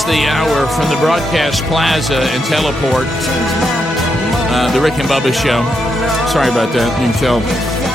past the hour from the broadcast plaza and teleport, uh, the Rick and Bubba show. Sorry about that. You can tell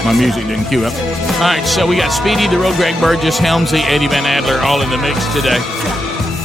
my music didn't cue up. All right, so we got Speedy, the Road, Greg Burgess, Helmsy, Eddie Van Adler, all in the mix today.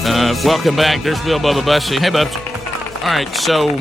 Uh, welcome back. There's Bill Bubba Bussey. Hey, Bubs. All right, so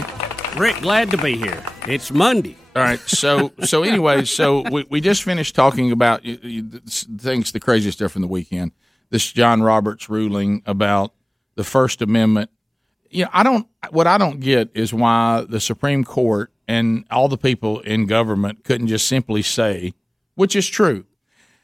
Rick, glad to be here. It's Monday. All right. So so anyway, so we, we just finished talking about y- y- things, the craziest stuff from the weekend. This John Roberts ruling about the First Amendment. You know, I don't. What I don't get is why the Supreme Court and all the people in government couldn't just simply say, which is true.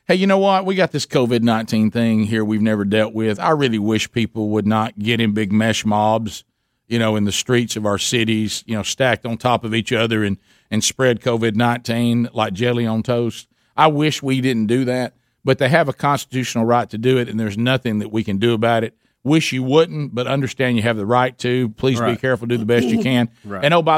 Hey, you know what? We got this COVID nineteen thing here we've never dealt with. I really wish people would not get in big mesh mobs you know, in the streets of our cities, you know, stacked on top of each other and, and spread COVID 19 like jelly on toast. I wish we didn't do that, but they have a constitutional right to do it, and there's nothing that we can do about it. Wish you wouldn't, but understand you have the right to. Please be careful, do the best you can. Right. And oh, by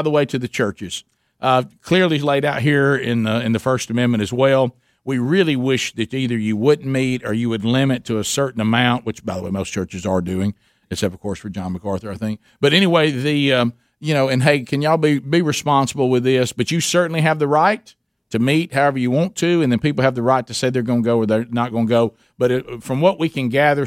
the way, to the churches, uh, clearly laid out here in the, in the First Amendment as well. We really wish that either you wouldn't meet or you would limit to a certain amount, which, by the way, most churches are doing, except of course for John MacArthur, I think. But anyway, the um, you know, and hey, can y'all be be responsible with this? But you certainly have the right to meet however you want to, and then people have the right to say they're going to go or they're not going to go. But it, from what we can gather,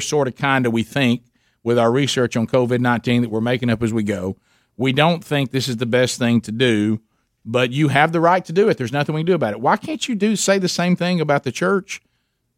sort of, kind of, we think with our research on COVID nineteen that we're making up as we go, we don't think this is the best thing to do. But you have the right to do it. There's nothing we can do about it. Why can't you do say the same thing about the church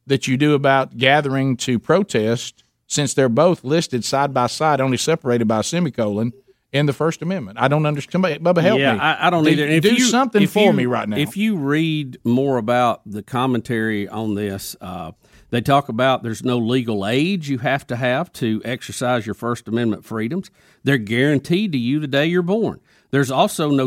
that you do about gathering to protest? Since they're both listed side by side, only separated by a semicolon in the First Amendment, I don't understand. Bubba, help yeah, me. I, I don't do, either. If do you- something for you- me right now. If you read more about the commentary on this, uh, they talk about there's no legal age you have to have to exercise your First Amendment freedoms. They're guaranteed to you the day you're born. There's also no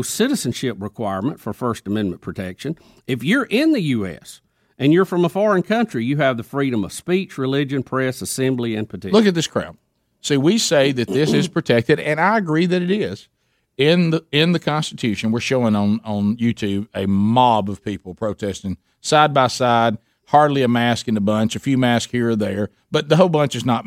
citizenship requirement for First Amendment protection. If you're in the U.S. and you're from a foreign country, you have the freedom of speech, religion, press, assembly, and petition. Look at this crowd. See, we say that this is protected, and I agree that it is. In the in the Constitution, we're showing on on YouTube a mob of people protesting side by side, hardly a mask in the bunch, a few masks here or there, but the whole bunch is not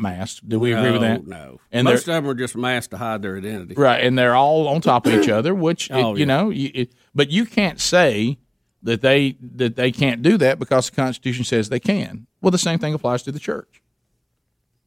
masked. Do we agree with that? No. And Most of them are just masked to hide their identity. Right, and they're all on top of each other, which it- Oh, you yeah. know, you, it, but you can't say that they that they can't do that because the Constitution says they can. Well, the same thing applies to the church.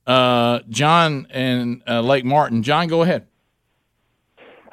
Uh, John and uh, Lake Martin. John, go ahead.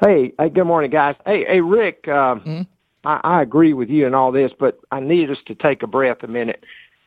Hey, hey, good morning, guys. Hey, hey, Rick. Um, I, I agree with you and all this, but I need us to take a breath a minute.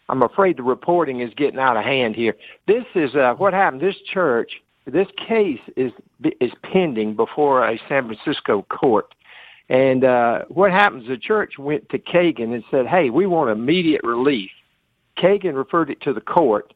I'm afraid the reporting is getting out of hand here. This is uh, what happened. This church, this case is is pending before a San Francisco court. And uh, what happens? The church went to Kagan and said, "Hey, we want immediate relief." Kagan referred it to the court,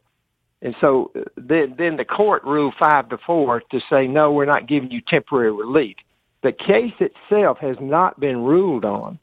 and so uh, then then the court ruled five to four to say, "No, we're not giving you temporary relief." The case itself has not been ruled on.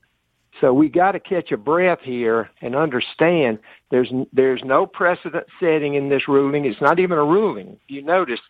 So we got to catch a breath here and understand there's there's no precedent setting in this ruling. It's not even a ruling. You notice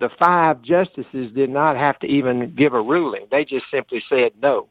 the five justices did not have to even give a ruling. They just simply said no.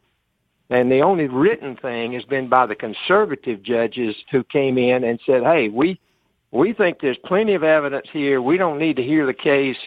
And the only written thing has been by the conservative judges who came in and said, "Hey, we we think there's plenty of evidence here. We don't need to hear the case.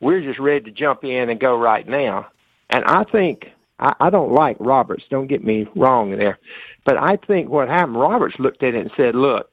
We're just ready to jump in and go right now." And I think I, I don't like Roberts. Don't get me wrong there, but I think what happened, Roberts looked at it and said, "Look,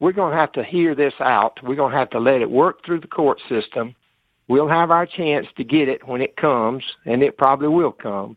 we're going to have to hear this out. We're going to have to let it work through the court system. We'll have our chance to get it when it comes, and it probably will come."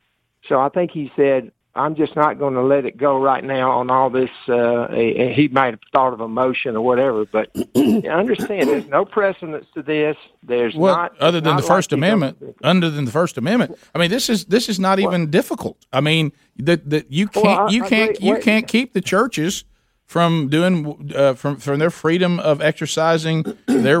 So I think he said, "I'm just not going to let it go right now on all this." Uh, he might have thought of a motion or whatever, but understand there's no precedence to this. There's Well, not other than not the First like Amendment, other than the First Amendment, I mean, this is this is not even difficult. I mean, that that you can't I- you can't agree. you Wait. can't keep the churches from doing uh, from from their freedom of exercising their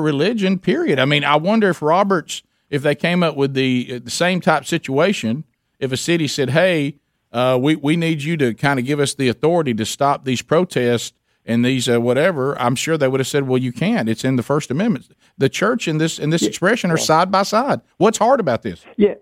religion. Period. I mean, I wonder if Roberts, if they came up with the the same type situation, if a city said, "Hey, uh, we we need you to kind of give us the authority to stop these protests." And these uh, whatever, I'm sure they would have said, "Well, you can't. It's in the First Amendment." The church and this and this expression are side by side. What's hard about this? Yeah.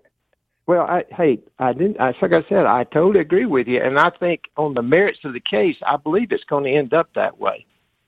Well, I, hey, I didn't. I, like I said, I totally agree with you, and I think on the merits of the case, I believe it's going to end up that way.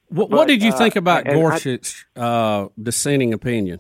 What, But, what did you uh, think about and I- Gorsuch's uh, dissenting opinion?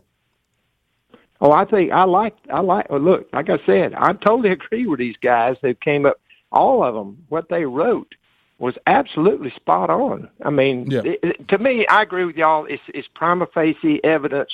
Oh, I think I like I like. Well, look, like I said, I totally agree with these guys that came up. All of them, what they wrote was absolutely spot on. I mean, Yeah. it, it- to me, I agree with y'all. It's it's prima facie evidence.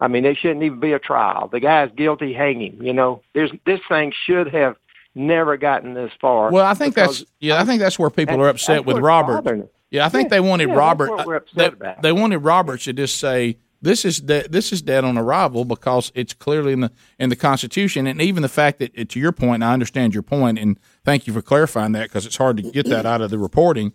I mean, there shouldn't even be a trial. The guy's guilty, hang him. You know, there's this thing should have never gotten this far. Well, I think that's yeah. I think that's where people are upset with Robert. Yeah, I think Yeah, they wanted yeah, Robert. Uh, upset they, they wanted Robert to just say this is de- this is dead on arrival because it's clearly in the in the Constitution, and even the fact that to your point, I understand your point, and thank you for clarifying that because it's hard to get that out of the reporting.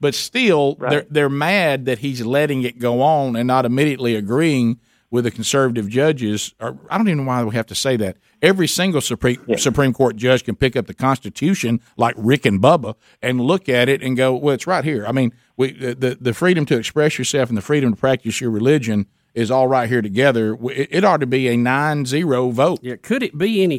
But still, they're they're mad that he's letting it go on and not immediately agreeing with the conservative judges. Or I don't even know why we have to say that. Every single Supreme Supreme Court judge can pick up the Constitution, like Rick and Bubba, and look at it and go, "Well, it's right here." I mean, we the the freedom to express yourself and the freedom to practice your religion is all right here together. It, it ought to be a 9-0 vote. Yeah, could it be any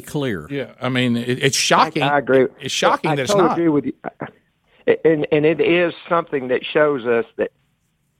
clearer? Yeah, I mean, it, it's shocking. I agree. It's shocking I that it's totally not. agree with you. And and it is something that shows us that.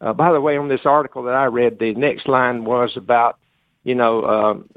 Uh, by the way, on this article that I read, the next line was about, you know, um,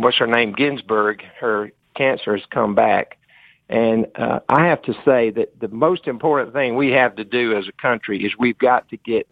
what's her name, Ginsburg. Her cancer has come back, and uh, I have to say that the most important thing we have to do as a country is we've got to get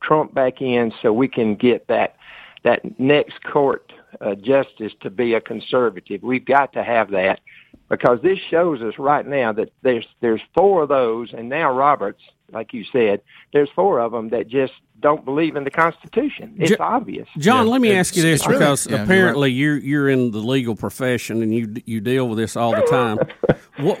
Trump back in so we can get that that next court uh, justice to be a conservative. We've got to have that because this shows us right now that there's there's four of those, and now Roberts, like you said, there's four of them that just don't believe in the Constitution. It's Jo- obvious. John, Yeah, let me it's- ask you this it's really- because yeah, you're apparently you're you're in the legal profession and you you deal with this all the time. what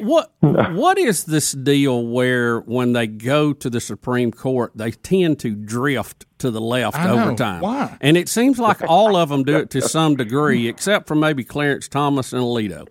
what what is this deal where when they go to the Supreme Court they tend to drift to the left I know. over time? Why? And it seems like all of them do it to some degree, except for maybe Clarence Thomas and Alito.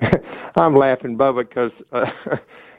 I'm laughing, Bubba, because uh,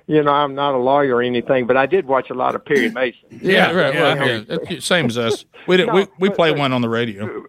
you know I'm not a lawyer or anything, but I did watch a lot of Perry Mason. Yeah, right. yeah, well, yeah, that's same as us. We did, we we play one on the radio.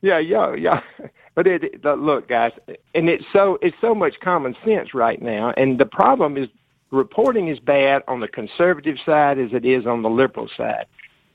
Yeah, yeah, yeah. But it, it look, guys, and it's so it's so much common sense right now, and the problem is reporting is bad on the conservative side as it is on the liberal side.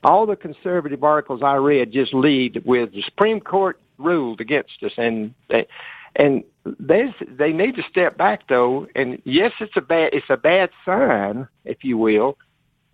All the conservative articles I read just lead with the Supreme Court ruled against us, and they, and they they need to step back though. And yes, it's a bad it's a bad sign, if you will,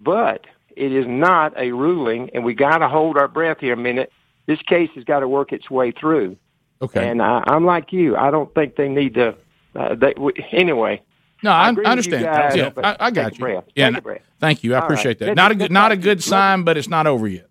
but it is not a ruling, and we got to hold our breath here a minute. This case has got to work its way through. Okay. And I, I'm like you. I don't think they need to. Uh, they, w- anyway, No, I, agree I with you understand. guys, yeah, but I, I take got a you. breath. Yeah, Take a breath. thank you. I All appreciate right. that. Let's- Not a good, not a good sign, but it's not over yet.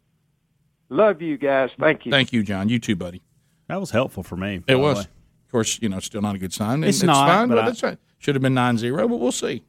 love you guys. Thank you. Thank you, John. You too, buddy. That was helpful for me. It was. way. Of course, you know, still not a good sign. It's And not, fine, but but I- that's right. Should have been 9-0, but we'll see.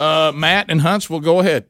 Uh, Matt and Huntsville, go ahead.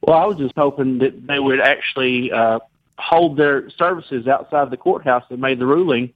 Well, I was just hoping that they would actually uh, hold their services outside the courthouse that made the ruling,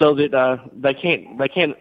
so that uh, they can't they can't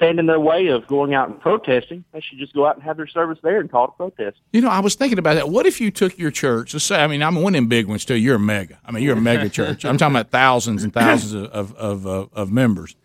stand in their way of going out and protesting. They should just go out and have their service there and call it a protest. You know, I was thinking about that. What if you took your church? Let's say, I mean, I'm one of them big ones too. You're a mega. I mean, you're a mega church. I'm talking about thousands and thousands of of, of, uh, of members,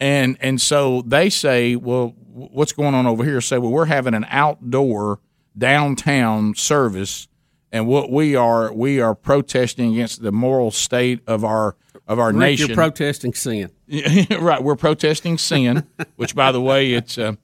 and and so they say, well, what's going on over here? Say, well, we're having an outdoor downtown service, and what we are we are protesting against the moral state of our of our Rick, nation. you're protesting sin. right, we're protesting sin, which, by the way, it's. Uh,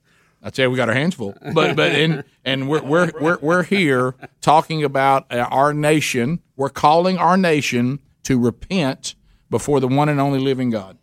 I tell you, we got our hands full. But but and and we're we're we're we're here talking about uh, our nation. We're calling our nation to repent before the one and only living God.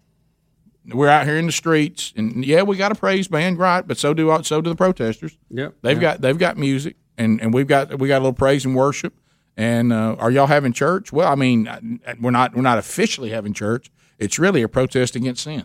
We're out here in the streets, and yeah, we got a praise band, right? But so do so do the protesters. Yep. They've got they've got music, and, and we've got we got a little praise and worship. And uh, are y'all having church? Well, I mean, we're not we're not officially having church. It's really a protest against sin,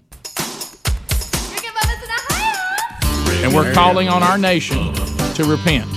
and we're calling on our nation to repent.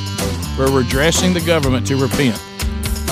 We're addressing the government to repent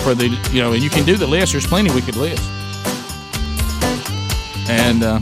for the you know, and you can do the list. There's plenty we could list. And uh,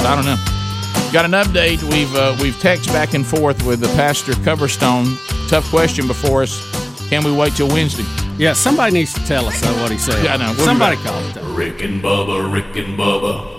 I don't know. Got an update. We've uh, we've text back and forth with the pastor Coverstone. Tough question before us. Can we wait till Wednesday? Yeah, somebody needs to tell us uh, what he said. Yeah, I know. We'll somebody call it. Rick and Bubba, Rick and Bubba.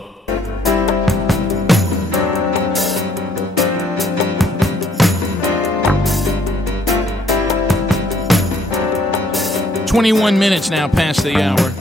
Twenty-one minutes now past the hour.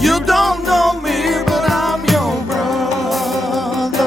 You don't know me, but I'm your brother.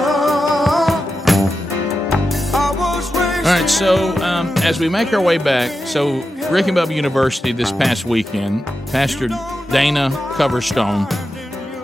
I was. All right, so. Uh, as we make our way back, so Rick and Bubba University this past weekend, Pastor Dana Coverstone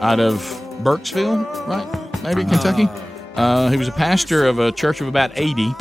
out of Burkesville, right? Maybe Kentucky. Uh, he was a pastor of a church of about 80.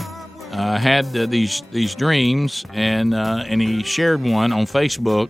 Uh, had uh, these these dreams, and uh, and he shared one on Facebook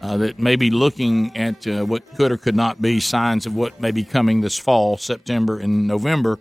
uh, that may be looking at uh, what could or could not be signs of what may be coming this fall, September and November.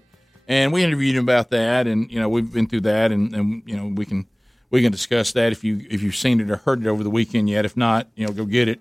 And we interviewed him about that, and you know we've been through that, and, and you know we can we can discuss that if you if you've seen it or heard it over the weekend yet. If not, you know go get it.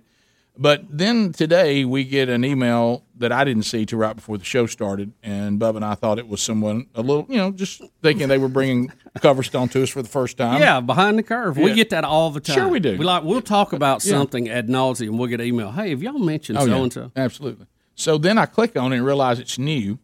But then today we get an email that I didn't see till right before the show started, and Bub and I thought it was someone a little, you know, just thinking they were bringing Coverstone to us for the first time. Yeah, behind the curve. We get that all the time. Sure we do. We like we'll talk about Yeah. something ad nauseum. and We'll get an email. Hey, have y'all mentioned so and so? Absolutely. So then I click on it and realize it's new.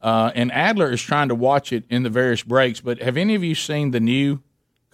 Uh, and Adler is trying to watch it in the various breaks. But have any of you seen the new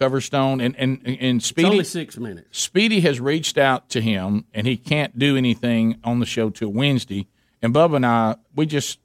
Coverstone? And and and Speedy six minutes. Speedy has reached out to him, and he can't do anything on the show till Wednesday. And Bubba and I, we just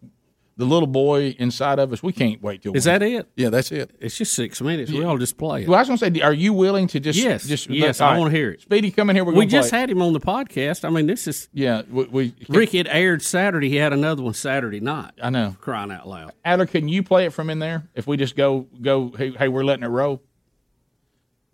the little boy inside of us, we can't wait till. Is Wednesday. that it? Yeah, that's it. It's just six minutes. We all just play it. Well, I was going to say, are you willing to just Yes, just yes, I wanna hear it. Speedy, come in here. We're we just had him on the podcast. I mean, this is yeah. We, we Rick. It aired Saturday. He had another one Saturday night. I know. Crying out loud. Adler, can you play it from in there? If we just go go, hey, hey we're letting it roll.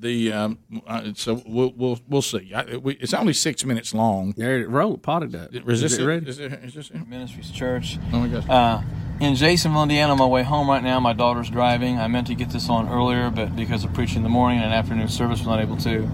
The um, uh, so we'll we'll we'll see. I, we, it's only six minutes long. There it rolled. Potted up. Is this it ready? Is it, is this it? Ministries Church. Oh my gosh. Uh, in Jasonville, Indiana, on my way home right now. My daughter's driving. I meant to get this on earlier, but because of preaching in the morning and afternoon service, was not able to.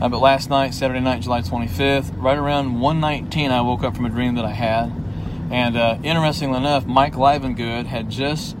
Uh, but last night, Saturday night, July 25th, right around 1:19, I woke up from a dream that I had. And uh, interestingly enough, Mike Livengood had just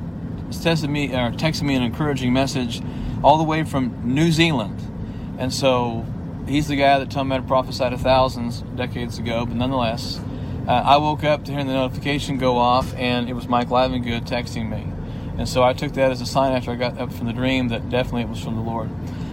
texted me or texted me an encouraging message all the way from New Zealand. And so he's the guy that Tom me prophesied to thousands decades ago, but nonetheless, uh, I woke up to hearing the notification go off, and it was Mike Livengood texting me. And so I took that as a sign after I got up from the dream that definitely it was from the Lord.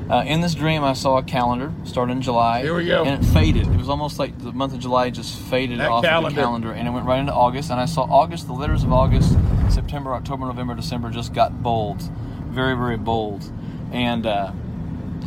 Uh, in this dream, I saw a calendar starting in July. Here we go. And it faded. It was almost like the month of July just faded That off of calendar. the calendar, and it went right into August. And I saw August, the letters of August, September, October, November, December just got bold, very, very bold, and uh,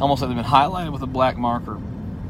almost like they've been highlighted with a black marker.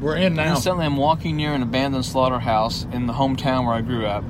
We're in now. And suddenly I'm walking near an abandoned slaughterhouse in the hometown where I grew up.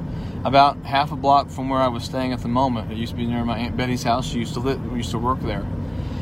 About half a block from where I was staying at the moment. It used to be near my Aunt Betty's house. She used to live, used to work there.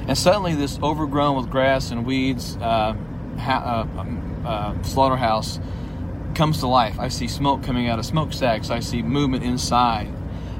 And suddenly this overgrown with grass and weeds uh, ha- uh, um, uh, slaughterhouse comes to life. I see smoke coming out of smokestacks. I see movement inside.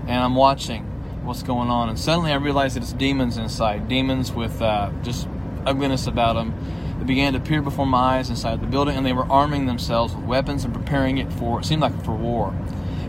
And I'm watching what's going on. And suddenly I realized that it's demons inside. Demons with uh, just ugliness about them. They began to appear before my eyes inside the building, and they were arming themselves with weapons and preparing it for, it seemed like for war.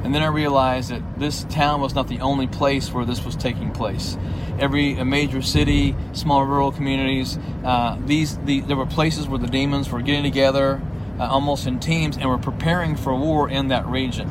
And then I realized that this town was not the only place where this was taking place. Every major city, small rural communities, uh, these the, there were places where the demons were getting together, uh, almost in teams, and were preparing for war in that region.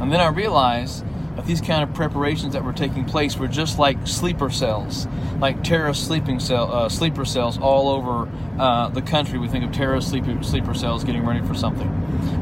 And then I realized these kind of preparations that were taking place were just like sleeper cells, like terrorist sleeping cell, uh, sleeper cells all over uh, the country. We think of terrorist sleeper, sleeper cells getting ready for something.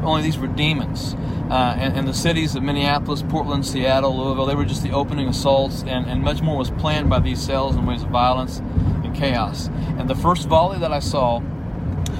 Only these were demons. Uh, and, and the cities of Minneapolis, Portland, Seattle, Louisville, they were just the opening assaults, and, and much more was planned by these cells in ways of violence and chaos. And the first volley that I saw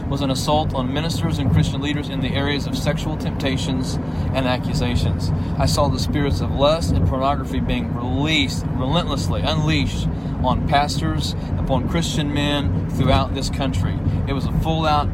was an assault on ministers and Christian leaders in the areas of sexual temptations and accusations. I saw the spirits of lust and pornography being released relentlessly, unleashed on pastors, upon Christian men throughout this country. It was a full out,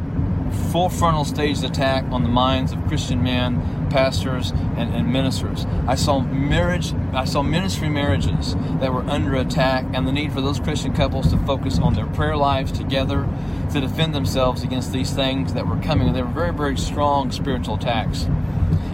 full frontal staged attack on the minds of Christian men, pastors, and, and ministers. I saw marriage, I saw ministry marriages that were under attack, and the need for those Christian couples to focus on their prayer lives together to defend themselves against these things that were coming. They were very, very strong spiritual attacks.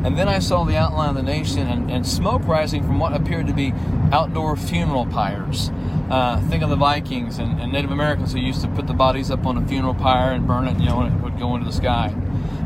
And then I saw the outline of the nation and, and smoke rising from what appeared to be outdoor funeral pyres. Uh, think of the Vikings and, and Native Americans who used to put the bodies up on a funeral pyre and burn it, you know, and it would go into the sky.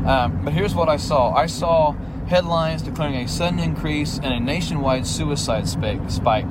Um, but here's what I saw I saw headlines declaring a sudden increase in a nationwide suicide spike, spike.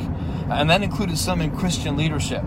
and that included some in Christian leadership.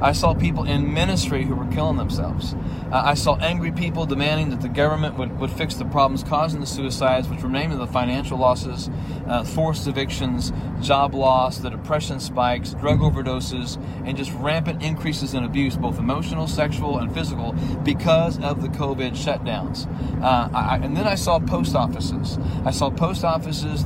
I saw people in ministry who were killing themselves. Uh, I saw angry people demanding that the government would, would fix the problems causing the suicides, which were namely the financial losses, uh, forced evictions, job loss, the depression spikes, drug overdoses, and just rampant increases in abuse, both emotional, sexual, and physical, because of the COVID shutdowns. Uh, I, and then I saw post offices. I saw post offices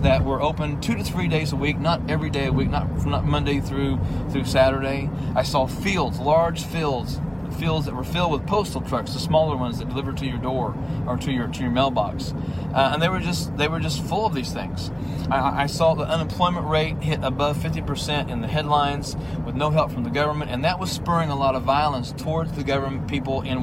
that were open two to three days a week, not every day a week, not, not Monday through through Saturday. I saw fields, large fields fields that were filled with postal trucks, the smaller ones that deliver to your door or to your to your mailbox, uh, and they were just they were just full of these things. I, I saw the unemployment rate hit above 50% in the headlines with no help from the government, and that was spurring a lot of violence towards the government people in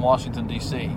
Washington D.C.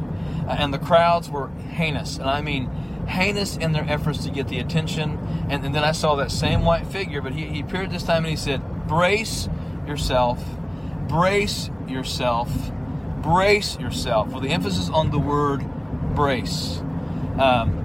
Uh, and the crowds were heinous, and I mean heinous in their efforts to get the attention. And, and then I saw that same white figure, but he, he appeared this time and he said, "Brace yourself." Brace yourself brace yourself with the emphasis on the word brace. Um,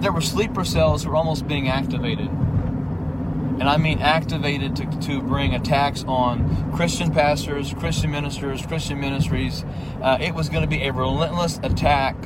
there were sleeper cells who were almost being activated. And I mean activated to, to bring attacks on Christian pastors, Christian ministers, Christian ministries. Uh, it was going to be a relentless attack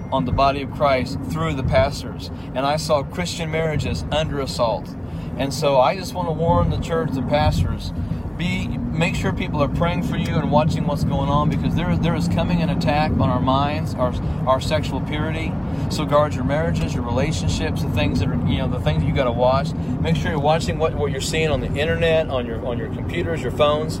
on the body of Christ through the pastors. And I saw Christian marriages under assault. And so I just want to warn the church and pastors be make sure people are praying for you and watching what's going on because there, there is coming an attack on our minds, our, our sexual purity. So guard your marriages, your relationships, the things that are you know the things you got to watch. Make sure you're watching what, what you're seeing on the internet, on your on your computers, your phones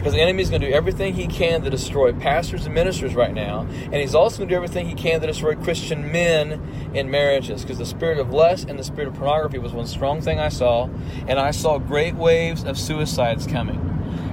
because the enemy is going to do everything he can to destroy pastors and ministers right now, and he's also going to do everything he can to destroy Christian men in marriages. Because the spirit of lust and the spirit of pornography was one strong thing I saw, and I saw great waves of suicides coming.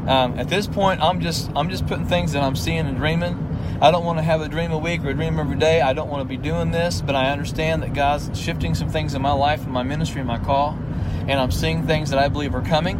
Um, at this point, I'm just I'm just putting things that I'm seeing and dreaming. I don't want to have a dream a week or a dream every day. I don't want to be doing this, but I understand that God's shifting some things in my life, in my ministry, in my call, and I'm seeing things that I believe are coming.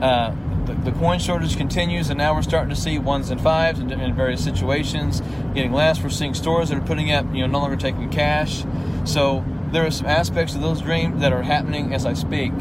Uh, the, the, coin shortage continues, and now we're starting to see ones and fives in, in, various situations getting less. We're seeing stores that are putting up, you know, no longer taking cash. So there are some aspects of those dreams that are happening as I speak.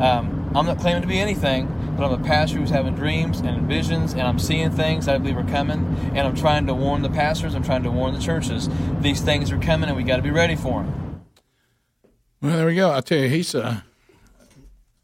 Um, I'm not claiming to be anything, but I'm a pastor who's having dreams and visions, and I'm seeing things I believe are coming, and I'm trying to warn the pastors, I'm trying to warn the churches. These things are coming, and we got to be ready for them. Well, there we go. I tell you, he's uh,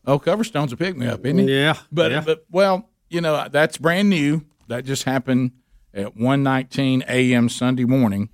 Oh, Coverstone's a pick me up, isn't he? Yeah. But yeah. but well, you know that's brand new. That just happened at 1:19 a.m. Sunday morning.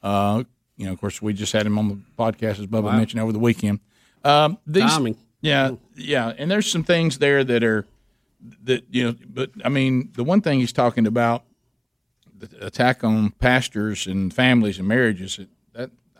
Uh, you know, of course, we just had him on the podcast as Bubba wow. mentioned over the weekend. Um, these, Timing. Yeah, yeah, and there's some things there that are that you know, but I mean, the one thing he's talking about the attack on pastors and families and marriages that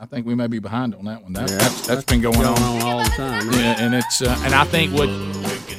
I think we may be behind on that one. That, yeah, that's, that's been going, going on. on. all the time. Yeah, and it's uh, and I think what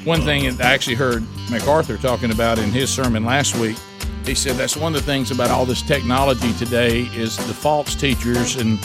one thing I actually heard MacArthur talking about in his sermon last week. He said that's one of the things about all this technology today is the false teachers and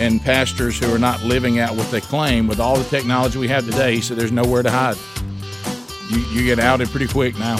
and pastors who are not living out what they claim with all the technology we have today. He said there's nowhere to hide. You, you get outed pretty quick now.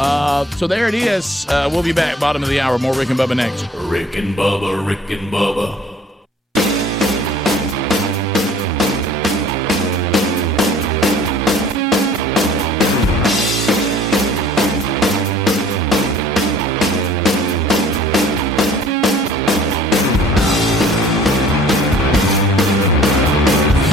Uh, so there it is. Uh, we'll be back. Bottom of the hour. More Rick and Bubba next. Rick and Bubba. Rick and Bubba.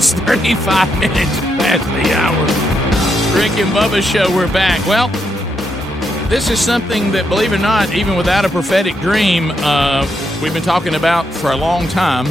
It's 35 minutes past the hour. Rick and Bubba show, we're back. Well, this is something that, believe it or not, even without a prophetic dream, uh, we've been talking about for a long time.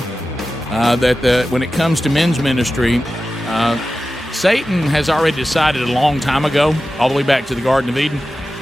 Uh, that the, when it comes to men's ministry, uh, Satan has already decided a long time ago, all the way back to the Garden of Eden.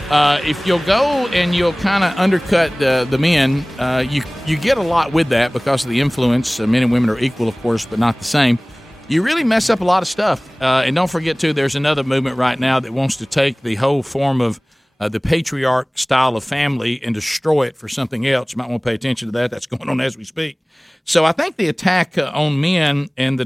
Uh, if you'll go and you'll kind of undercut the, men, uh, you you get a lot with that because of the influence. Uh, men and women are equal, of course, but not the same you really mess up a lot of stuff. Uh, and don't forget, too, there's another movement right now that wants to take the whole form of uh, the patriarch style of family and destroy it for something else. You might want to pay attention to that. That's going on as we speak. So I think the attack uh, on men and the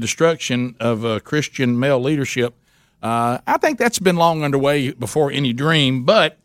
destruction of uh, Christian male leadership, uh, I think that's been long underway before any dream. But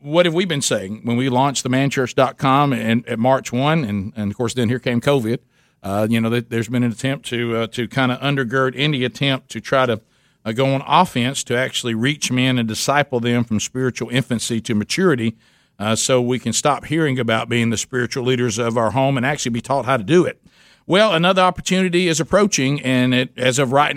what have we been saying when we launched themanchurch.com and at March 1? And, and of course, then here came COVID. Uh, you know, there's been an attempt to uh, to kind of undergird any attempt to try to uh, go on offense to actually reach men and disciple them from spiritual infancy to maturity. Uh, so we can stop hearing about being the spiritual leaders of our home and actually be taught how to do it. Well, another opportunity is approaching, and it, as of right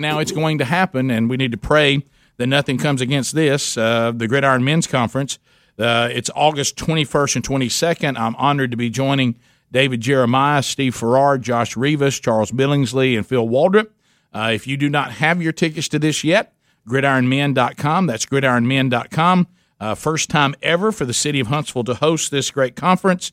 now, it's going to happen, and we need to pray that nothing comes against this. Uh, the Gridiron Men's Conference. Uh, it's August 21st and 22nd. I'm honored to be joining David Jeremiah, Steve Farrar, Josh Rivas, Charles Billingsley, and Phil Waldrep. Uh, if you do not have your tickets to this yet, gridironmen.com. That's gridironmen.com. Uh, first time ever for the city of Huntsville to host this great conference.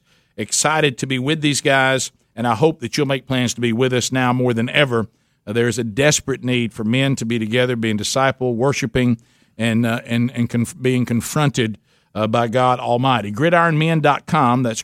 Excited to be with these guys, and I hope that you'll make plans to be with us now more than ever. Uh, there is a desperate need for men to be together, being disciple, worshiping, and uh, and and conf- being confronted uh, by God Almighty. Gridironmen.com. That's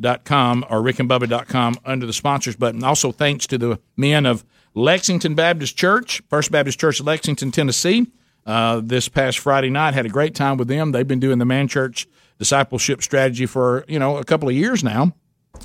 gridironmen.com or rickandbubba.com under the sponsors button. Also, thanks to the men of Lexington Baptist Church, First Baptist Church, of Lexington, Tennessee. Uh, this past Friday night, had a great time with them. They've been doing the man church discipleship strategy for you know a couple of years now,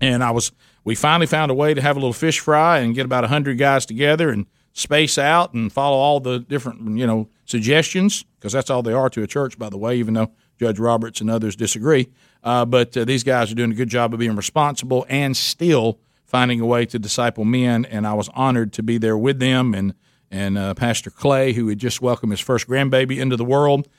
and I was we finally found a way to have a little fish fry and get about hundred guys together and space out and follow all the different you know suggestions because that's all they are to a church, by the way. Even though Judge Roberts and others disagree, uh, but uh, these guys are doing a good job of being responsible and still finding a way to disciple men. And I was honored to be there with them and and uh, Pastor Clay, who had just welcomed his first grandbaby into the world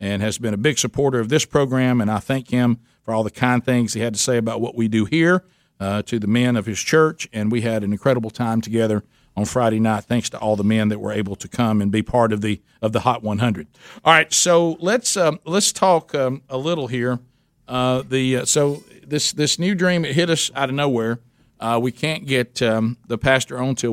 and has been a big supporter of this program. And I thank him for all the kind things he had to say about what we do here uh, to the men of his church. And we had an incredible time together on Friday night, thanks to all the men that were able to come and be part of the of the Hot 100. All right, so let's um, let's talk um, a little here. Uh, the uh, so this this new dream it hit us out of nowhere. Uh, we can't get um, the pastor on till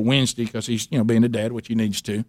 Wednesday because he's you know being a dad, which he needs to.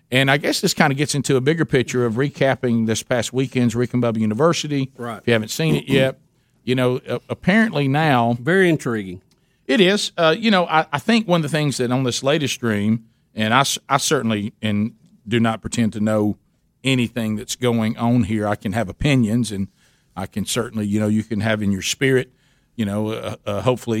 And I guess this kind of gets into a bigger picture of recapping this past weekend's Rick and Bubba University. Right. If you haven't seen it yet, you know apparently now Very intriguing. It is. Uh, you know, I, I think one of the things that on this latest stream, and I, I certainly and do not pretend to know anything that's going on here. I can have opinions, and I can certainly, you know, you can have in your spirit, you know, uh, uh, hopefully,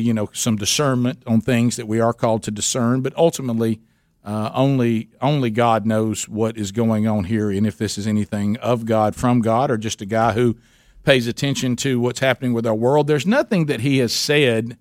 you know, some discernment on things that we are called to discern. But ultimately, uh, only only God knows what is going on here, and if this is anything of God, from God, or just a guy who pays attention to what's happening with our world. There's nothing that he has said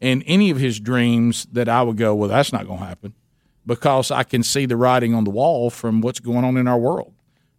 in any of his dreams that I would go, well, that's not going to happen, because I can see the writing on the wall from what's going on in our world.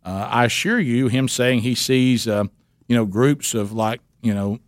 Uh, I assure you, him saying he sees, uh, you know, groups of like, you know,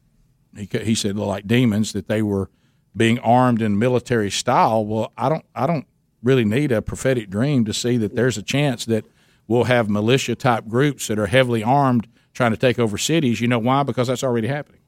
he, he said like demons that they were being armed in military style. Well, I don't, I don't really need a prophetic dream to see that there's a chance that we'll have militia type groups that are heavily armed trying to take over cities. You know why? Because that's already happening.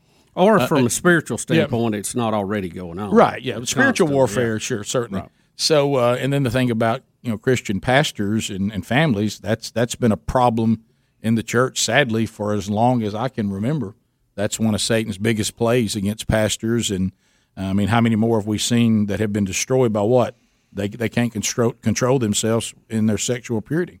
Or from a spiritual standpoint, it's not already going on. Uh, Right. Yeah. Spiritual Constantly, warfare, sure, certainly. So, uh, and then the thing about you know Christian pastors and, and families that's that's been a problem in the church, sadly, for as long as I can remember. That's one of Satan's biggest plays against pastors. And I mean, how many more have we seen that have been destroyed by what they they can't control control themselves in their sexual purity.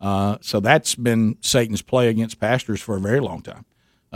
Uh, so that's been Satan's play against pastors for a very long time.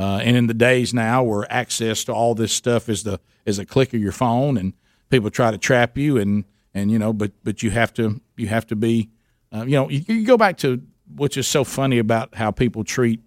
Uh, and in the days now where access to all this stuff is the is a click of your phone, and people try to trap you, and and you know, but but you have to you have to be, uh, you know, you, you go back to which is so funny about how people treat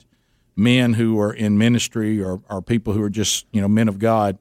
men who are in ministry or, or people who are just you know men of God.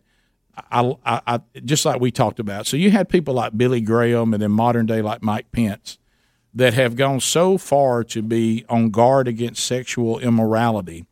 I, I, I just like we talked about. So you had people like Billy Graham, and then modern day like Mike Pence, that have gone so far to be on guard against sexual immorality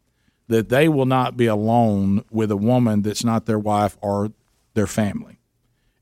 that they will not be alone with a woman that's not their wife or their family.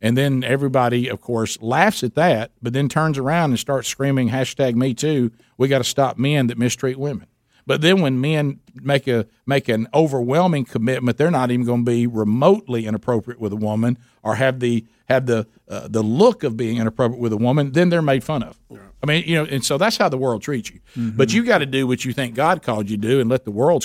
And then everybody, of course, laughs at that, but then turns around and starts screaming hashtag Me Too. We got to stop men that mistreat women. But then when men make a make an overwhelming commitment, they're not even going to be remotely inappropriate with a woman or have the have the uh, the look of being inappropriate with a woman. Then they're made fun of. I mean, you know, and so that's how the world treats you. But you got to do what you think God called you to do, and let the world's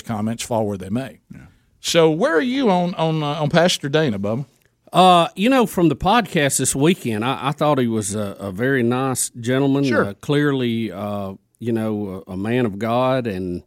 comments fall where they may. So where are you on on uh, on Pastor Dana, Bubba? Uh, you know, from the podcast this weekend, I, I thought he was a, a very nice gentleman. Sure. Uh, clearly, uh, you know, a, a man of God and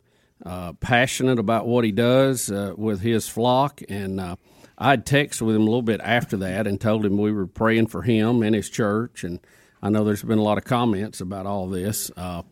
uh, passionate about what he does uh, with his flock. And uh, I had texted with him a little bit after that and told him we were praying for him and his church. And I know there's been a lot of comments about all this. Uh,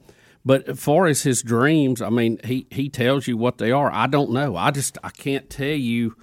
But as far as his dreams, I mean, he he tells you what they are. I don't know. I just I can't tell you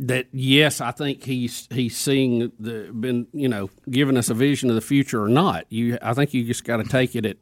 that. Yes, I think he's he's seeing the been you know giving us a vision of the future or not. You, I think you just got to take it at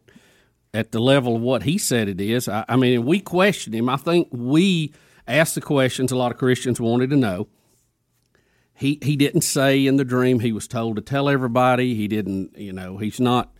at the level of what he said it is. I, I mean, we questioned him. I think we asked the questions a lot of Christians wanted to know. He he didn't say in the dream he was told to tell everybody. He didn't, you know, he's not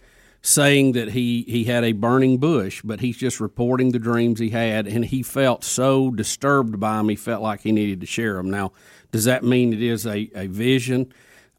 saying that he he had a burning bush, but he's just reporting the dreams he had, and he felt so disturbed by them. He felt like he needed to share them. Now, does that mean it is a, a vision?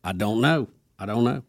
I don't know. I don't know.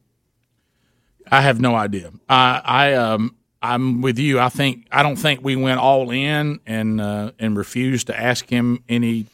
I have no idea. I, I um, I'm with you. I think I don't think we went all in and uh, and refused to ask him any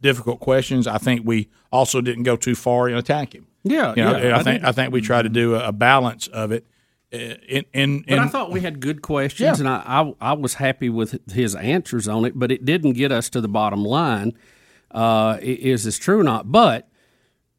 difficult questions. I think we also didn't go too far and attack him. Yeah, You know, yeah, I think I think we tried to do a, a balance of it. Uh, In, in, But in I thought we had good questions, Yeah. and I, I I was happy with his answers on it. But it didn't get us to the bottom line. Uh, is this true or not? But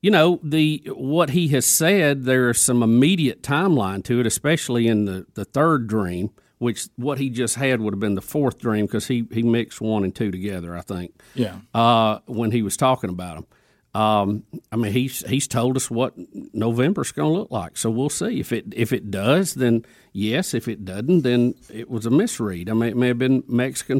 you know the what he has said. There is some immediate timeline to it, especially in the the third dream, which what he just had would have been the fourth dream because he he mixed one and two together. I think yeah. uh, when he was talking about them. Um, I mean, he's he's told us what November's going to look like, so we'll see if it if it does, then yes. If it doesn't, then it was a misread. I mean, it may have been Mexican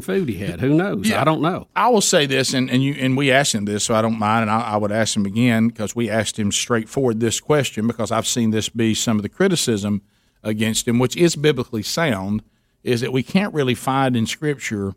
food he had. Who knows? I don't know. I will say this, and, and you and we asked him this, so I don't mind, and I, I would ask him again because we asked him straightforward this question because I've seen this be some of the criticism against him, which is biblically sound, is that we can't really find in Scripture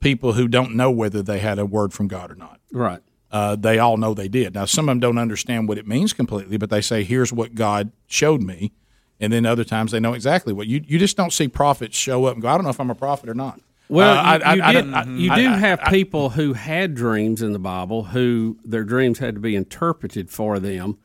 people who don't know whether they had a word from God or not. Right. Uh, they all know they did. Now, some of them don't understand what it means completely, but they say, "Here's what God showed me," and then other times they know exactly what you. You just don't see prophets show up and go, "I don't know if I'm a prophet or not." Well, Uh, you, I- you I- I did, don't- I- you do have people who had dreams in the Bible who their dreams had to be interpreted for them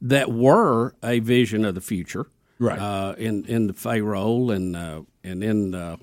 that were a vision of the future. Right. Uh, in in the Pharaoh and uh, and in uh,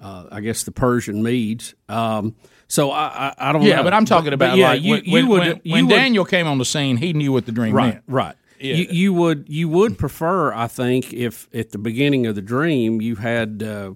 uh, I guess the Persian Medes. Um, so I, I I don't Yeah, know. but I'm talking about yeah, like you, when, you when, would when, when would- Daniel came on the scene, he knew what the dream right, meant. right. Yeah. You, you would you would prefer, I think, if at the beginning of the dream you had uh,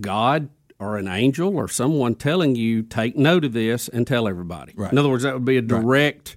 God or an angel or someone telling you take note of this and tell everybody. Right. In other words, that would be a direct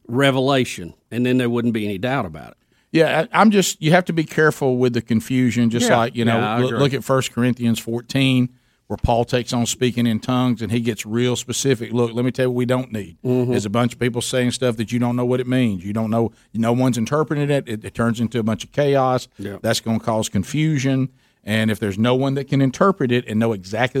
revelation, and then there wouldn't be any doubt about it. Yeah, I, I'm just you have to be careful with the confusion. Just Yeah. like you know, Yeah, look, look at First Corinthians 14, where Paul takes on speaking in tongues, and he gets real specific. Look, let me tell you what we don't need. Mm-hmm. There's a bunch of people saying stuff that you don't know what it means. You don't know. No one's interpreting it. It, it turns into a bunch of chaos. Yeah. That's going to cause confusion. And if there's no one that can interpret it and know exactly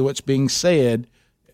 what's being said,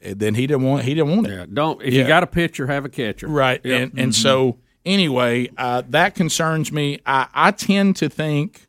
eh, then he didn't want. He didn't want it. Yeah, don't if Yeah. you got a pitcher, have a catcher. Right. And and so anyway, uh, that concerns me. I, I tend to think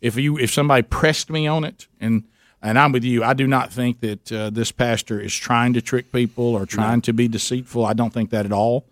if you if somebody pressed me on it and and I'm with you, I do not think that uh, this pastor is trying to trick people or trying to be deceitful. I don't think that at all.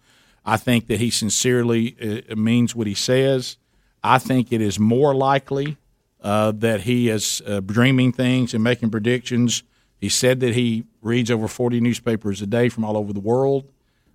I think that he sincerely uh, means what he says. I think it is more likely uh, that he is uh, dreaming things and making predictions. He said that he reads over 40 newspapers a day from all over the world.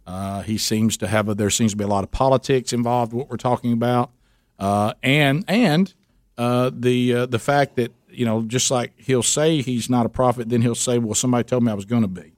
Uh, he seems to have a, there seems to be a lot of politics involved. What we're talking about, uh, and and uh, the uh, the fact that you know just like he'll say he's not a prophet, then he'll say, well, somebody told me I was going to be.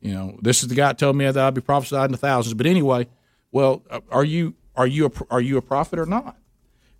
You know, this is the guy that told me that I'd be prophesied in the thousands. But anyway, well, uh, are you are you a, are you a prophet or not?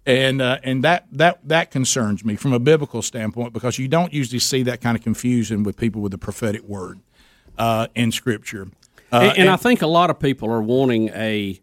And uh, and that that that concerns me from a biblical standpoint because you don't usually see that kind of confusion with people with the prophetic word uh, in Scripture. Uh, and, and I think a lot of people are wanting a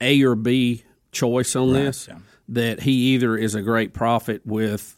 A or B choice on this. That he either is a great prophet with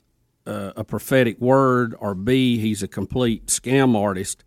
uh, a prophetic word, or B he's a complete scam artist.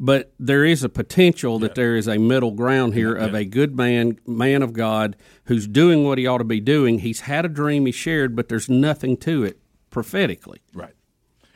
But there is a potential that there is a middle ground here of a good man, man of God, who's doing what he ought to be doing. He's had a dream he shared, but there's nothing to it prophetically. Right.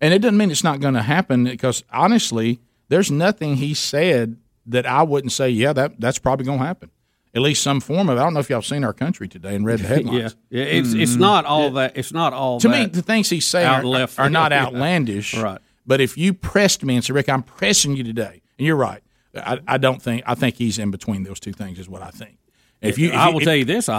And it doesn't mean it's not going to happen because honestly, there's nothing he said that I wouldn't say, yeah, that that's probably going to happen. At least some form of it. I don't know if y'all seen our country today and read the headlines. yeah. yeah, It's it's mm-hmm. not all that. It's not all To that. me, the things he's saying out are, left are not outlandish. Right. But if you pressed me and said, Rick, I'm pressing you today, and you're right, I, I don't think, I think he's in between those two things, is what I think. If you, if I will if- tell you this. I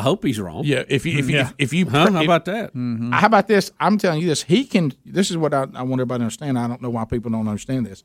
hope he's wrong. yeah, if you, if you, Yeah. if, you, Huh? How about that? Mm-hmm. How about this? I'm telling you this. He can. This is what I, I want everybody to understand. I don't know why people don't understand this.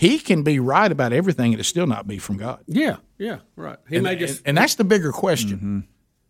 He can be right about everything and it still not be from God. Yeah, yeah, right. He And, may just and, and that's the bigger question.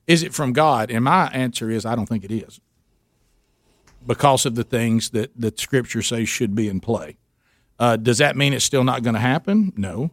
Is it from God? And my answer is I don't think it is. Because of the things that, that Scripture says should be in play. Uh, does that mean it's still not going to happen? No.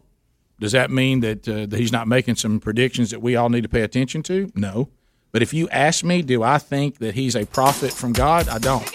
Does that mean that, uh, that he's not making some predictions that we all need to pay attention to? No. But if you ask me, do I think that he's a prophet from God? I don't.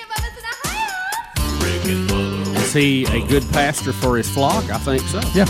Rick and Bubba. is he a good pastor for his flock? I think so. Yeah.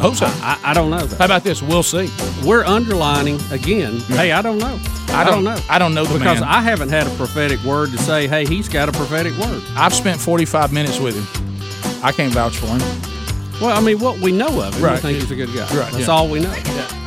Hope so. I, I don't know that. How about this? We'll see. We're underlining again. Hey, I don't know. I, don't- know. I don't know the because man. I haven't had a prophetic word to say. Hey, he's got a prophetic word. I've spent 45 minutes with him. I can't vouch for him. Well, I mean, what we know of him, Right. I think he's a good guy. Right, That's yeah. all we know.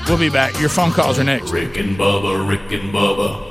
We'll be back. Your phone calls are next. Rick and Bubba, Rick and Bubba.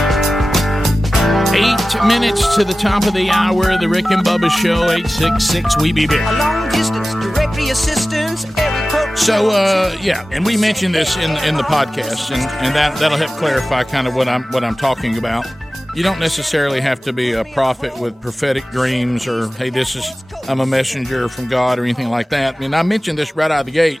Minutes to the top of the hour. The Rick and Bubba Show. Eight six six. We be big. long distance directory assistance. Every So uh, yeah, and we mentioned this in in the podcast, and, and that that'll help clarify kind of what I'm what I'm talking about. You don't necessarily have to be a prophet with prophetic dreams, or hey, this is I'm a messenger from God, or anything like that. I mean, I mentioned this right out of the gate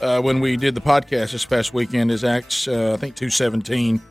uh, when we did the podcast this past weekend. Is Acts uh, I think two seventeen.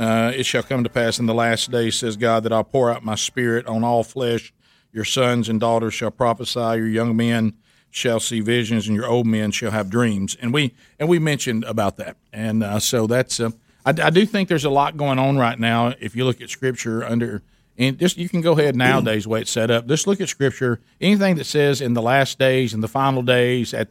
Uh, it shall come to pass in the last days, says God, that I'll pour out my spirit on all flesh. Your sons and daughters shall prophesy. Your young men shall see visions, and your old men shall have dreams. And we and we mentioned about that. And uh, so that's uh, I, I do think there's a lot going on right now. If you look at Scripture under and just you can go ahead nowadays way it's set up. Just look at Scripture. Anything that says in the last days, in the final days, at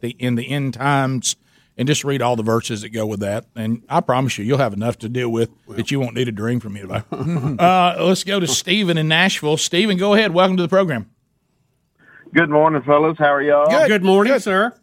the in the end times and just read all the verses that go with that. And I promise you, you'll have enough to deal with that you won't need a dream from anybody. uh, let's go to Stephen in Nashville. Stephen, go ahead. Welcome to the program. Good morning, fellas. How are y'all? Good. Good morning, sir.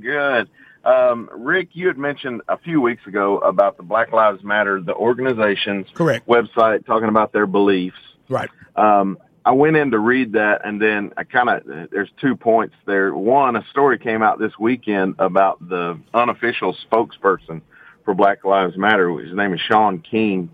Good. Um, Rick, you had mentioned a few weeks ago about the Black Lives Matter, the organization's Correct. website, talking about their beliefs. Right. Um, I went in to read that, and then I kind of there's two points there. One, a story came out this weekend about the unofficial spokesperson for Black Lives Matter. His name is Shaun King.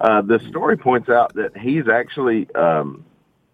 Uh, the story points out that he's actually um,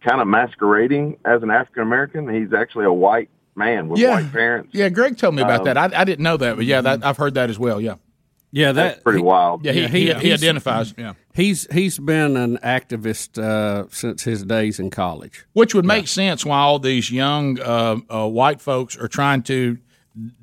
kind of masquerading as an African American. He's actually a white man with Yeah. white parents. Yeah, Greg told me about Um, that. I, I didn't know that, but yeah, that, I've heard that as well. Yeah. Yeah, That's pretty he- wild. Yeah, he, Yeah, he, he- he, identifies. Yeah. He's he's been an activist uh, since his days in college. Which would make sense why all these young uh, uh, white folks are trying to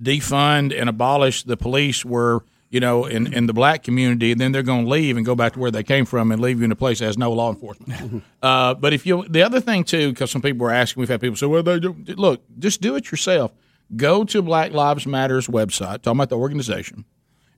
defund and abolish the police were, you know, in, in the black community, and then they're going to leave and go back to where they came from and leave you in a place that has no law enforcement. uh, but if you, the other thing too, because some people were asking, we've had people say, well, they do, look, just do it yourself. Go to Black Lives Matters website, talking about the organization,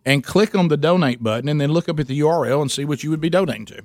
and click on the donate button, and then look up at the URL and see what you would be donating to.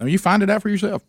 Mean, you find it out for yourself.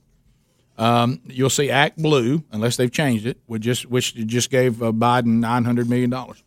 Um, you'll see ActBlue, unless they've changed it, which just which just gave uh, Biden nine hundred million dollars.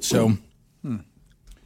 So,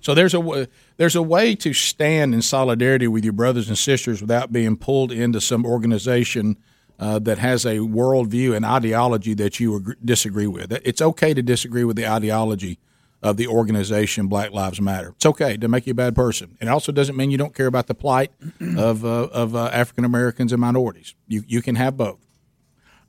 so there's a there's a way to stand in solidarity with your brothers and sisters without being pulled into some organization uh, that has a worldview and ideology that you agree, disagree with. It's okay to disagree with the ideology of the organization Black Lives Matter. It's okay to make you a bad person. It also doesn't mean you don't care about the plight of uh, of uh, African Americans and minorities. You you can have both.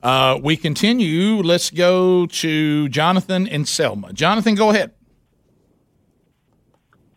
Uh, we continue. Let's go to Jonathan and Selma. Jonathan, go ahead.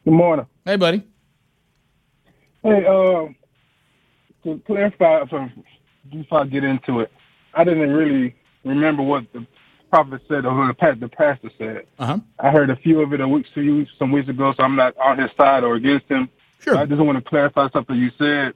Good morning. Hey, buddy. Hey, uh, to clarify, before I get into it, I didn't really remember what the prophet said or the the pastor said. Uh-huh. I heard a few of it a week, few weeks, some weeks ago, so I'm not on his side or against him. Sure. I just want to clarify something you said.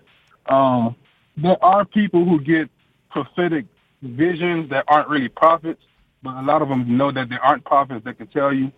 Um, there are people who get prophetic visions that aren't really prophets, but a lot of them know that they aren't prophets. They can tell you.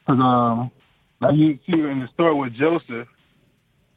Because um, like you see in the story with Joseph,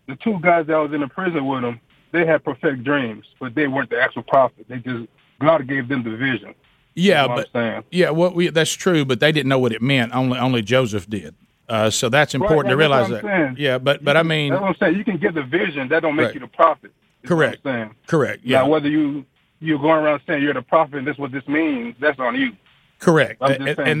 the two guys that was in the prison with him, they had prophetic dreams, but they weren't the actual prophet. They just God gave them the vision. Yeah, That's but I'm yeah, what we that's true, but they didn't know what it meant. Only only Joseph did. Uh, so that's important Right, to realize what that. Saying. Yeah, but but I mean, That's what I'm saying. You can get the vision. That don't make Right. you the prophet. is what I'm correct, correct. Yeah, Now, whether you you're going around saying you're the prophet and this is what this means, that's on you. correct. I'm just And- saying and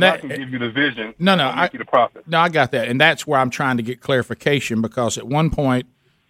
God that can give you the vision. No, no, I- you the prophet. No, I got that, and that's where I'm trying to get clarification because at one point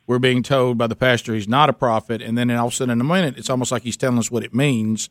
we're being told by the pastor he's not a prophet, and then all of a sudden in a minute it's almost like he's telling us what it means,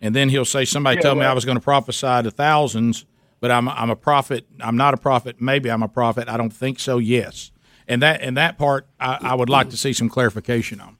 and then he'll say somebody Yeah, told me I was going to prophesy to thousands, but I'm I'm a prophet. I'm not a prophet. Maybe I'm a prophet. I don't think so. Yes, and that and that part I, I would like to see some clarification on.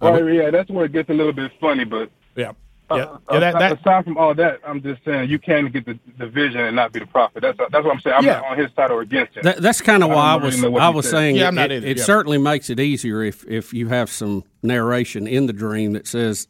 Well, yeah, that's where it gets a little bit funny, but Yeah, uh, yeah, yeah. That, that aside from all that, I'm just saying you can get the, the vision and not be the prophet. That's that's what I'm saying. I'm Yeah. not on his side or against him. That, that's kind of why I was really I was said. saying Yeah, it, I'm not it, either, it yeah. certainly makes it easier if if you have some narration in the dream that says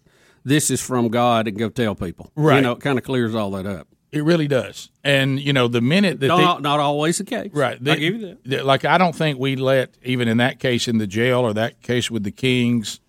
this is from God and go tell people. Right. You know, it kind of clears all that up. it really does, and you know the minute that they, Not, not always the case. Right. They, I give you that. like I don't think we let even in that case in the jail or that case with the Kings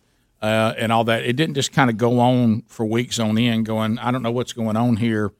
uh, and all that. It didn't just kind of go on for weeks on end. Going, I don't know what's going on here.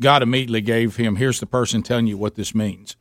God immediately gave him. Here's the person telling you what this means.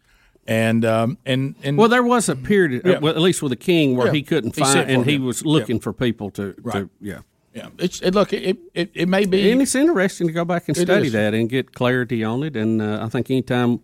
And um, and and Well, there was a period, Yeah. well, at least with the king, where Yeah. he couldn't He find, and for he was looking for people to, Right. to yeah. Yeah, it's it, look. It, it it may be. And it's interesting to go back and study is. that and get clarity on it. And uh, I think anytime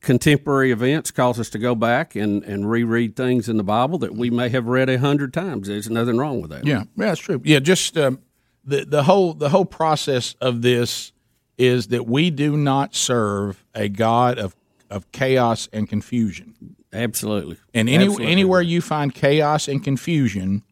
contemporary events cause us to go back and, and reread things in the Bible that we may have read a hundred times, there's nothing wrong with that. Yeah, yeah, that's true. Yeah, just um, the the whole the whole process of this is that we do not serve a God of of chaos and confusion. Absolutely. And any, Absolutely. anywhere you find chaos and confusion,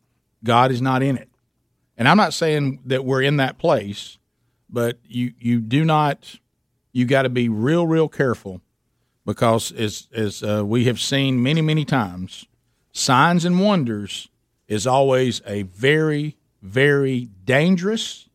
God is not in it. And I'm not saying that we're in that place, but you you do not you got to be real real careful because as as uh, we have seen many many times, signs and wonders is always a very very dangerous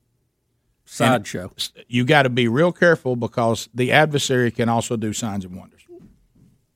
sideshow. You got to be real careful because the adversary can also do signs and wonders.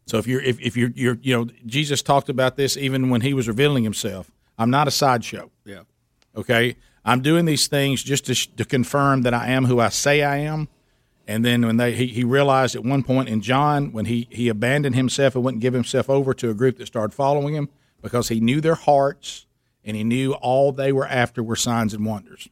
So if you're if, if you're you're you know Jesus talked about this even when he was revealing himself. I'm not a sideshow. Okay, I'm doing these things just to, sh- to confirm that I am who I say I am. And then when they he, he realized at one point in John when he he abandoned himself and wouldn't give himself over to a group that started following him because he knew their hearts and he knew all they were after were signs and wonders.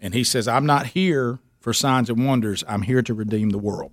And he says, "I'm not here for signs and wonders. I'm here to redeem the world."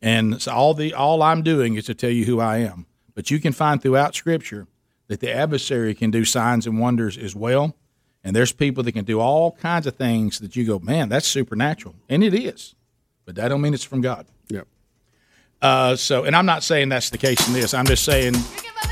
And so all the all I'm doing is to tell you who I am. But you can find throughout Scripture that the adversary can do signs and wonders as well. And there's people that can do all kinds of things that you go, man, that's supernatural, and it is. But that don't mean it's from God. Yep. Uh, so, and I'm not saying that's the case in this. I'm just saying,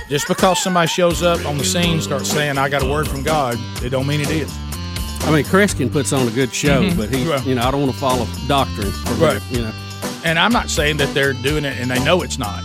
just because somebody shows up on the scene, starts saying, "I got a word from God," it don't mean it is. I mean, Kreskin puts on a good show, Mhm. but he, Right. you know, I don't want to follow doctrine. Right. You know, And I'm not saying that they're doing it and they know it's not.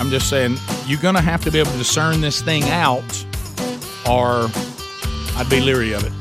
I'm just saying you're going to have to be able to discern this thing out, or I'd be leery of it.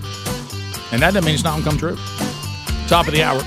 And that doesn't mean it's not going to come true. Top of the hour.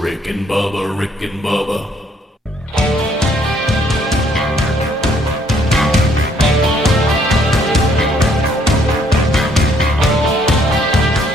Rick and Bubba, Rick and Bubba.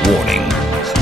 Warning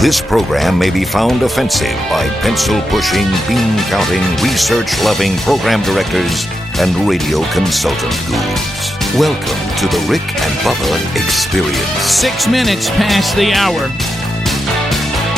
this program may be found offensive by pencil pushing, bean counting, research loving program directors and radio consultant gurus. Welcome to the Rick and Bubba Experience. Six minutes past the hour.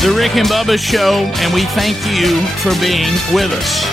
The Rick and Bubba Show, and we thank you for being with us.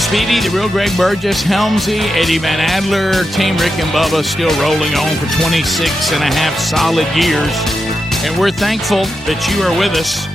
Speedy, the real Greg Burgess, Helmsy, Eddie Van Adler, Team Rick and Bubba still rolling on for 26 and a half solid years. And we're thankful that you are with us.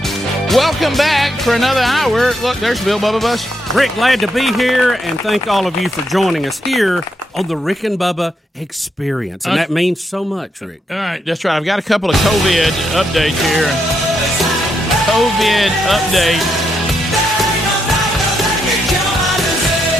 Welcome back for another hour. Look, there's Bill Bubba Bus. Rick, glad to be here, and thank all of you for joining us here on the Rick and Bubba Experience, and Okay. that means so much, Rick. All right, that's right. I've got a couple of COVID updates here. COVID update.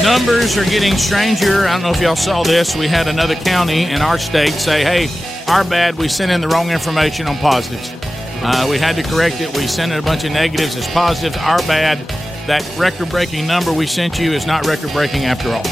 Numbers are getting stranger. I don't know if y'all saw this. We had another county in our state say, hey, our bad, we sent in the wrong information on positives. Uh, we had to correct it. We sent in a bunch of negatives as positives. Our bad. That record breaking number we sent you is not record breaking after all.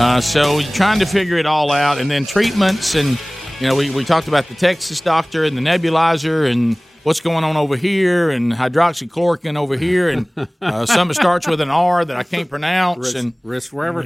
Uh, so trying to figure it all out. And then treatments and, you know, we, we talked about the Texas doctor and the nebulizer and what's going on over here, and hydroxychloroquine over here, and uh, something starts with an R that I can't pronounce, and Risk wherever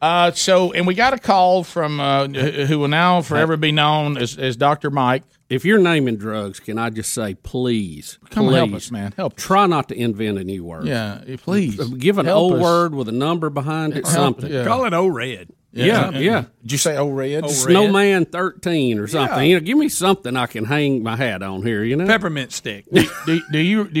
uh, so, and we got a call from uh, who will now forever be known as, as Dr. Mike. If you're naming drugs, can I just say, please, Come please, help us, man. Help. Try not to invent a new word. Yeah, please. Give an Help old us. word with a number behind it, Help, something. yeah. Call it O Red. Yeah, yeah. Did you say O Red? Snowman 13 or something. Yeah. You know, give me something I can hang my hat on here, you know? Peppermint stick. do, do, do you do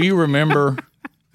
you remember?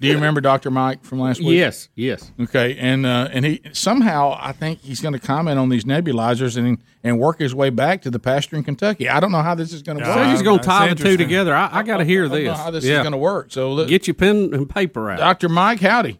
Do you remember Dr. Mike from last week? Yes, yes. Okay, and uh, and he somehow I think he's going to comment on these nebulizers and and work his way back to the pasture in Kentucky. I don't know how this is going to work. So work. he's going to tie the two together. I, I got to hear I don't know this. how this Yeah. is going to work. So, look, Get your pen and paper out. Dr. Mike, howdy.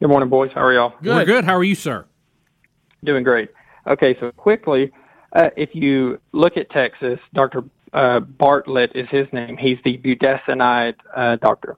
Good morning, boys. How are y'all? We're good. How are you, sir? Doing great. Okay, so quickly, uh, if you look at Texas, Dr. Uh, Bartlett is his name. He's the budesonide uh, doctor.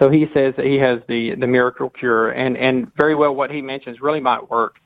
So he says that he has the, the miracle cure, and, and very well what he mentions really might work.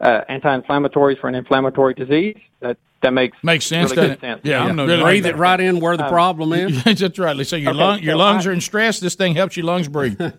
Uh, anti-inflammatories for an inflammatory disease, that, that makes, Makes sense, really doesn't good it? sense. Yeah, I'm no Breathe it right in where the Um, problem is. That's right. So your Okay, lung, your so lungs I- are in stress. This thing helps your lungs breathe.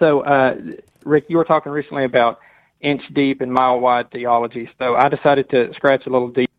So, uh, Rick, you were talking recently about inch deep and mile wide theology. So I decided to scratch a little deeper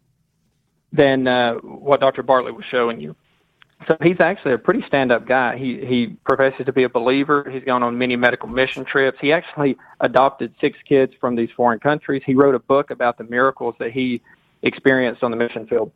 than uh, what Dr. Bartlett was showing you. So he's actually a pretty stand-up guy. He he professes to be a believer. He's gone on many medical mission trips. He actually adopted six kids from these foreign countries. He wrote a book about the miracles that he experienced on the mission field.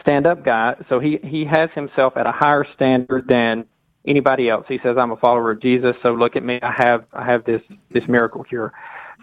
Stand-up guy. So he he has himself at a higher standard than anybody else. He says, "I'm a follower of Jesus, so look at me. I have I have this this miracle cure."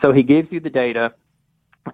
So he gives you the data,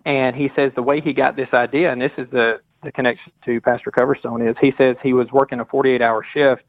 and he says the way he got this idea, and this is the the connection to Pastor Coverstone is he says he was working a 48 hour shift,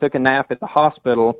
took a nap at the hospital,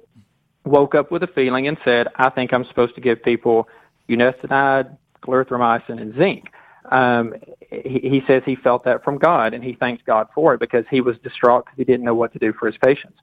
woke up with a feeling, and said, "I think I'm supposed to give people budesonide, clarithromycin, and zinc." Um, he, he says he felt that from God, and he thanks God for it because he was distraught because he didn't know what to do for his patients.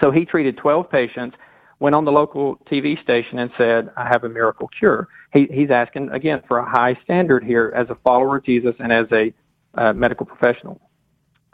So he treated 12 patients, went on the local TV station and said, I have a miracle cure. He, he's asking, again, for a high standard here as a follower of Jesus and as a uh, medical professional.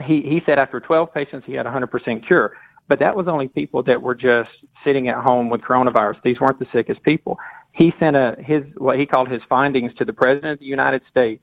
He, he said after 12 patients, he had a 100% cure. But that was only people that were just sitting at home with coronavirus. These weren't the sickest people. He sent a, his, what he called his findings to the President of the United States,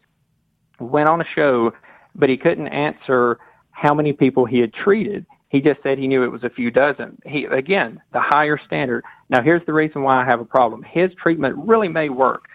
went on a show, but he couldn't answer how many people he had treated. He just said he knew it was a few dozen. He again, the higher standard. Now here's the reason why I have a problem. His treatment really may work,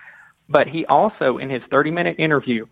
but he also in his 30-minute interview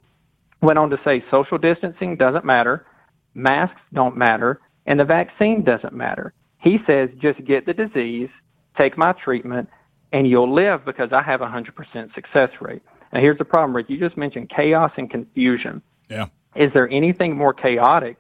went on to say social distancing doesn't matter, masks don't matter, and the vaccine doesn't matter. He says just get the disease, take my treatment, and you'll live because I have a 100% success rate. Now here's the problem, Rick. You just mentioned chaos and confusion. Yeah. Is there anything more chaotic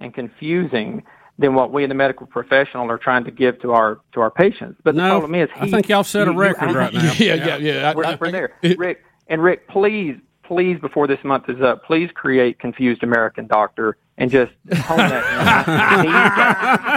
and confusing than what we in the medical professional are trying to give to our to our patients? But the problem is, I think y'all set a you- you- record I- right now. Yeah, yeah, yeah. I- we're, I- we're there, Rick. And Rick, please, please, before this month is up, please create confused American doctor and just hone that. in. I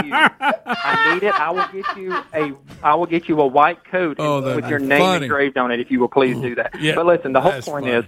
need that. I need it. I will get you a. I will get you a white coat Oh, with your name funny. engraved on it, if you will please do that. Yeah, but listen, the whole point funny. is,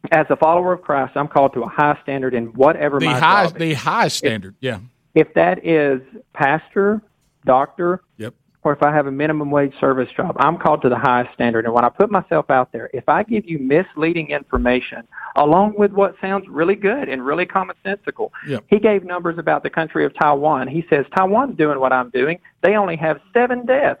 as a follower of Christ, I'm called to a high standard in whatever the my high, the high standard. yeah. If that is pastor, doctor, Yep. Or if I have a minimum wage service job, I'm called to the highest standard. And when I put myself out there, if I give you misleading information along with what sounds really good and really commonsensical, Yep. he gave numbers about the country of Taiwan. He says Taiwan's doing what I'm doing. They only have seven deaths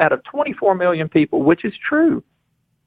out of 24 million people, which is true.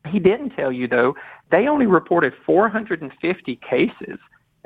He didn't tell you though, they only reported 450 cases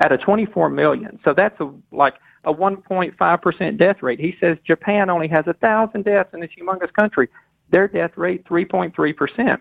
out of 24 million. So that's a, like a 1.5% death rate. He says Japan only has a thousand deaths in this humongous country. Their death rate 3.3%.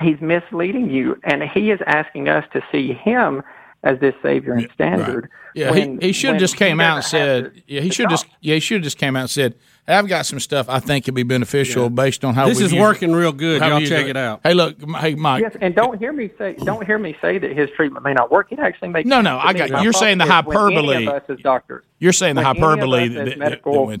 He's misleading you, and he is asking us to see him as this savior and standard. Yeah, when- he, he should have just came out and said, yeah, he should just, yeah, he should have just came out and said, I've got some stuff I think could be beneficial based on how This we is working real good. how Y'all check it out. Hey, look, hey, Mike. Yes, and don't hear me say don't hear me say that his treatment may not work. It actually makes No, no, to I got you. You're saying the problem when hyperbole. Any of us as doctors, You're saying the when any of hyperbole us that, as that- that went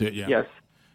to it. Yeah. Yes.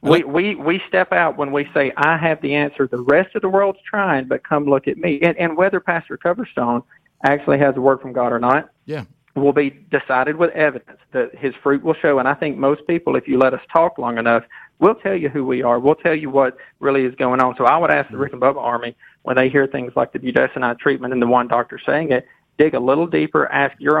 We, we we step out when we say I have the answer. The rest of the world's trying, but come look at me. And, and whether Pastor Coverstone actually has a word from God or not, Yeah. will be decided with evidence that his fruit will show. And I think most people, if you let us talk long enough, we'll tell you who we are. We'll tell you what really is going on. So I would ask the Rick and Bubba Army when they hear things like the budesonide treatment and the one doctor saying it, dig a little deeper, ask your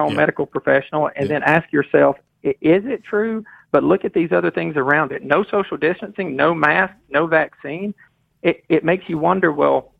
own medical professional, and then ask yourself, is it true? But look at these other things around it. No social distancing, no mask, no vaccine. It, it makes you wonder, well,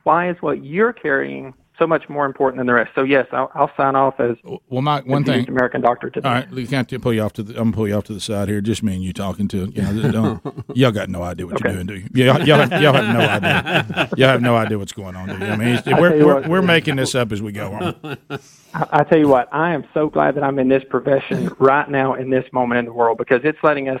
why is what you're carrying so much more important than the rest? So yes, I'll, I'll sign off as well. My one thing, American doctor today. All right, we can't pull you off to the. I'm gonna pull you off to the side here. Just me and you talking to. You know, don't, y'all got no idea what you're doing, do you? Y'all, y'all, have, y'all have no idea. Y'all have no idea what's going on, do you? I mean, we're, we're, what. we're making this up as we go on. I, tell you what, I am so glad that I'm in this profession right now in this moment in the world because it's letting us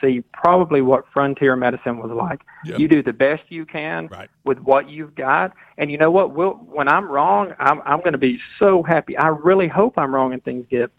see probably what frontier medicine was like. Yeah. You do the best you can with what you've got, and you know what? We'll, when I'm wrong, I'm, I'm going to be so happy. I really hope I'm wrong and things get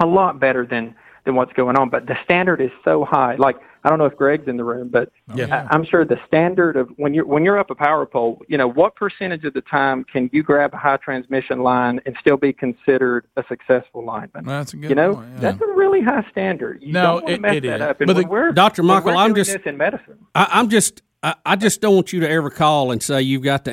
a lot better than than what's going on. But the standard is so high. Like I don't know if Greg's in the room, but Yeah. I, I'm sure the standard of when you're when you're up a power pole, you know what percentage of the time can you grab a high transmission line and still be considered a successful lineman? That's a good You know, point, yeah. that's a really high standard. You No, don't want to it- mess it that is. up. And But the- we're, Dr. Michael, I'm just- this in medicine. I, I'm just. I, I just don't want you to ever call and say you've got the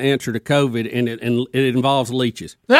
answer to COVID and it and it involves leeches. you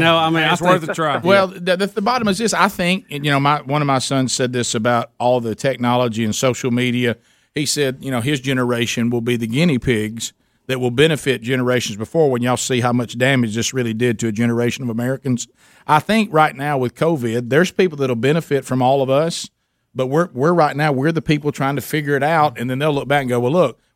know, I mean, it's I think- worth a try. Well, the, the, the bottom is this. I think you know, my one of my sons said this about all the technology and social media. He said, you know, his generation will be the guinea pigs that will benefit generations before. When y'all see how much damage this really did to a generation of Americans, I think right now with COVID, there's people that'll benefit from all of us. But we're we're right now we're the people trying to figure it out, and then they'll look back and go, well, look,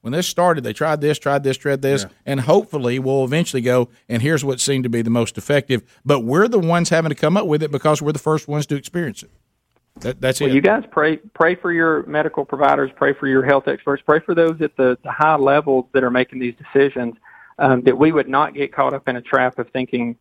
when this started, they tried this, tried this, tried this, and hopefully we'll eventually go. And here's what seemed to be the most effective. But we're the ones having to come up with it because we're the first ones to experience it. That, that's well, it. you guys pray pray for your medical providers, pray for your health experts, pray for those at the, the high levels that are making these decisions. Um, that we would not get caught up in a trap of thinking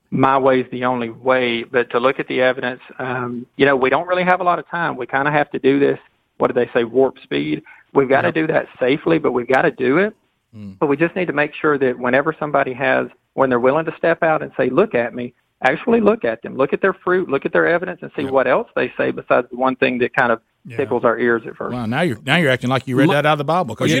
my way is the only way, but to look at the evidence. Um, you know, we don't really have a lot of time. We kind of have to do this. What do they say? Warp speed. We've got to do that safely, but we've got to do it. Mm. But we just need to make sure that whenever somebody has, when they're willing to step out and say, "Look at me," actually look at them, look at their fruit, look at their evidence, and see what else they say besides the one thing that kind of tickles our ears at first. Wow, now you're now you're acting like you read that out of the Bible. 'cause Well, you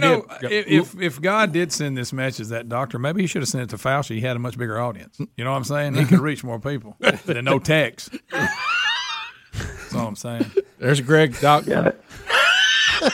know, did. if, if if God did send this message, that doctor, maybe he should have sent it to Fauci. He had a much bigger audience. You know what I'm saying? He could reach more people than no text. That's all I'm saying. There's Greg Doc.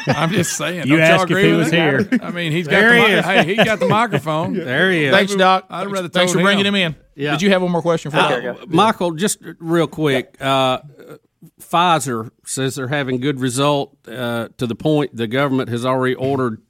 I'm just saying. You Don't y'all asked if he was here. I mean, he's There got he the, is. mi- Hey, he got the microphone. There he is. Thanks, Doc. I'd rather Thanks for told bringing him in. Yeah. Did you have one more question for Uh, us? Michael, just real quick. Uh, Pfizer says they're having good result uh, to the point the government has already ordered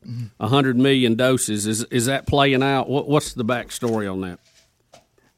hundred million doses. Is is that playing out? What, what's the backstory on that?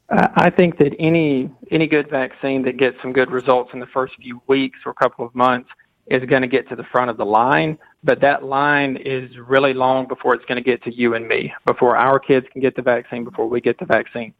I I think that any any good vaccine that gets some good results in the first few weeks or couple of months is going to get to the front of the line. But that line is really long before it's going to get to you and me, before our kids can get the vaccine, before we get the vaccine.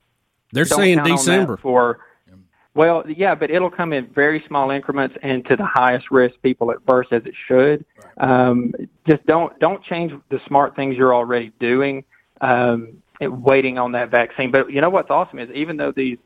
They're Don't saying count on that December. for. Well, yeah, but it'll come in very small increments and to the highest risk people at first, as it should. Um, just don't don't change the smart things you're already doing, um, waiting on that vaccine. But you know what's awesome is even though these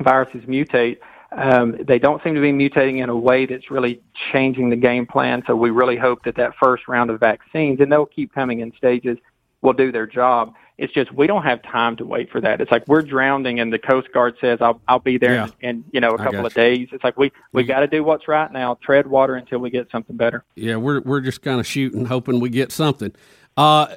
viruses mutate, um, they don't seem to be mutating in a way that's really changing the game plan. So we really hope that that first round of vaccines, and they'll keep coming in stages, will do their job. It's just we don't have time to wait for that. It's like we're drowning, and the Coast Guard says, "I'll I'll be there Yeah. in, in you know a couple of days." It's like we we We- got to do what's right now. Tread water until we get something better. Yeah, we're we're just kind of shooting, hoping we get something. Uh,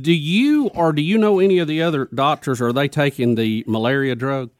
do you or do you know any of the other doctors? Are they taking the malaria drug?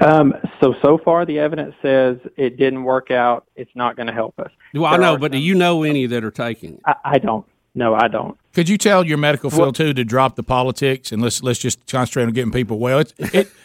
Um, so so far, the evidence says it didn't work out. It's not going to help us. Well, I know, but do you know any that are taking it? I, I don't. No, I don't. Could you tell your medical field too to drop the politics and let's let's just concentrate on getting people well? It's,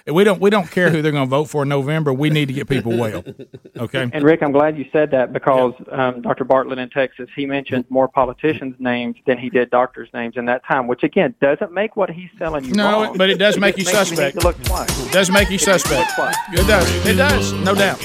it, we don't we don't care who they're going to vote for in November. We need to get people well. Okay. And Rick, I'm glad you said that because um, Dr. Bartlett in Texas, he mentioned more politicians' names than he did doctors' names in that time, which again doesn't make what he's selling you No, wrong. but it does make you It makes suspect. need to look twice. It does make you suspect. It does. It does. No doubt.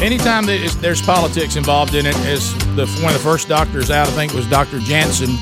Anytime that is, there's politics involved in it, as the one of the first doctors out, I think was Dr. Jensen.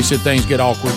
He said things get awkward.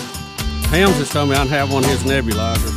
Helms just told me I'd have one of his nebulizers.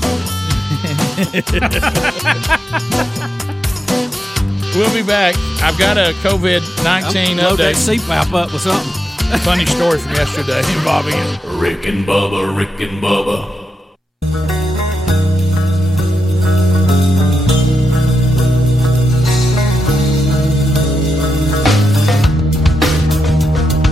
We'll be back. I've got a COVID nineteen Load that update. CPAP up with something. Funny story from yesterday involving it. Rick and Bubba, Rick and Bubba.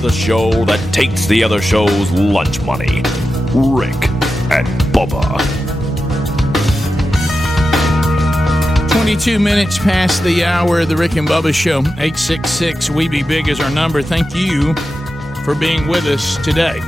The show that takes the other show's lunch money. Rick and Bubba. 22 minutes past the hour of the Rick and Bubba Show. 866 We Be Big is our number. Thank you for being with us today.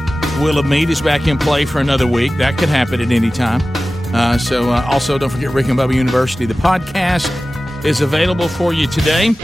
Wheel of Meat is back in play for another week. That could happen at any time. Uh, so, uh, also, don't forget Rick and Bubba University. The podcast is available for you today,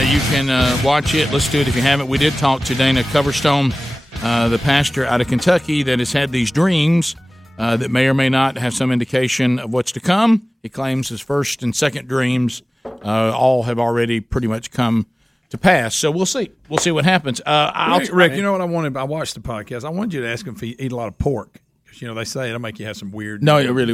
you can uh, watch it. Let's do it if you haven't. We did talk to Dana Coverstone, uh, the pastor out of Kentucky that has had these dreams uh, that may or may not have some indication of what's to come. He claims his first and second dreams uh, all have already pretty much come to pass. So we'll see. We'll see what happens. Uh, I'll, Rick, Rick, you know what I wanted? I watched the podcast. I wanted you to ask him if he eat a lot of pork. 'Cause, you know, they say it'll make you have some weird. No, it really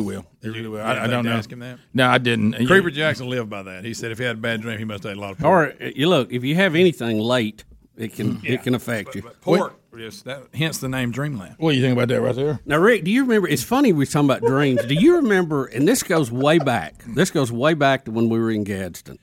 will. It really will. you I, I don't know. Ask him that. No, I didn't. Creeper Jackson lived by that. He said if he had a bad dream, he must have ate a lot of pork. Or uh, you look, if you have anything late, it can it can affect you. pork. Yes, that, hence the name Dreamland. What do you think about that right there? Now, Rick, do you remember? It's funny we are talking about dreams. Do you remember? And this goes way back. This goes way back to when we were in Gadsden.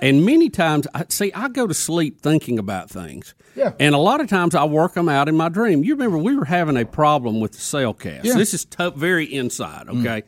And many times, I see, I go to sleep thinking about things. Yeah. And a lot of times, I work them out in my dream. You remember we were having a problem with the cell cast. Yeah. This is to- very inside, okay?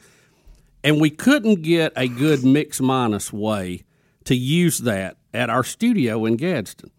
And we couldn't get a good mix minus way to use that at our studio in Gadsden.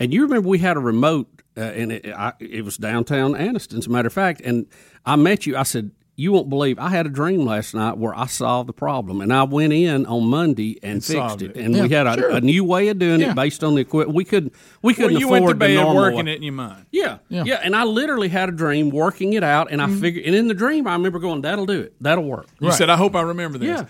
And you remember we had a remote, uh, and it, I, it was downtown Anniston, as a matter of fact. And I met you. I said, "You won't believe I had a dream last night where I solved the problem." And I went in on Monday and, fixed it. it. And Yeah, we had a, sure. a new way of doing Yeah. it based on the equipment. We could we couldn't Well, you afford went to bed working way. it in your mind. Yeah, Yeah. yeah, And I literally had a dream working it out, and I mm-hmm. figured. And in the dream, I remember going, "That'll do it. That'll work." You said, I hope I remember this.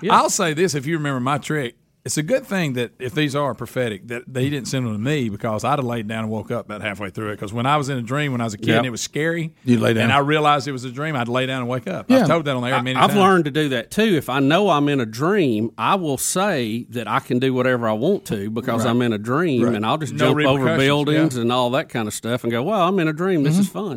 Yeah. I'll say this if you remember my trick. It's a good thing that if these are prophetic, that they didn't send them to me because I'd have laid down and woke up about halfway through it. Because when I was in a dream when I was a kid Yep. and it was scary, You'd lay down. and I realized it was a dream, I'd lay down and wake up. Yeah. I've told that on the air many times. I've times. learned to do that too. If I know I'm in a dream, I will say that I can do whatever I want to because I'm in a dream, and I'll just No jump over buildings yeah. and all that kind of stuff and go, "Well, I'm in a dream. This is mm-hmm. fun."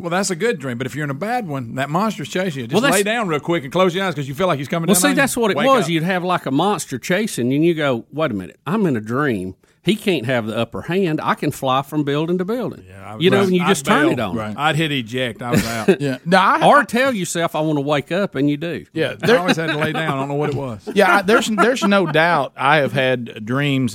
Well, that's a good dream. But if you're in a bad one, that monster's chasing you. Just Well, lay down real quick and close your eyes because you feel like he's coming Well, see, you. that's what it was. up. You'd have like a monster chasing, you, and you go, "Wait a minute, I'm in a dream. He can't have the upper hand. I can fly from building to building." I- you know, right. and you I'd just turn bail. it on. Right. I'd hit eject. I was out. Yeah. No, I, Or tell yourself, "I want to wake up," and you do. yeah. I always had to lay down. I don't know what it was. yeah, I, there's there's no doubt I have had dreams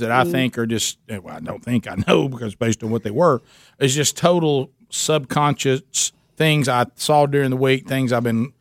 that I mm. think are just eh, well, I don't think I know because based on what they were, it's just total subconscious things I saw during the week, things I've been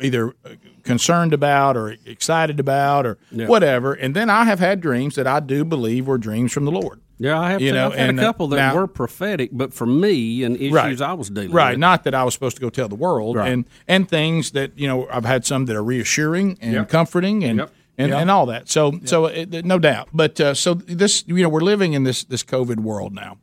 either uh, concerned about or excited about or whatever, and then I have had dreams that I do believe were dreams from the Lord. Yeah, I have. You to, know, I've had and, a uh, couple that now- were prophetic, but for me and issues Right. I was dealing with. Right, with. not that I was supposed to go tell the world, Right. and and things that you know I've had some that are reassuring and Yep. comforting and Yep. and, and all that. So so it, no doubt, but uh, so this you know we're living in this this COVID world now,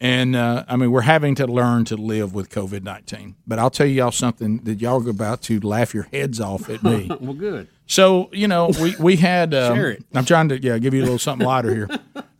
and uh, I mean we're having to learn to live with COVID nineteen. But I'll tell y'all something that y'all are about to laugh your heads off at me. Well, good. So you know we we had um, Share it. I'm trying to yeah give you a little something lighter here.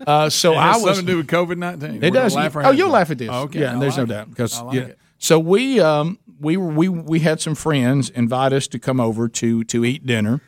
Uh, so I was something to do with COVID nineteen. it does. Oh, you'll laugh at this. Okay, yeah, there's no it. doubt because like yeah. it. So we um we were- we we had some friends invite us to come over to to eat dinner,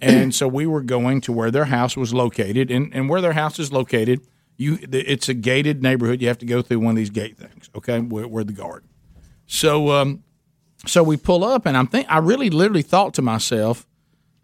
and so we were going to where their house was located, and and where their house is located, you it's a gated neighborhood. You have to go through one of these gate things. Okay, where, where the guard. So um, so we pull up, and I'm think I really literally thought to myself,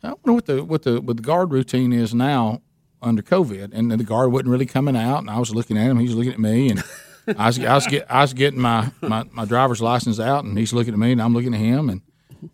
I wonder what the what the what the guard routine is now under COVID, and the guard wasn't really coming out, and I was looking at him, he was looking at me, and I was I was, get, I was getting my, my my driver's license out, and he's looking at me, and I'm looking at him, and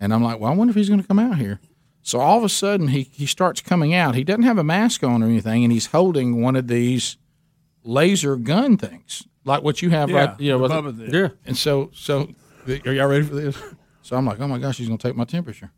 and I'm like, well, I wonder if he's going to come out here. So all of a sudden, he he starts coming out. He doesn't have a mask on or anything, and he's holding one of these laser gun things, like what you have Yeah, right, you know, the with Bubba Yeah. And so, so are y'all ready for this? So I'm like, oh my gosh, he's gonna take my temperature.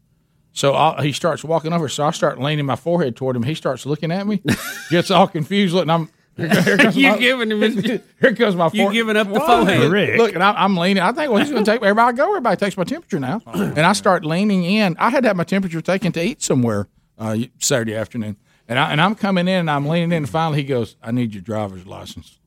So I, he starts walking over. So I start leaning my forehead toward him. He starts looking at me, gets all confused. Looking, I'm here, here comes You my, giving him his- here comes my You giving up the forehead. Look, and I, I'm leaning. I think, well, he's going to take everybody. I go, everybody takes my temperature now, and I start leaning in. I had to have my temperature taken to eat somewhere uh, Saturday afternoon, And I and I'm coming in and I'm leaning in and finally he goes, I need your driver's license.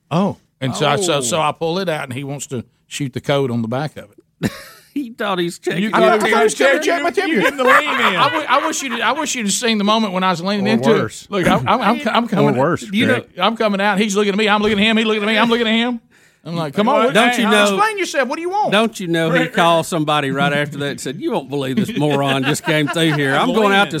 Oh. And so I so, oh. so I pull it out and he wants to shoot the code on the back of it. he thought he's checking. I, thought he was checking check my temperature. I, wi- I wish you. I wish you'd have seen the moment when I was leaning Or into worse. it. Look, I'm, I'm, I'm, I'm coming. Or worse, You know, I'm coming out. He's looking at me. I'm looking at him. He's looking at me. I'm looking at him. I'm like, come on. Don't hey, you know- Explain yourself. What do you want? Don't you know he called somebody right after that and said, "You won't believe this moron just came through here. I'm going out to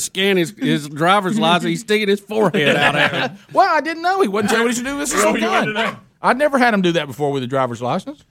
scan his, his driver's license. He's sticking his forehead out at me." Well, I didn't know he wasn't telling me what he should do with his Oh, own you wanted to gun. I'd never had him do that before with a driver's license.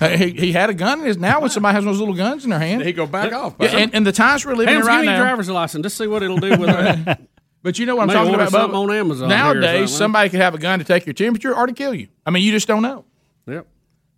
Oh, he, he had a gun. in his- Now when somebody has those little guns in their hand, He go back off. Yeah, and, and the times we're living Hey, in let's right me now. driver's license. Let's see what it'll do with that. But you know what I'm May talking about, something Bubba? on Amazon Nowadays, something. somebody could have a gun to take your temperature or to kill you. I mean, you just don't know. Yep.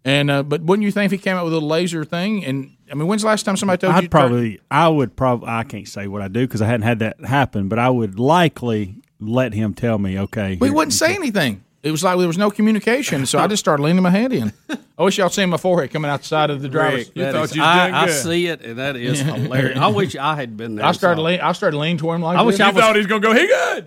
And uh, but wouldn't you think if he came out with a laser thing? And I mean, when's the last time somebody told you? I'd to try- probably, I would probably, I can't say what I do because I hadn't had that happen, but I would likely let him tell me, okay. But he wouldn't say anything. It was like there was no communication, so I just started leaning my head in. I wish y'all seen my forehead coming out the side of the driver's. Rick, that is- I, I see it, and that is hilarious. I wish I had been there. I started so- lean, I started leaning toward him like I wish this. I was, he was going to go, he good.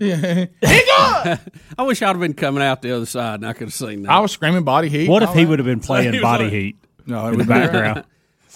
he good. I wish I'd have been coming out the other side, and I could have seen that. I was screaming body heat. What if he oh, would have been playing He body like- heat No, in the background?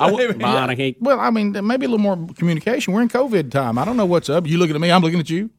I w- Body heat. Well, I mean, maybe a little more communication. We're in COVID time. I don't know what's up. You looking at me? I'm looking at you.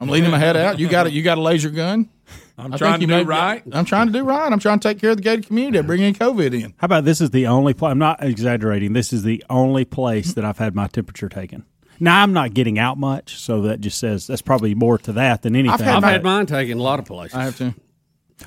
I'm leaning my head out. You got it. You got a laser gun. I'm I trying to do may- right. I'm trying to do right. I'm trying to take care of the gated community. I'm bringing COVID in. How about this is the only place, I'm not exaggerating, this is the only place that I've had my temperature taken. Now, I'm not getting out much, so that just says that's probably more to that than anything. I've but- had mine taken a lot of places. I have to.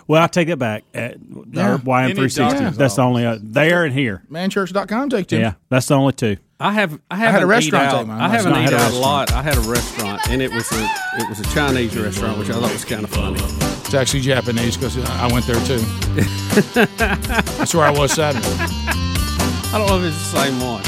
Well, I take it back. At Yeah. YM360, Any that's the only, uh, there and here. Manchurch.com take two. Yeah, that's the only two. I have. I I had haven't a restaurant out. I haven't eaten a out a lot. I had a restaurant, and it was a it was a Chinese restaurant, which I thought was kind of funny. It's actually Japanese because I went there too. That's where I was Saturday. I don't know if it's the same one.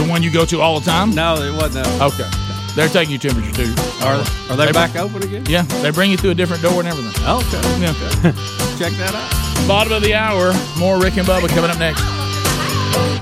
The one you go to all the time? No, it wasn't. No. Okay. They're taking your temperature too. Are, are they back open again? Yeah, they bring you through a different door and everything. Okay. Yeah. Check that out. Bottom of the hour. More Rick and Bubba coming up next.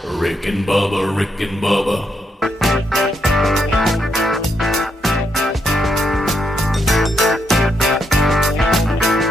Rick and Bubba, Rick and Bubba.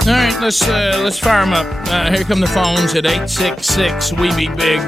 All right, let's uh, let's fire them up. Uh, here come the phones at eight six six. We be big.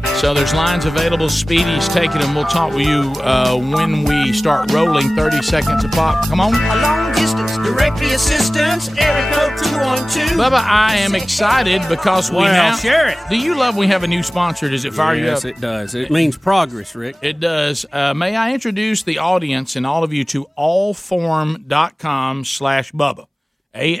So there's lines available. Speedy's taking them. We'll talk with you uh, when we start rolling. Thirty seconds a pop. Come on, A long distance directory assistance, area code 212. Bubba. I am excited because we Well, now share it. Do you love we have a new sponsor? Does it fire yes, you up? Yes, it does. It means progress, Rick. It does. Uh, may I introduce the audience and all of you to allform.com slash Bubba. A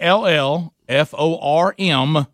L L F O R M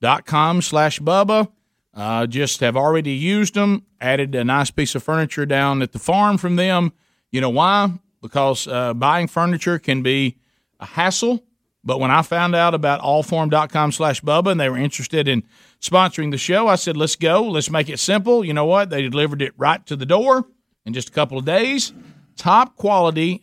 dot com slash Bubba. Uh, just have already used them, added a nice piece of furniture down at the farm from them. You know why? Because uh, buying furniture can be a hassle. But when I found out about allform.com slash Bubba and they were interested in sponsoring the show, I said, let's go. Let's make it simple. You know what? They delivered it right to the door in just a couple of days. Top quality,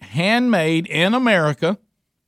handmade in America,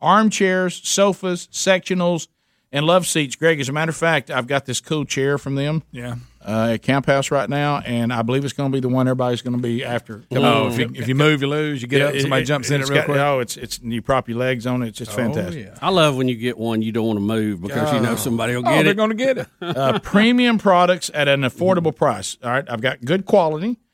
armchairs, sofas, sectionals, and love seats. Greg, as a matter of fact, I've got this cool chair from them Yeah. uh, at Camp House right now, and I believe it's going to be the one everybody's going to be after. Oh, if you, if you move, you lose. You get up, somebody jumps in it real got- quick. Oh, it's it's you prop your legs on it. It's just fantastic. yeah. I love when you get one you don't want to move because you know somebody will Oh, it. they're going to get it. uh, premium products at an affordable price. All right, I've got good quality.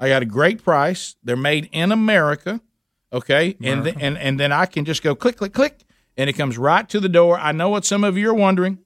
I got a great price. They're made in America. Okay, and th- and and then I can just go click, click, click, and it comes right to the door. I know what some of you are wondering.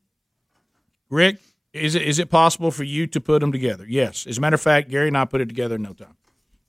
Rick, is it is it possible for you to put them together? Yes. As a matter of fact, Gary and I put it together in no time,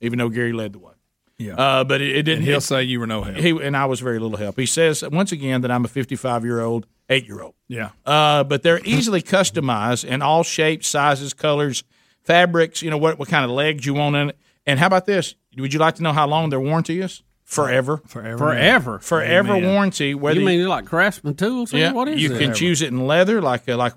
even though Gary led the way. Yeah. Uh, but it, it didn't. and he'll it- say you were no help. he and I was very little help. He says once again that I'm a 55 year old, eight year old. yeah. Uh, but they're easily customized in all shapes, sizes, colors, fabrics. You know what what kind of legs you want in it. And how about this? Would you like to know how long their warranty is? Forever, Forever. Forever. forever Amen. warranty. Whether You mean you're like Craftsman tools? yeah, what is you it? can choose it in leather, like uh, like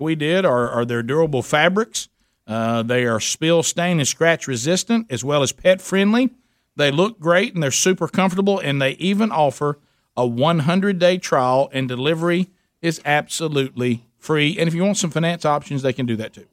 we did, or, or they're durable fabrics. Uh, they are spill, stain, and scratch resistant, as well as pet friendly. They look great and they're super comfortable, and they even offer a 100 day trial, and delivery is absolutely free. And if you want some finance options, they can do that too.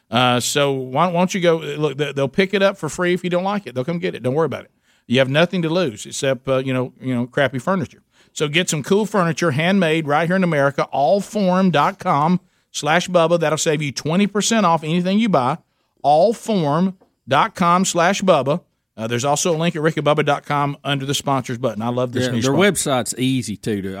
Uh, so why, why don't you go? Look, they'll pick it up for free if you don't like it. They'll come get it. Don't worry about it. You have nothing to lose except uh, you know you know crappy furniture. So get some cool furniture, handmade right here in America, allform.com slash Bubba. That'll save you 20% off anything you buy. Allform.com slash Bubba. Uh, there's also a link at rickandbubba.com under the sponsors button. I love this Yeah, new their website's easy too. To,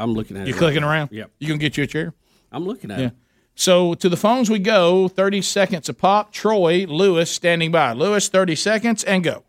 I'm looking at You it. You're clicking right around? Yep. You gonna get you a chair? I'm looking at Yeah. it. So to the phones we go. Thirty seconds a pop. Troy Lewis standing by. Lewis, thirty seconds and go.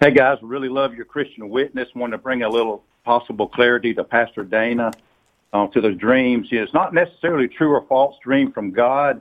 Hey guys, really love your Christian witness. Want to bring a little possible clarity to Pastor Dana uh, to the dreams. You know, it's not necessarily true or false dream from God.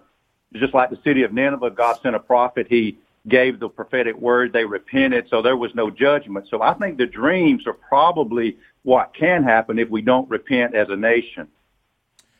It's just like the city of Nineveh, God sent a prophet. He gave the prophetic word. They repented, so there was no judgment. So I think the dreams are probably what can happen if we don't repent as a nation.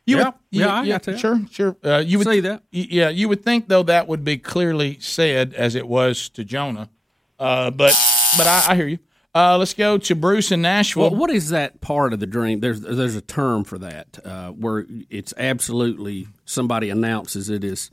You Yeah, would, you- yeah, I got that. Sure, sure. Uh, you would See that. y- Yeah, you would think though that would be clearly said as it was to Jonah. Uh, but but I, I hear you. Uh, let's go to Bruce in Nashville. Well, what is that part of the dream? There's there's a term for that uh, where it's absolutely somebody announces it is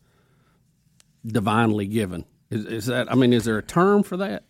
divinely given. Is, is that? I mean, is there a term for that?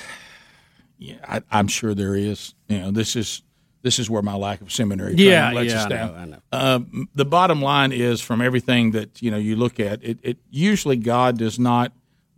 Yeah, I, I'm sure there is. You know, this is this is where my lack of seminary Yeah, lets yeah, us I know, I know. Uh, the bottom line is, from everything that you know, you look at it, it. Usually, God does not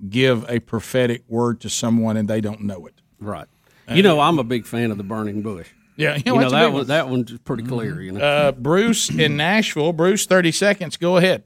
give a prophetic word to someone and they don't know it. Right. You know, I'm a big fan of the burning bush. Yeah, you you know, know that's a that big one. one. That one's pretty clear. You know. Uh, Bruce in Nashville. Bruce, thirty seconds. Go ahead.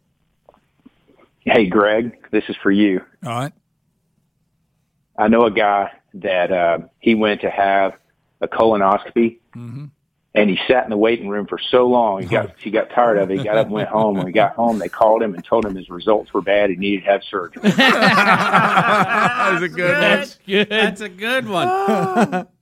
Hey, Greg, this is for you. All right. I know a guy that uh, he went to have a colonoscopy, Mm-hmm. And he sat in the waiting room for so long. He got he got tired of it. He got up and went home. When he got home, they called him and told him his results were bad. He needed to have surgery. That's a good one. That's good. That's a good one.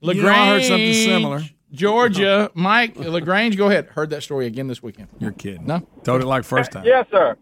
Lagrange, You know, I heard something similar. Georgia, Mike Lagrange. Go ahead. Heard that story again this weekend. You're kidding. No, Told it like first time. Yes, sir.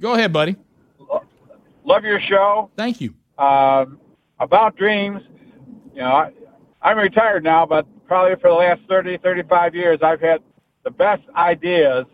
Go ahead, buddy. Love your show. Thank you. Um, about dreams, you know, I, I'm retired now, but probably for the last 30, 35 years, I've had the best ideas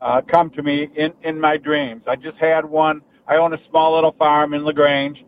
uh, come to me in, in my dreams. I just had one. I own a small little farm in Lagrange,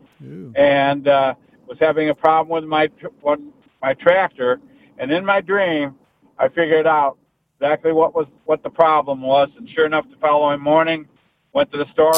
and uh, was having a problem with my one, my tractor. And in my dream, I figured out exactly what was what the problem was. And sure enough, the following morning, went to the store.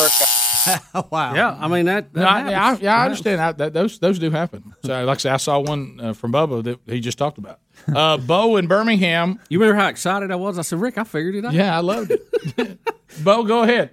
wow. Yeah, I mean that. that No, I, yeah, I, yeah, I understand. I, that, those those do happen. So, like I said, I saw one uh, from Bubba that he just talked about. Uh, Bo in Birmingham. You remember how excited I was? I said, Rick, I figured it out. Yeah, I loved it. Bo, go ahead.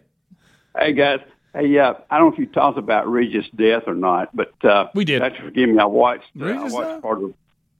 Hey guys, hey yeah, I don't know if you talked about Regis' death or not, but uh, we did. That's forgive me. I watched. Uh, I Regis watched died? part of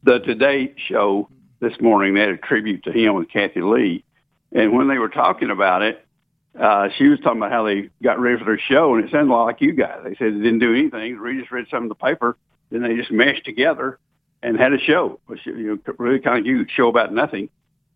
the Today Show this morning. They had a tribute to him with Kathie Lee, and when they were talking about it, uh, she was talking about how they got ready for their show, and it sounded like you guys. They said they didn't do anything. Regis read some of the paper, then they just meshed together and had a show, which you know, really kind of you show about nothing.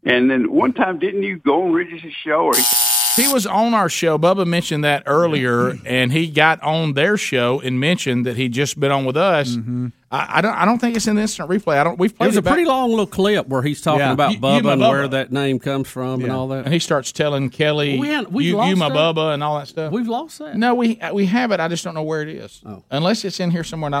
And then one time, didn't you go on Regis' show or? He, He was on our show. Bubba mentioned that earlier, and he got on their show and mentioned that he'd just been on with us. Mm-hmm. I, I don't. I don't think it's in the instant replay. I don't. We've played. It played was a it back- pretty long little clip where he's talking Yeah. about You- you Bubba my and Bubba. where that name comes from and all that. And he starts telling Kelly, We hadn't- we've you, you my that? Bubba, and all that stuff. We've lost that. No, we we have it. I just don't know where it is. Oh. Unless it's in here somewhere, and I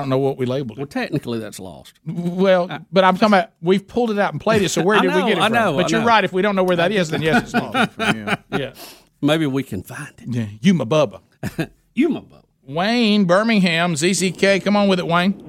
don't know what we labeled it. Well, technically, that's lost. Well, but I'm talking about we've pulled it out and played it. So where did know, we get it I from? know, but I you're know. right. If we don't know where that is, then yes, it's lost. yeah. Maybe we can find it. Yeah, you my Bubba. you my Bubba. Wayne, Birmingham, ZZK. Come on with it, Wayne.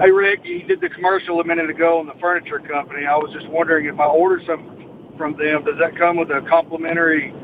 Hey, Rick, you did the commercial a minute ago on the furniture company. I was just wondering if I order some from them, does that come with a complimentary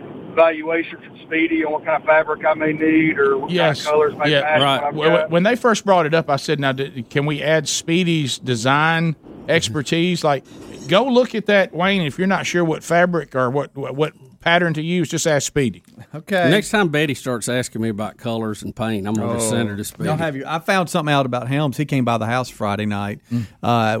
evaluation from Speedy on what kind of fabric I may need or what Yes. kind of colors may yeah, match right. When- they first brought it up, I said, "Now, can we add Speedy's design mm-hmm. expertise? Like, go look at that, Wayne. If you're not sure what fabric or what, what pattern to use, just ask Speedy." Okay. Next time Betty starts asking me about colors and paint, I'm going to Oh. send her to Speedy. Y'all have your, I found something out about Helms. He came by the house Friday night Mm. uh,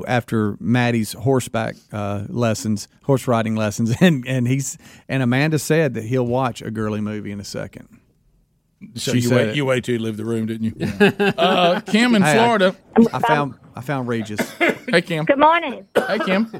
after Maddie's horseback uh, lessons, horse riding lessons, and and he's and Amanda said that he'll watch a girly movie in a second. So She you said wait, it. you wait till you leave the room, didn't you? uh, Kim in Hey, I- Florida. I, found I found Regis. hey Kim. Good morning. Hey Kim.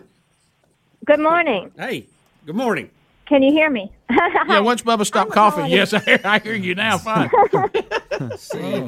Good morning. Hey, good morning. Can you hear me? yeah, once Bubba stopped coughing, yes, I hear, I hear you now. Fine.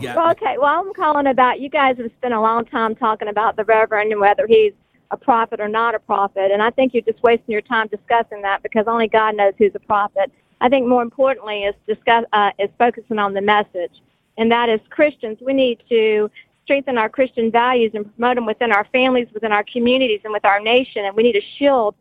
Well, okay. Well, I'm calling about you guys have spent a long time talking about the Reverend and whether he's a prophet or not a prophet. And I think you're just wasting your time discussing that because only God knows who's a prophet. I think more importantly is discuss uh, is focusing on the message, and that is Christians. We need to strengthen our Christian values and promote them within our families, within our communities, and with our nation. And we need to shield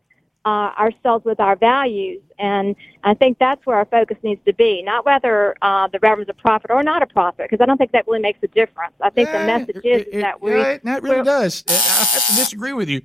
uh, ourselves with our values. And I think that's where our focus needs to be, not whether uh, the reverend's a prophet or not a prophet, because I don't think that really makes a difference. I think the message is, is that we. Yeah, it, it really does. I have to disagree with you.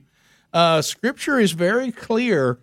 Uh, scripture is very clear.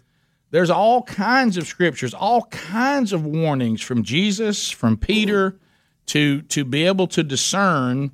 There's all kinds of scriptures, all kinds of warnings from Jesus, from Peter, to to be able to discern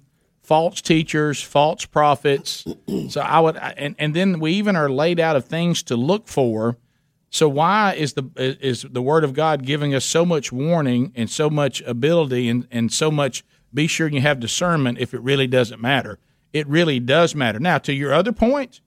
false teachers, false prophets. So I would, and, and then we even are laid out of things to look for. So why is the is the Word of God giving us so much warning and so much ability and, and so much? Be sure you have discernment if it really doesn't matter. It really does matter. Now, to your other point,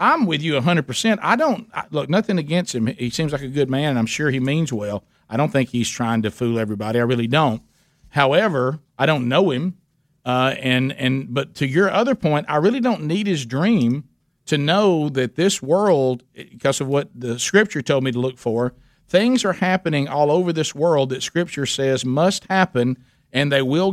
I'm with you 100. percent I don't I, look nothing against him. He seems like a good man, and I'm sure he means well. I don't think he's trying to fool everybody. I really don't. However, I don't know him. Uh, and and but to your other point, I really don't need his dream to know that this world, because of what the Scripture told me to look for, things are happening all over this world that Scripture says must happen, and they will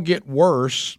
get worse.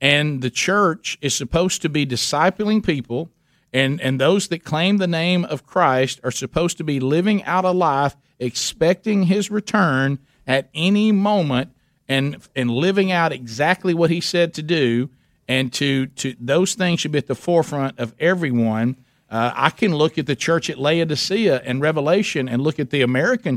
And the church is supposed to be discipling people, and and those that claim the name of Christ are supposed to be living out a life expecting His return at any moment and and living out exactly what he said to do and to to those things should be at the forefront of everyone. Uh, i can look at the church at laodicea and revelation and look at the american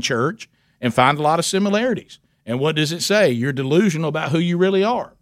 church and find a lot of similarities. And what does it say? You're delusional about who you really are.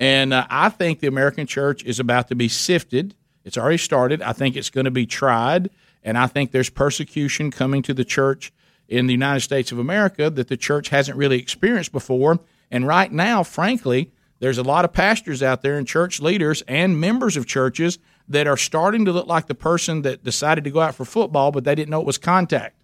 And uh, i think the american church is about to be sifted. It's already started. I think it's going to be tried. And i think there's persecution coming to the church in the united states of america that the church hasn't really experienced before and right now, frankly, there's a lot of pastors out there and church leaders and members of churches that are starting to look like the person that decided to go out for football, but they didn't know it was contact.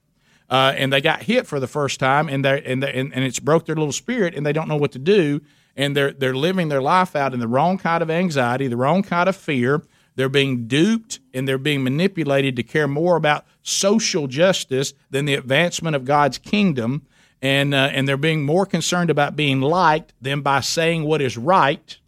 Uh, and they got hit for the first time, and they and, and and it's broke their little spirit, and they don't know what to do, and they're they're living their life out in the wrong kind of anxiety, the wrong kind of fear. They're being duped, and they're being manipulated to care more about social justice than the advancement of God's kingdom and uh, and they're being more concerned about being liked than by saying what is right.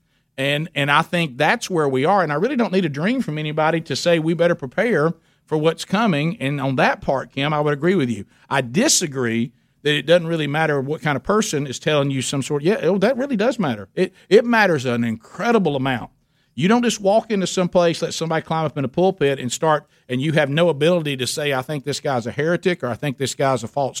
And and I think that's where we are. And I really don't need a dream from anybody to say we better prepare for what's coming. And on that part, Kim, I would agree with you. I disagree that it doesn't really matter what kind of person is telling you some sort. Yeah, oh, that really does matter. It it matters an incredible amount. You don't just walk into some place, let somebody climb up in a pulpit and start, and you have no ability to say, I think this guy's a heretic or I think this guy's a false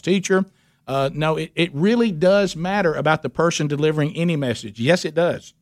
teacher uh, no, it, it really does matter about the person delivering any message. Yes, it does.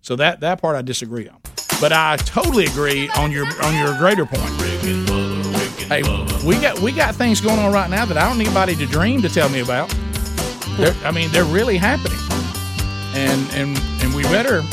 So that that part I disagree on, but I totally agree on your on your greater point. Hey, we got we got things going on right now that I don't need anybody to dream to tell me about. They're, I mean, they're really happening, and and and we better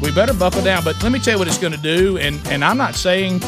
we better buckle down. But let me tell you what it's going to do, and and I'm not saying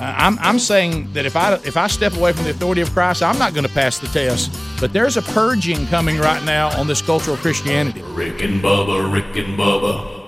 uh, I'm, I'm saying that if I if I step away from the authority of Christ, I'm not going to pass the test. But there's a purging coming right now on this cultural Christianity. Rick and Bubba, Rick and Bubba.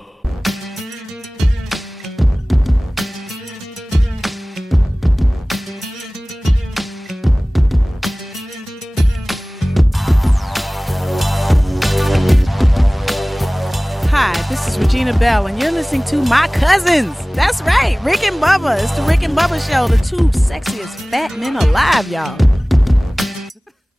Regina Belle, and you're listening to My Cousins. That's right, Rick and Bubba. It's the Rick and Bubba Show, the two sexiest fat men alive, y'all.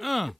Uh,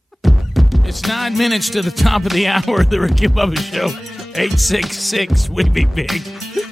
it's nine minutes to the top of the hour of the Rick and Bubba Show. 866 We Be Big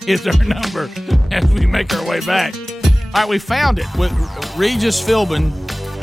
is our number as we make our way back. All right, we found it. With Regis Philbin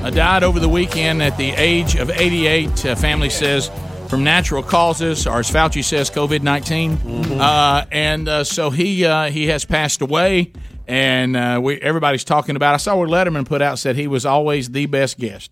uh, died over the weekend at the age of 88. Uh, family says from natural causes, or as Fauci says, COVID 19. Uh, and uh, so he uh, he has passed away. And uh, we everybody's talking about. I saw where Letterman put out said he was always the best guest.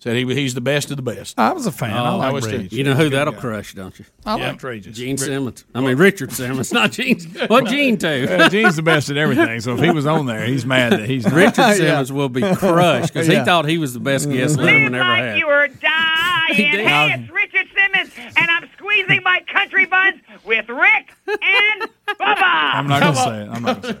Said he he's the best of the best. I was a fan. I Oh, like was too. Regis. You know who that'll guy. crush, don't you? I Yeah. like Regis. Gene Rick- Simmons. I mean Richard Simmons, not Gene. What Gene too? Yeah, Gene's the best at everything. So if he was on there, he's mad that he's not. Richard Simmons will be crushed because Yeah. he thought he was the best guest Letterman ever had. You were dying. He did. Hey, it's Richard Simmons, and I'm squeezing my country buns with Rick and I'm not going to say it. I'm not going to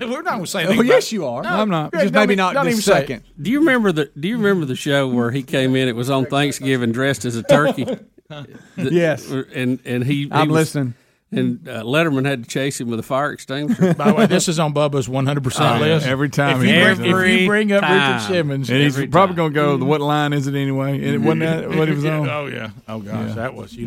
say We're not going to say it. Oh, yes, you are. No, I'm not. Greg, Just don't maybe not don't this even second. Do you remember the Do you remember the show where he came in? It was on Thanksgiving, dressed as a turkey. The- Yes. and and he. he I'm was- listening. And uh, Letterman had to chase him with a fire extinguisher. By the way, this is on Bubba's 100 percent Oh, yeah. list. Every time if he you, brings bring, it up. if you bring up Every Richard. Simmons, And he's probably going to go. What line is it anyway? And it wasn't that what he was on. Oh yeah. Oh gosh, that was. You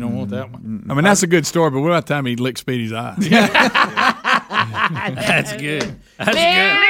don't want that one. I mean, that's a good story, but what about the time he licked Speedy's eye? That's good. That's good.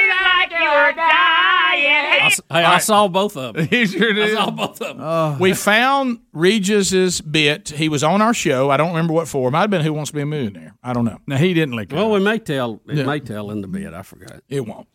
I, s- hey, I saw both of them. he sure I saw both of them. Oh. Uh. We found Regis's bit. He was on our show. I don't remember what for. Might have been Who Wants to Be a Millionaire. I don't know. Now he didn't lick. It. Well, we may tell. It Yeah. may tell in the bit. I forgot. It won't.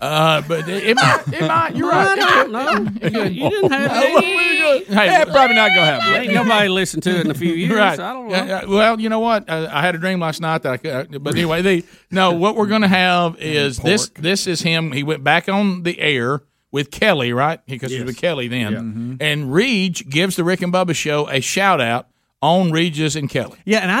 Uh, but it, it might. It might. You're right. I don't know. You didn't have Hey, Yeah, probably not going to happen. Ain't nobody listened to it in a few years. Right. I don't know. Yeah, yeah. well, you know what? I, I had a dream last night that I could. But anyway, they no. What we're going to have is this. This is him. He went back on the air with Kelly, right? Because he was with Kelly then. And Reed gives the Rick and Bubba show a shout out on Regis and Kelly. Yeah, and I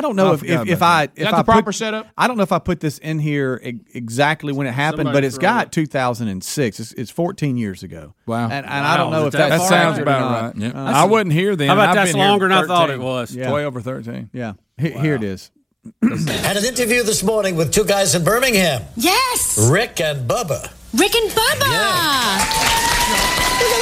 don't know I if, if, if about I Is if that I the proper put, setup? I don't know if I put this in here e- exactly when it happened, Somebody but it's got it. 2006. It's, it's 14 years ago. Wow. and, and I don't know if that That sounds about not. right. Yep. Uh, I wasn't here then. How about I've that's been here longer than I thought it was? Yeah. Twelve or thirteen. Yeah, He- here it is. Had an interview this morning with two guys in Birmingham, Yes, Rick and Bubba. Rick and Bubba. Look at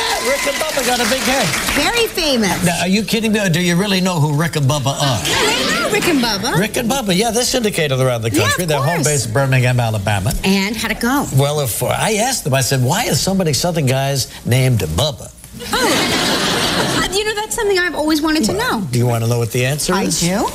that. Rick and Bubba got a big head. Very famous. Now, are you kidding me? Or do you really know who Rick and Bubba are? I know Rick and Bubba. Rick and Bubba, yeah, they're syndicated around the Yeah, country. of They're home base in Birmingham, Alabama. And how'd it go? Well, if I asked them, I said, why is so many Southern guys named Bubba? Oh. Uh, you know, that's something I've always wanted to know. Do you want to know what the answer I is? I do.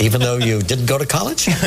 Even though you didn't go to college?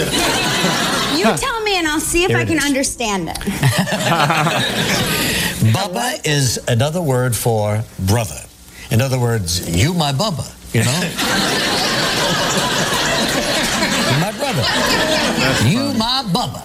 You tell me, and I'll see if Here I can is. understand it. Bubba is another word for brother. In other words, you my Bubba, you know? My brother. You my Bubba.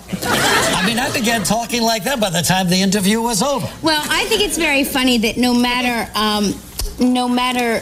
I mean, I began talking like that by the time the interview was over. Well, I think it's very funny that no matter, um, no matter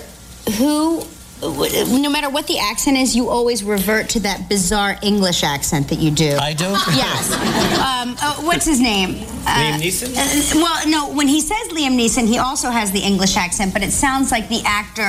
who, no matter what the accent is, you always revert to that bizarre English accent that you do. I do? Yes. Um, uh, what's his name? Liam Neeson? Uh, well, no. When he says Liam Neeson, he also has the English accent, but it sounds like the actor.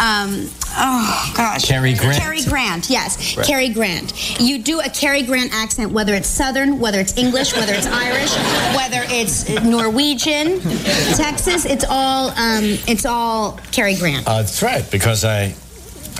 Um, oh gosh. Cary Grant. Cary Grant. Yes, Right. Cary Grant. You do a Cary Grant accent, whether it's Southern, whether it's English, whether it's Irish, whether it's Norwegian, Texas. It's all. Um, it's all Cary Grant. Uh, that's right, because I,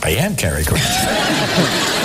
I am Cary Grant.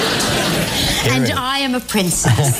And. I am a princess.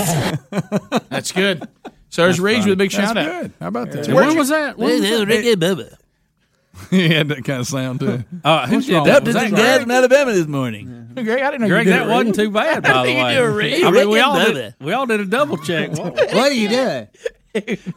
That's good. So there's Reed with a big That's shout out. How about that? When was that? When was that? he had that kind of sound too. Uh, who did wrong that? with Was that? that Greg? Greg? in Alabama this morning. Greg, I didn't know Greg, you did that it, wasn't Reed. too bad, by I the think you way. do it, Reed. I mean, we all and did. We all did a double check. What, What are you doing?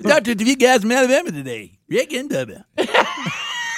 Talk to you guys from Alabama today. Rick and Bubba.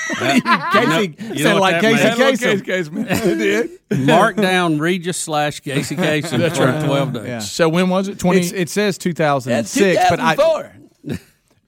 Casey you know sounded what like that Casey means? Kasem. Case man, it did. Mark down Regis slash Casey Kasem That's for right. 12 days. Yeah. So when was it? Twenty. It's, it says 2006, That's but I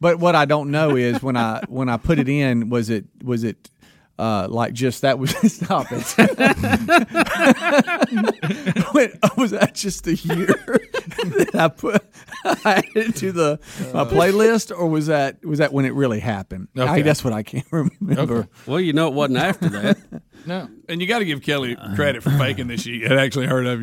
but what I don't know is when I when I put it in, was it was it uh, like just that was stop it? Wait, was that just the year that I put I added to the my playlist, or was that was that when it really happened? I, Okay. that's what I can't remember. Okay. Well, you know it wasn't after that. No. And you got to give Kelly credit for faking that she had actually heard of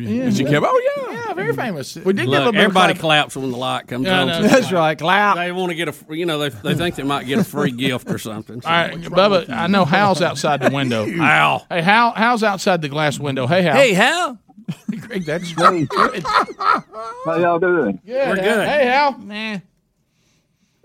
you. And she kept, oh yeah. Yeah, very famous. We did get a little Look, bit of everybody clap. claps when the light comes Yeah, on. no, That's right, clap. They want to get a, you know, they, they think they might get a free gift or something. So All right, Bubba. I know Hal's outside the window. Hal. Hey, Hal. Hal's outside the glass window. Hey, Hal. Hey, Hal. Greg, that's great. How y'all doing? Yeah, We're good. Hey, Hal. Nah.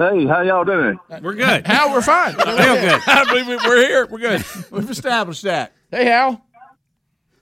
Hey, how y'all doing? We're good. Hal, we're fine. Real good. I believe it. We're here. We're good. We've established that. Hey, Hal.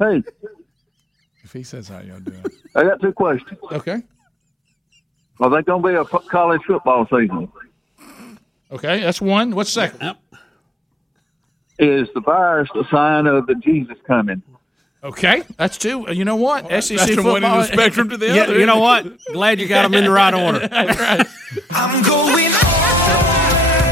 Hey, If he says how y'all doing, I got two questions. Okay. Are they going to be a f- college football season? Okay, that's one. What's second? Is the virus a sign of the Jesus coming? Okay, that's two. Uh, You know what? SEC that's from one end football. of the spectrum to the Yeah, other. you know what? Glad you got them in the right order. That's right. I'm going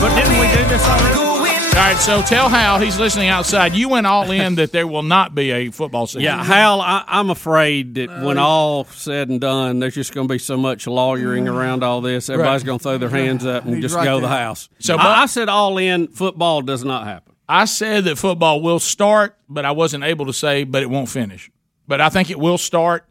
But didn't we do this already? All right, right, so tell Hal he's listening outside. You went all in that there will not be a football season. Yeah, Hal, I, I'm afraid that when all said and done, there's just going to be so much lawyering around all this. Everybody's Right. going to throw their hands up and He's just right go to the house. So, So but- I, I said all in. Football does not happen. I said that football will start, but I wasn't able to say, but it won't finish. But I think it will start.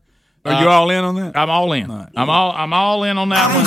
Uh, Are you all in on that? I'm all in. I'm all. I'm all in on that one.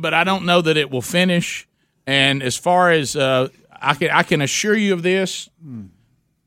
But I don't know that it will finish. And as far as uh, I can, I can assure you of this: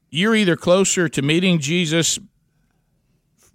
you're either closer to meeting Jesus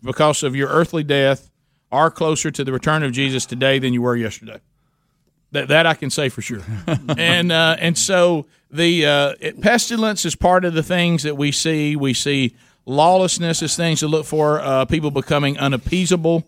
because of your earthly death, or closer to the return of Jesus today than you were yesterday. That that I can say for sure. and uh, and so the uh, it, pestilence is part of the things that we see. We see lawlessness as things to look for. Uh, people becoming unappeasable.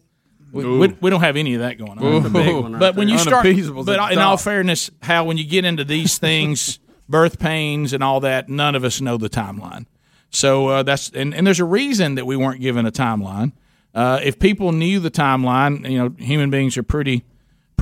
We, we, we don't have any of that going on. That's a big one right but when there. you start, but in all fairness, how when you get into these things, birth pains and all that, none of us know the timeline. So uh, that's and, and there's a reason that we weren't given a timeline. Uh, if people knew the timeline, you know, human beings are pretty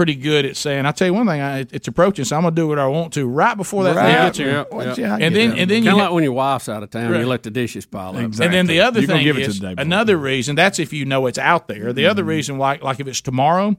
pretty good at saying, "I'll tell you one thing, I, it's approaching, so I'm gonna do what I want to right before that thing gets here." Yeah, yeah. Yeah, I and get then and then you Kinda ha- like when your wife's out of town, Right. you let the dishes pile up. and then the other You're thing give it to is the day before. another reason. That's if you know it's out there. The other reason, like like if it's tomorrow,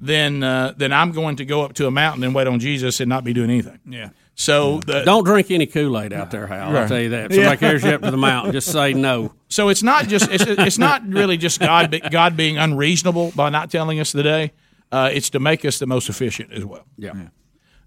then uh, then I'm going to go up to a mountain and wait on Jesus and not be doing anything. Yeah. So the, Don't drink any Kool Aid out there, Hal. I'll tell you that. If somebody Yeah. carries you up to the mountain, just say no. So it's not just it's, it's not really just God God being unreasonable by not telling us the day. Uh, it's to make us the most efficient as well. Yeah.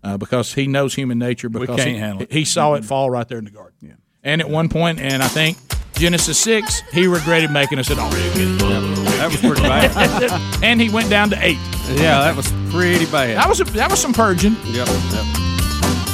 Uh, because He knows human nature. Because can't he, handle it. He saw it fall right there in the garden. Yeah. And at one point, and I think Genesis six, He regretted making us at all. That was pretty bad. and he went down to eight. Yeah, that was pretty bad. That was a, that was some purging. Yep. yep.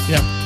Yeah.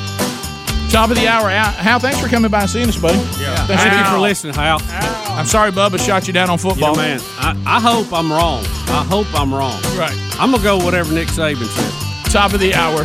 Top of the hour. Hal, thanks for coming by and seeing us, buddy. Yeah. Thanks Thank you for listening, Hal. I'm sorry, Bubba shot you down on You know, football. man, I, I hope I'm wrong. I hope I'm wrong. Right. I'm gonna go whatever Nick Saban said. Top of the hour.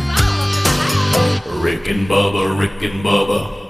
Rick and Bubba, Rick and Bubba.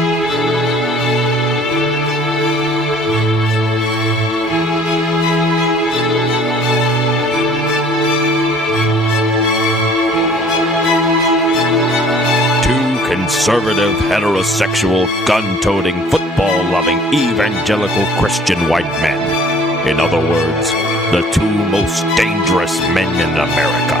Conservative, heterosexual, gun toting, football loving, evangelical Christian white men. In other words, the two most dangerous men in America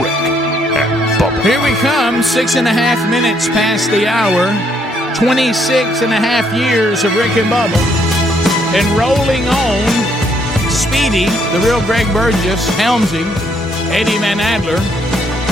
Rick and Bubba. Here we come, six and a half minutes past the hour. 26 and a half years of Rick and Bubba. And rolling on, Speedy, the real Greg Burgess, Helmsy, Eddie Van Adler,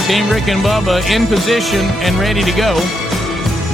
Team Rick and Bubba in position and ready to go.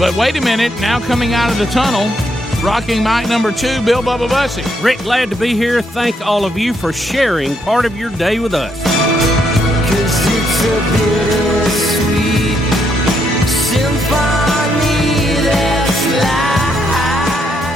But wait a minute, now coming out of the tunnel, rocking mic number two, Bill Bubba Bussey. Rick, glad to be here. Thank all of you for sharing part of your day with us.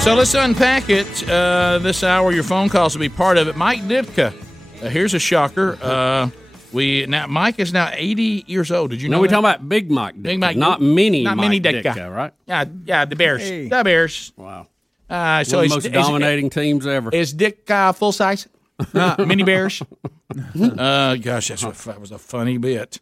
So let's unpack it. Uh, this hour, your phone calls will be part of it. Mike Ditka. Uh, here's a shocker. Uh, we now Mike is now 80 years old. Did you No, know? we're that? talking about Big Mike, Ditka, Big Mike, not mini, not Mike mini Ditka, Ditka, right? Yeah, yeah, the Bears, Hey. the Bears. Wow. Uh, so One of the most is- dominating teams ever. Is Dick uh, full size? mini Bears. uh, gosh, that's what, that was a funny bit.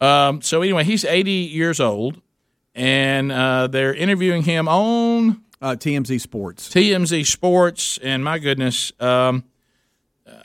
Um, so anyway, he's 80 years old, and uh, they're interviewing him on uh, TMZ Sports. TMZ Sports, and my goodness, um, uh,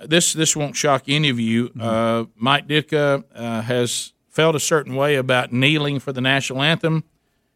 this this won't shock any of you. Uh, Mike Ditka uh, has felt a certain way about kneeling for the national anthem,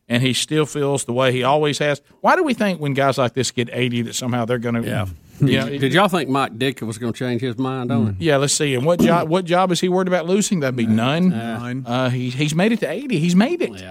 and he still feels the way he always has. Why do we think when guys like this get eighty that somehow they're going to? Yeah. You know, Did y'all think Mike Ditka was going to change his mind on it? yeah, let's see. And what job? What job is he worried about losing? That'd be none. Uh, he, he's made it to eighty. He's made it.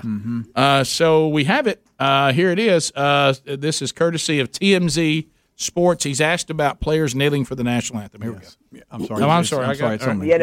Uh, so we have it. Uh, here it is. Uh, this is courtesy of TMZ Sports. He's asked about players kneeling for the national anthem. Here we go. I'm sorry. No, I'm sorry. I'm I sorry, got, it's on right.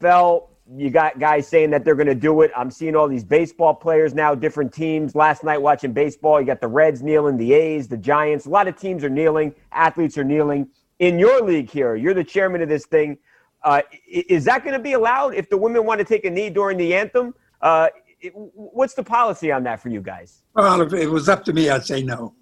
The NFL, you got guys saying that they're going to do it. I'm seeing all these baseball players now, different teams. Last night watching baseball, you got the Reds kneeling, the A's, the Giants. A lot of teams are kneeling. Athletes are kneeling. In your league here, you're the chairman of this thing. Uh, is that going to be allowed if the women want to take a knee during the anthem? Uh, it- what's the policy on that for you guys? Well, if it was up to me, I'd say no.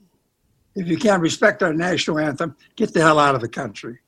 If you can't respect our national anthem, get the hell out of the country.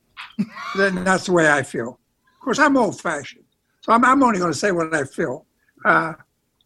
then that's the way I feel. Of course, I'm old fashioned, so I'm, I'm only going to say what I feel. Uh,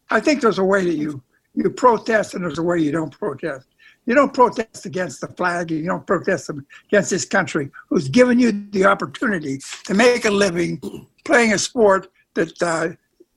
I think there's a way that you you protest, and there's a way you don't protest. You don't protest against the flag, and you don't protest against this country, who's given you the opportunity to make a living playing a sport that uh,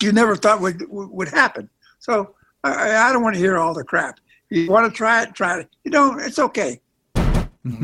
you never thought would would happen. So I, I don't want to hear all the crap. You want to try it, try it. You don't. It's okay.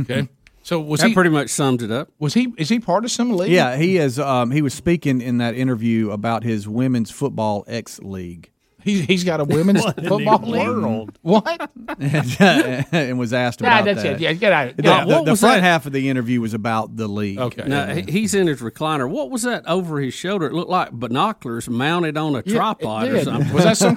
Okay. So was that he pretty much sums it up? Was he is he part of some league? Yeah, he is. Um, he was speaking in that interview about his women's football X league. He's, he's got a women's What in the football league. world? What? and, uh, and was asked Yeah, about that's that. it. Yeah, get out. The, Get out. the- the front that? half of the interview was about the league. Okay. Now he- he's in his recliner. What was that over his shoulder? It looked like binoculars mounted on a Yeah, tripod or something. Was that some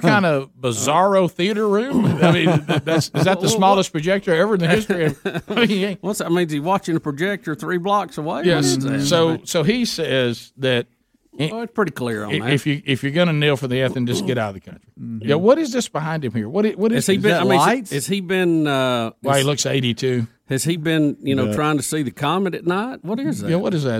kind of bizarro theater room? I mean, that's is that the smallest projector ever in the history of? I mean, What's that? Means he's watching a projector three blocks away. yes. What is that? So so he says that. Well, it's pretty clear on i- that. If you if you're going to kneel for the anthem, just get out of the country. Yeah. What is this behind him here? What what is Has he is been? that I mean, lights? has he been? Uh, Why he looks 82. Has he been? You know, Yeah. trying to see the comet at night. What is that? Yeah. What is that?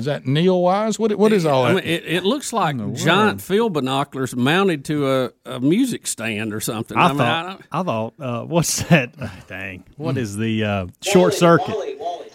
Is that NEOWISE? What what is all I that? mean, it, it looks like giant field binoculars mounted to a, a music stand or something. I, mean, thought. I, thought. Uh, what's that? Dang. What is the uh, short circuit?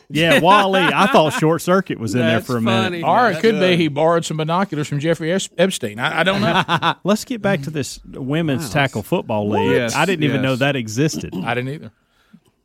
Yeah, WALL-E. I thought short circuit was in there for a minute. Or it could be he borrowed some binoculars from Jeffrey Es- Epstein. I, I don't know. Let's get back to this women's tackle football league. Yes, I didn't even yes. know that existed. I didn't either.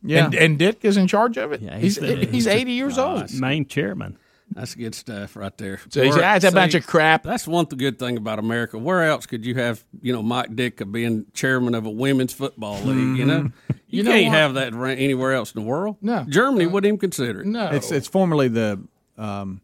Yeah. And, and Dick is in charge of it. he's the- he's, the- 80 years uh, old. Main chairman. That's good stuff right there. So he's- Where- that's a bunch of crap. That's one th- good thing about America. Where else could you have, you know, Mike Ditka being chairman of a women's football league? You know, you, Mm-hmm. You know can't what? have that ra- anywhere else in the world. No, Germany wouldn't even consider it. No, It's it's formerly the um,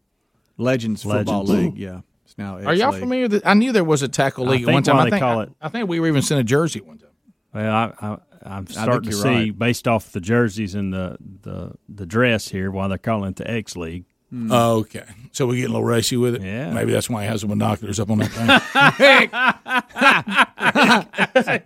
Legends, Football League. Yeah, it's now. Are y'all X-League. familiar? That, I knew there was a tackle league at one time. I think call I, it- I think we were even sent a jersey one time. Well, I, I, I'm starting to see right. based off the jerseys and the, the the dress here why they're calling it the X League. Oh, okay. So we're getting a little racy with it. Yeah. Maybe that's why he has the binoculars up on that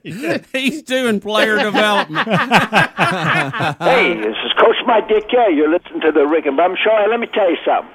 thing. He's doing player development. hey, this is Coach Mike Ditka. You're listening to the Rick and Bum Show. And let me tell you something.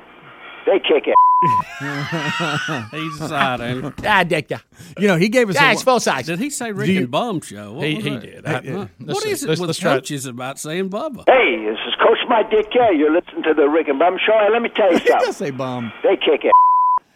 They kick it. He's aside, ain't he? Ah, Dick. You know, he gave us. Yeah, a, it's full size. Did he say Rick Do you- and Bum show? What He- he did. I- Huh? let's- what is it let's- with let's it. coaches about saying Bubba? Hey, this is Coach Mike Ditka. You're listening to the Rick and Bum Show. And let me tell you He does something. say bum. They kick it.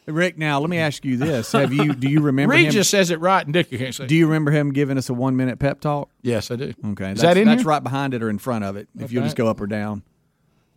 Rick, now let me ask you this: Have you do you remember Reed him? just says it right, and Dick you can't say. do you remember him giving us a one minute pep talk? Yes, I do. Okay, Is that's, that in that's here? right behind it or in front of it. If you'll just go up or down.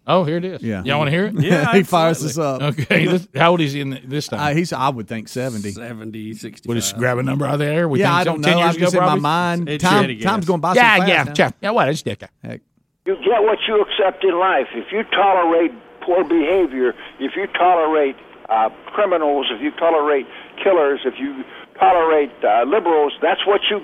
Oh, here it is. Yeah. Y'all want to hear it? Yeah, he fires us up. Okay. this- how old is he in the, this time? Uh, he's I would think seventy. 70, 65. We'll just grab a number out of there. We yeah, think I some- don't 10 know. years I'm ago, just in my probably? mind. It's Time, shitty, time's going by Yeah, so fast. yeah, now. yeah. Yeah, what? It's Dick. Heck. You get what you accept in life. If you tolerate poor behavior, if you tolerate uh, criminals, if you tolerate killers, if you tolerate uh, liberals, that's what you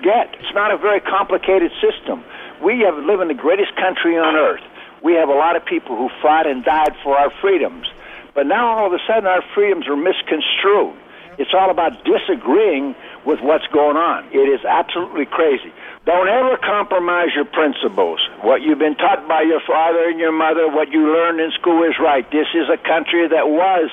get. It's not a very complicated system. We have live in the greatest country on earth. We have a lot of people who fought and died for our freedoms. But now all of a sudden our freedoms are misconstrued. It's all about disagreeing with what's going on. It is absolutely crazy. Don't ever compromise your principles. What you've been taught by your father and your mother, what you learned in school is right. This is a country that was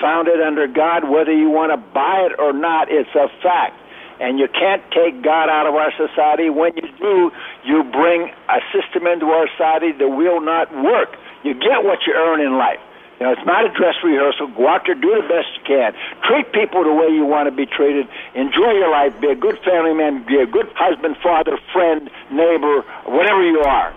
founded under God, whether you want to buy it or not, it's a fact. And you can't take God out of our society. When you do, you bring a system into our society that will not work. You get what you earn in life. You know, it's not a dress rehearsal. Go out there, do the best you can. Treat people the way you want to be treated. Enjoy your life. Be a good family man. Be a good husband, father, friend, neighbor, whatever you are.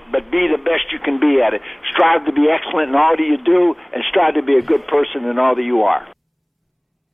But be the best you can be at it. Strive to be excellent in all that you do, and strive to be a good person in all that you are.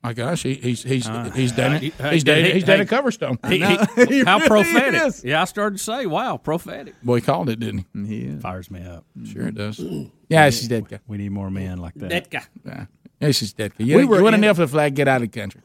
My gosh, he, he's he's uh, he's done it. Hey, He's done hey, it. He's done hey, a cover stone. He- he- how prophetic. Yeah, I started to say, wow, prophetic. Boy, he called it, didn't he? He is. Fires me up. Sure it does. Mm. Yeah, she's dead guy. We need more men like that. That guy. Yeah. Yeah, she's dead guy. You, We you were want to in- kneel for the flag? Get out of the country.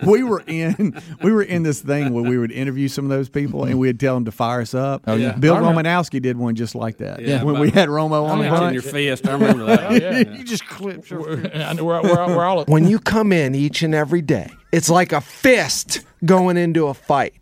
we were in we were in this thing where we would interview some of those people and we'd tell them to fire us up. Oh, yeah. Bill Romanowski did one just like that. Yeah, when we had Romo on the Punch in your fist. I remember that. Oh, yeah. you just clipped your We're, we're, we're, we're all when you come in each and every day, it's like a fist going into a fight.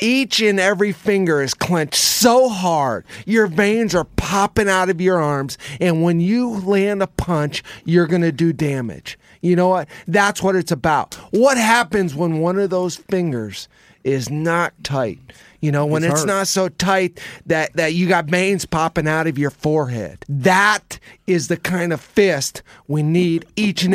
Each and every finger is clenched so hard, your veins are popping out of your arms, and when you land a punch, you're going to do damage. You know what? That's what it's about. What happens when one of those fingers is not tight? You know, when It's it's not so tight that, that you got veins popping out of your forehead. That is the kind of fist we need each and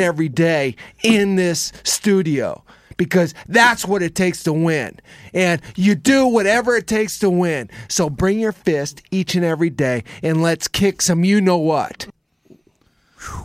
every day in this studio because that's what it takes to win. And you do whatever it takes to win. So bring your fist each and every day and let's kick some you know what.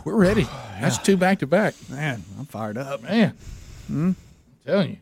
We're ready. That's two back to back. Man, I'm fired up. Man, Hmm? I'm telling you.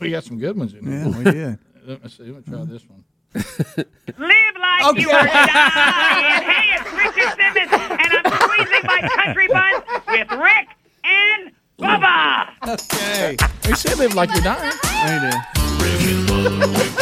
We got some good ones in there. Yeah, we did. Let me see. Let me try this one. Live like you were dying. Hey, it's Richard Simmons, and I'm squeezing my country buns with Rick and Bubba. Okay. He said live like you're dying.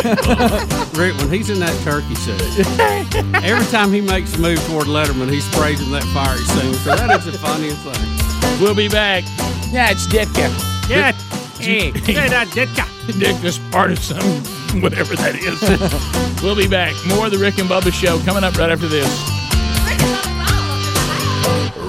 Rick, when he's in that turkey suit, every time he makes a move toward Letterman, he sprays him that fire soon. So that is the funniest thing. We'll be back. Yeah, it's Ditka. Yeah. Hey, say that, Ditka. Dick just farted some, whatever that is. we'll be back. More of the Rick and Bubba show coming up right after this.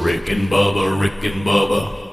Rick and Bubba, Rick and Bubba.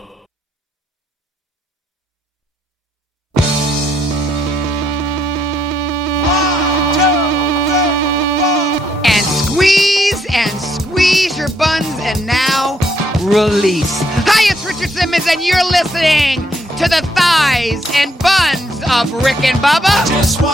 Squeeze your buns and now release. Hi, it's Richard Simmons, and you're listening to the thighs and buns of Rick and Bubba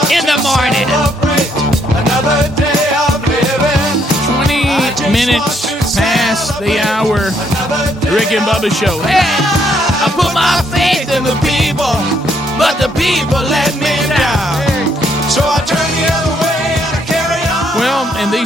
in the morning. Another day of living. 20 minutes past the hour. Rick and Bubba show. Hey, I put my faith in the people, but the people let me down. So I turn the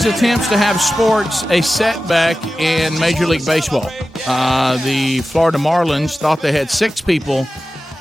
Well, attempts to have sports a setback in Major League Baseball, uh, the Florida Marlins thought they had six people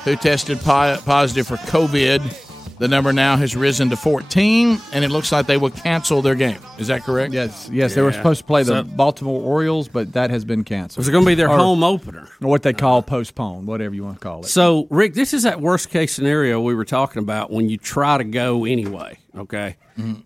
who tested pi- positive for COVID. The number now has risen to 14, and it looks like they will cancel their game. Is that correct? Yes, yes. They were supposed to play the So- Baltimore Orioles, but that has been canceled. Was it gonna be their Or- home opener? Or what they call postpone, whatever you want to call it. So, Rick, this is that worst case scenario we were talking about when you try to go anyway, okay?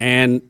And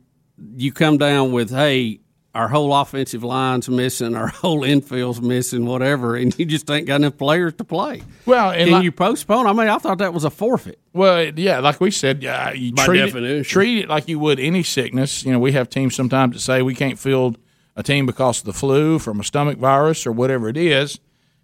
you come down with, hey, our whole offensive line's missing, our whole infield's missing, whatever, and you just ain't got enough players to play. Well, and like- you postpone? I mean, I thought that was a forfeit. Well, yeah, like we said, uh, you By treat definition. it, treat it like you would any sickness. You know, we have teams sometimes that say we can't field a team because of the flu, from a stomach virus, or whatever it is,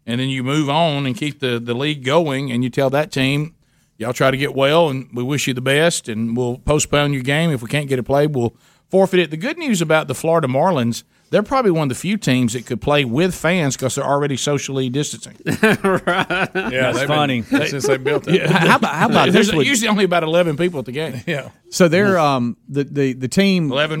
and then you move on and keep the, the league going, and you tell that team, y'all try to get well, and we wish you the best, and we'll postpone your game if we can't get it played. We'll forfeit it. The good news about the Florida Marlins. They're probably one of the few teams that could play with fans because they're already socially distancing. right. Yeah, That's funny. been- Since they built it. Yeah. How about- how about There's this would- usually only about eleven people at the game. Yeah. So they're um the the, the team 11,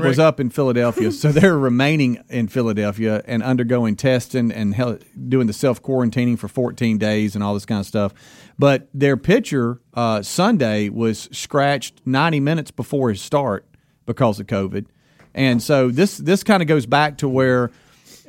was up in Philadelphia. so they're remaining in Philadelphia and undergoing testing and hel- doing the self quarantining for 14 days and all this kind of stuff. But their pitcher uh, Sunday was scratched 90 minutes before his start because of COVID. And so this this kind of goes back to where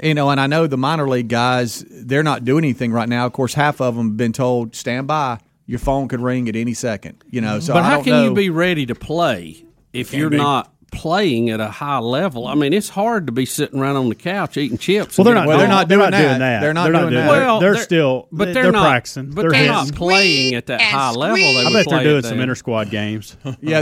you know, and I know the minor league guys, they're not doing anything right now. Of course, half of them have been told, stand by. Your phone could ring at any second. You know, mm-hmm. so but I how don't can know. you be ready to play if Can't you're be. not playing at a high level? I mean, it's hard to be sitting around on the couch eating chips. Well, they're not. getting- they're not. They're not doing that. They're not doing that. Well, they're, still. but they're, they're, not practicing. But they're they're, not playing at that high level. They I bet they're doing some inter squad games. Yeah,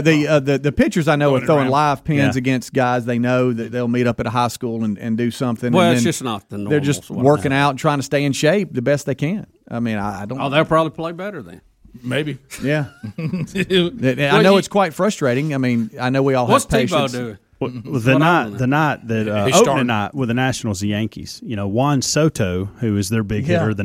the, uh, the the pitchers I know are throwing around. live pins Yeah. against guys they know that they'll meet up at a high school and, and do something. Well, and it's just not the They're just working out and trying to stay in shape the best they can. I mean, I, I don't. Oh, they'll probably play better then. Maybe. Yeah. I know it's quite frustrating. I mean, I know we all What's have Tebow patience. doing? Well, the night, the night that uh, He's opening starting. night with the Nationals, the Yankees. You know, Juan Soto, who is their big Yeah. hitter, the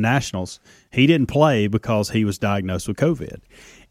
Nationals, he didn't play because he was diagnosed with COVID.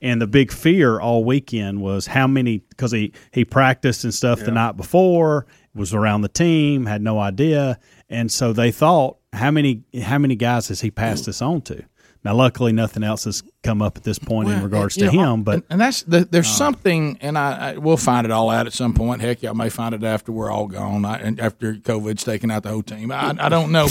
And the big fear all weekend was how many because he he practiced and stuff the night before, was around the team, had no idea, and so they thought how many how many guys has he passed this on to? Now, luckily, nothing else has come up at this point in regards to know, him. But and, and that's the, there's uh. something, and I, I we'll find it all out at some point. Heck, y'all may find it after we're all gone, I, and after COVID's taken out the whole team. I, I don't know,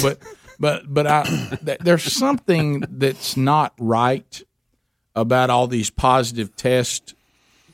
but but but I th- there's something that's not right about all these positive tests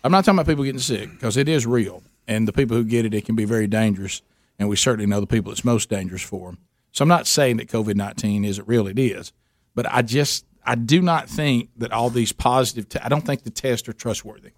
I'm not talking about people getting sick because it is real, and the people who get it, it can be very dangerous, and we certainly know the people it's most dangerous for. So I'm not saying that COVID nineteen isn't real; it is, but I just I do not think that all these positive. Te- I don't think the tests are trustworthy.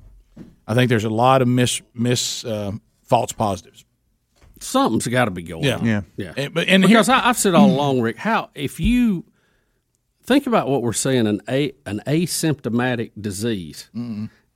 I think there's a lot of mis mis uh, false positives. Something's got to be going Yeah. on. Yeah. yeah. And- but- and because here- I, I've said all along, Rick, how if you think about what we're saying, an a an asymptomatic disease.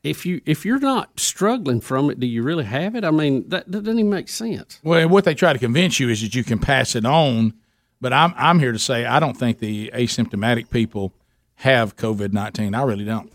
If you if you're not struggling from it, do you really have it? I mean, that, that doesn't even make sense. Well, what they try to convince you is that you can pass it on, but I'm I'm here to say I don't think the asymptomatic people have COVID nineteen. I really don't.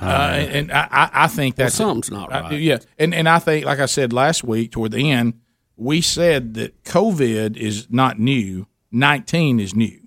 Uh, and and I, I- I think Well, something's not I- right. yeah, and and I think, like I said last week, toward the end, we said that COVID is not new. Nineteen is new.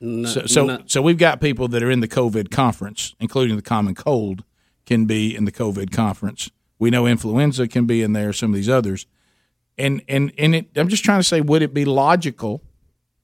No- so so, no- so we've got people that are in the COVID conference, including the common cold, can be in the COVID conference. We know influenza can be in there. Some of these others, and and and it, I'm just trying to say, would it be logical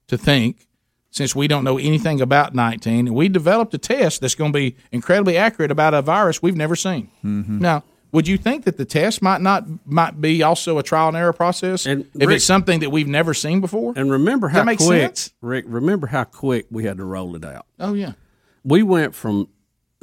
to think, since we don't know anything about 19, and we developed a test that's going to be incredibly accurate about a virus we've never seen? Mm-hmm. Now, would you think that the test might not might be also a trial and error process and if Rick- it's something that we've never seen before? And remember how quick, sense? Rick. Remember how quick we had to roll it out. Oh yeah. We went from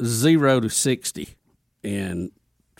zero to sixty in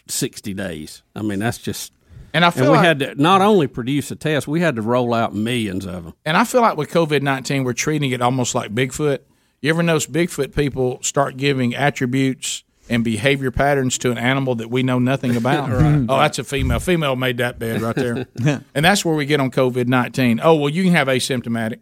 sixty days. I mean, that's just. And I feel we like- had to not only produce a test, we had to roll out millions of them. And I feel like with COVID 19, we're treating it almost like Bigfoot. You ever notice Bigfoot people start giving attributes and behavior patterns to an animal that we know nothing about? Right. Oh, that's a female. Female made that bed right there. and that's where we get on COVID 19. Oh, well, you can have asymptomatic.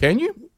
Can you?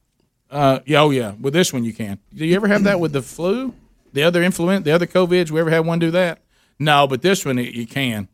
Uh, yeah, oh, yeah. With this one, you can. Do you ever have that with the flu? The other influenza, the other COVIDs, we ever had one do that? No, but this one, you can.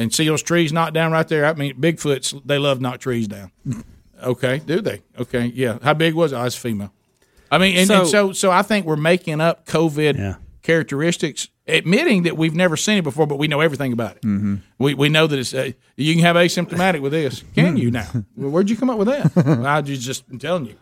And see those trees knocked down right there? I mean, Bigfoots, they love knock trees down. Okay, do they? Okay, yeah. How big was it? I was female. I mean, and so, and so, so I think we're making up COVID characteristics, admitting that we've never seen it before, but we know everything about it. Mm-hmm. We, we know that it's uh, you can have asymptomatic with this. Can you now? Well, where'd you come up with that? I just just I'm telling you.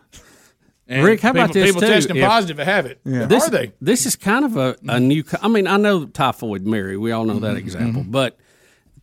And Rick, how people, about this people too? testing If- positive to have it? This, Are they? This is kind of a, a new. I mean, I know typhoid Mary. We all know that example, but th-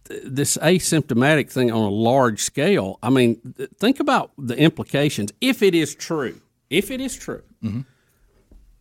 this asymptomatic thing on a large scale. I mean, th- think about the implications. If it is true, if it is true, mm-hmm.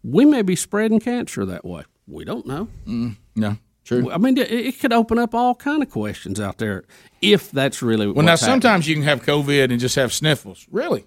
we may be spreading cancer that way. We don't know. Mm-hmm. No, true. I mean, it, it could open up all kind of questions out there if that's really. Well, now happening. sometimes you can have COVID and just have sniffles. Really?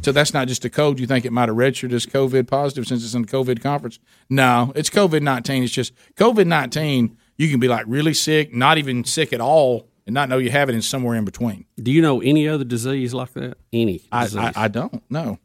So that's not just a cold. You think it might have registered as COVID positive since it's in the COVID conference? No, it's COVID nineteen. It's just COVID nineteen. You can be like really sick, not even sick at all, and not know you have it, and somewhere in between. Do you know any other disease like that? Any? I? I, I don't know.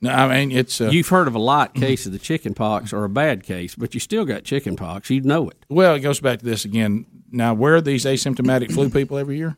No, I mean it's. Uh, You've heard of a light case of the chicken pox or a bad case, but you still got chicken pox. You know it. well, it goes back to this again. Now, where are these asymptomatic flu people every year?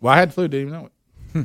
Well, I had flu, didn't even know it.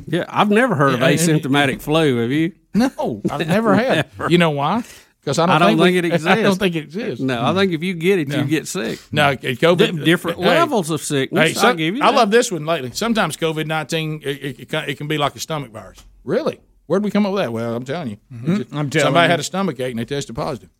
Yeah, I've never heard of asymptomatic flu. Have you? No, I've never had. You know why? Because I don't, I don't think, we- it exists. I don't think it exists. No, I think if you get it, No. you get sick. No, COVID. Di- different hey, levels of sickness. Hey, I give you. I love this one lately. Sometimes COVID nineteen it, it, it can- be like a stomach virus. Really? Where'd we come up with that? Well, I'm telling you, Mhm. It's- I'm telling somebody you. had a stomach ache and they tested positive,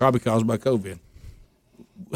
probably caused by COVID.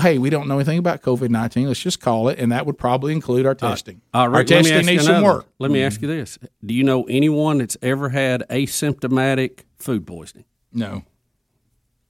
Hey, we don't know anything about COVID nineteen. Let's just call it, and that would probably include our testing. Uh, our Rick, let testing needs some work. Let me ask you this: Do you know anyone that's ever had asymptomatic food poisoning? No.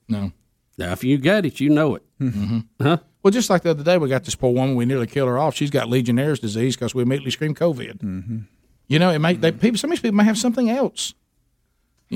No. Now, if you got it, you know it. Mm-hmm. Huh? Well, just like the other day, we got this poor woman. We nearly killed her off. She's got Legionnaire's disease because we immediately screamed COVID. Mm-hmm. You know, it may they, people. Some of these people may have something else.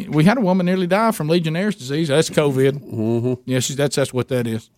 We had a woman nearly die from Legionnaire's disease. That's COVID. Mm-hmm. Yeah, she's, that's that's what that is.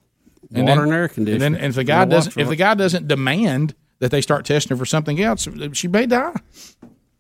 Water and air conditioning. And then, and if the guy Gotta doesn't, if the guy doesn't demand that they start testing her for something else, she may die.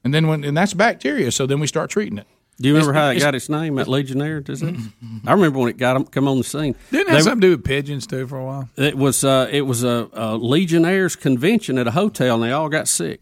And then when and that's bacteria, so then we start treating it. Do you remember It's- how it got its name, that Legionnaire disease? Mm-hmm. I remember when it got come on the scene. Didn't it have something to do with pigeons too for a while? It was uh, it was a, a Legionnaires convention at a hotel, and they all got sick,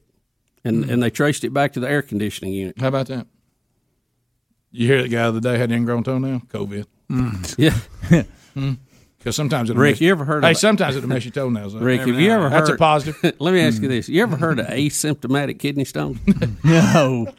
and mm. and they traced it back to the air conditioning unit. How about that? You hear the guy the other day had an ingrown toenail? COVID. Mm. Yeah. Hmm. Because sometimes it'll Rick, mess- you ever heard? Hey, of sometimes it'll mess your toenails. up. Rick, have you ever heard? That's a positive. Let me ask you hmm. this: You ever heard of asymptomatic kidney stones? no.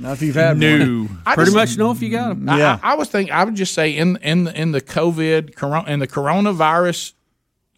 Not if you've had one. I Pretty just- much know if you got them. I, mm, I, I was thinking. I would just say in in the, in the COVID corona in the coronavirus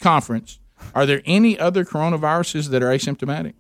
conference, Are there any other coronaviruses that are asymptomatic,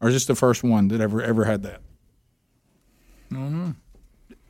or is this the first one that ever ever had that? Mm-hmm.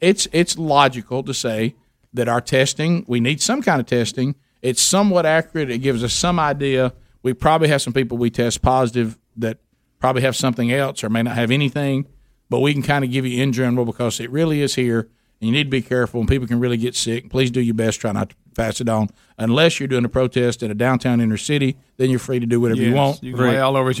It's it's logical to say that our testing we need some kind of testing. It's somewhat accurate. It gives us some idea. We probably have some people we test positive that probably have something else or may not have anything, but we can kind of give you in general because it really is here. And you need to be careful, and people can really get sick. Please do your best. Try not to pass it on. Unless you're doing a protest in a downtown inner city, then you're free to do whatever you want. you can lay all over each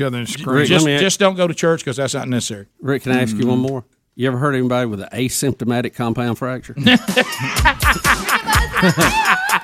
other and scream. Just, just don't go to church because that's not necessary. Rick, can I ask you one Mhm. more? You ever heard anybody with an asymptomatic compound fracture?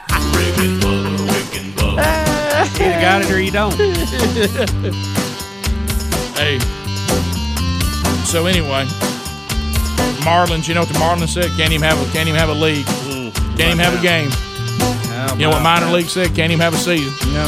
You got it or you don't. hey. So anyway, Marlins. You know what the Marlins said? Can't even have a can't even have a league. Can't even have a game. You know what minor league said? Can't even have a season. No.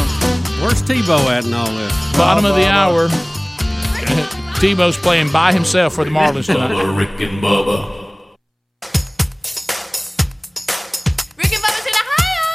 Where's Tebow at in all this? Bottom of the hour. Tebow's playing by himself for the Marlins tonight. Bubba, Rick and Bubba. Rick and Bubba's in Ohio.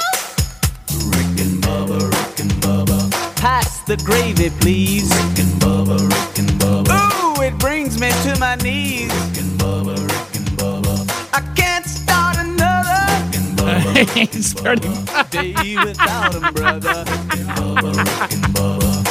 Rick and Bubba, Rick and Bubba. Pass the gravy, please. Rick and Bubba, Rick and Bubba. Ooh, it brings me to my knees. Rick and Bubba, Rick and Bubba. I can't start another. Rick and Bubba, starting. Day without him, brother. Rick and Bubba, Rick and Bubba.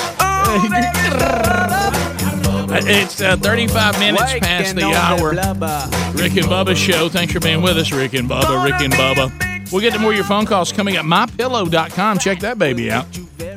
It's uh, 35 minutes past the hour. Rick and Bubba show. Thanks for being with us, Rick and Bubba. Rick and Bubba. We'll get to more of your phone calls coming up. MyPillow.com. Check that baby out.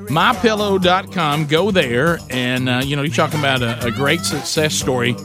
MyPillow.com. Go there, and uh, you know you're talking about a, a great success story.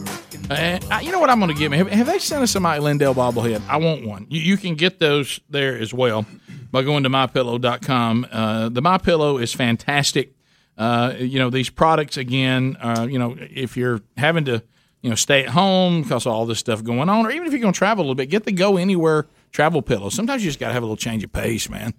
Uh, I- you know what I'm going to give me? Have, have they sent us some Mike Lindell bobblehead? I want one. You, you can get those there as well by going to MyPillow.com. Uh, the MyPillow is fantastic. Uh, you know these products again. Uh, you know if you're having to you know stay at home because all this stuff going on, or even if you're going to travel a little bit, get the Go Anywhere travel pillow. Sometimes you just got to have a little change of pace, man.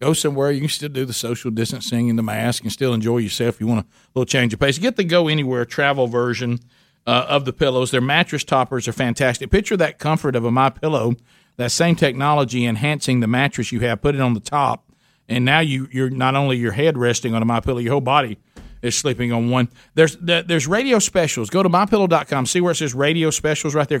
Go somewhere you can still do the social distancing and the mask and still enjoy yourself. You want a little change of pace. Get the Go Anywhere travel version uh, of the pillows. Their mattress toppers are fantastic. Picture that comfort of a My Pillow, that same technology enhancing the mattress you have. Put it on the top, and now you you're not only your head resting on a My Pillow, your whole body is sleeping on one. There's there's radio specials. Go to mypillow.com. See where it says radio specials right there.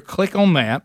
Click on that,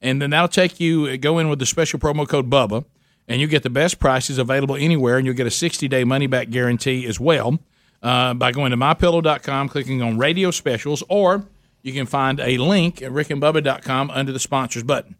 and then that'll take you. Go in with the special promo code Bubba, and you get the best prices available anywhere, and you'll get a 60 day money back guarantee as well uh, by going to mypillow.com, clicking on radio specials, or you can find a link at rickandbubba.com under the sponsors button.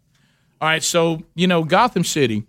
All right, so you know Gotham City.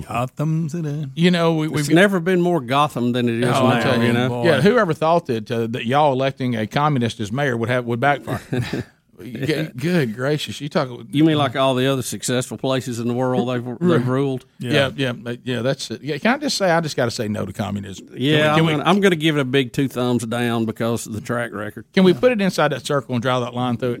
Gotham City. You know we, we've never been more Gotham than it is Oh, now. tell You know, yeah. Whoever thought that uh, that y'all electing a communist as mayor would have would backfire? good, good gracious! You talk. You mean like all the other successful places in the world they've they've ruled? Yeah, yeah, yeah. yeah that's it. Yeah, can I just say I just got to say no to communism? Yeah, Can we, I'm, can, I'm gonna give it a big two thumbs down because of the track record. can we put it inside that circle and draw that line through it?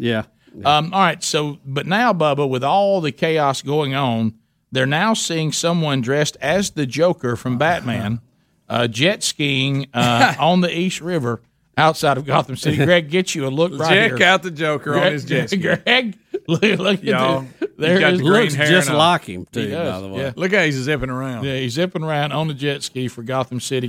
Yeah. Um, all right. So, but now, Bubba, with all the chaos going on, they're now seeing someone dressed as the Joker from Batman, uh, jet skiing uh, on the East River outside of Gotham City. Greg, get you a look right Check here. out the Joker on his jet ski. Greg, look, look at Y'all, the, there got is- the green looks hair just and all. like him, He does, Yeah. Look how he's zipping around. Yeah, he's zipping around on the jet ski for Gotham City.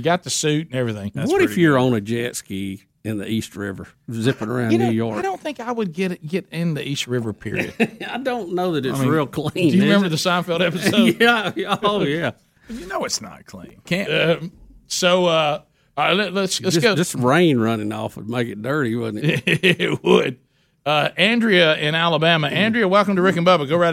Got the suit and everything. what if you're on a jet ski in the East River, zipping around You know, New York? I don't think I would get get in the East River. Period. I don't know that it's I mean, real clean. Do you remember it? the Seinfeld episode? yeah, yeah, oh yeah. You know it's not clean. Can't. Um, so, uh, all right, let, let's let's just, go. Just rain running off would make it dirty, wouldn't it? it would. Uh, Andrea in Alabama. Andrea, welcome to Rick and Bubba. Go right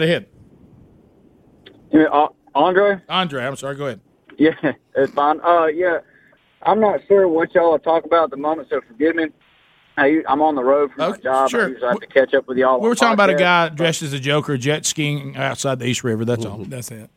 ahead. Yeah, uh, Andre? Andre, I'm sorry. Go ahead. Yeah, it's fine. Uh, yeah, I'm not sure what y'all are talking about at the moment, so forgive me. I, I'm on the road for my job. sure. I usually have to catch up with y'all. We were on talking about a guy dressed as a Joker jet skiing outside the East River. That's all. That's it.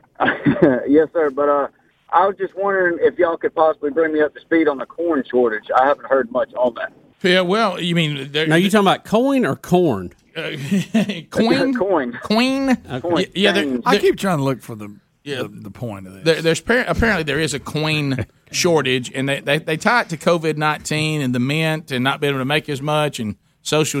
yes, sir. But uh, I was just wondering if y'all could possibly bring me up to speed on the corn shortage. I haven't heard much on that. Yeah, well, you mean Now you talking about coin or corn? uh, coin? Coin. Coin? Coin. Yeah, there, I keep trying to look for the Yeah. the, the point of this. there, there's par- apparently there is a coin shortage, and they, they, they tie it to COVID nineteen and the mint and not being able to make as much and social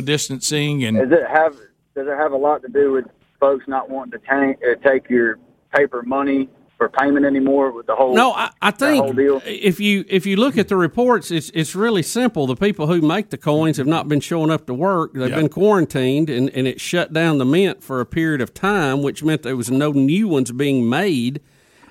distancing and Does it have Does it have a lot to do with folks not wanting to tank, uh, take your paper money for payment anymore with the whole. No, I, I think deal? if you if you look at the reports, it's it's really simple. The people who make the coins have not been showing up to work. They've Yeah. been quarantined, and, and it shut down the mint for a period of time, which meant there was no new ones being made.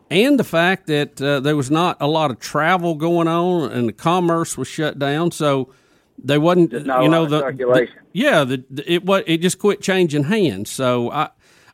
And the fact that uh, there was not a lot of travel going on, and the commerce was shut down, so they wasn't. not you know the, the- yeah, the, the it what it just quit changing hands. So I.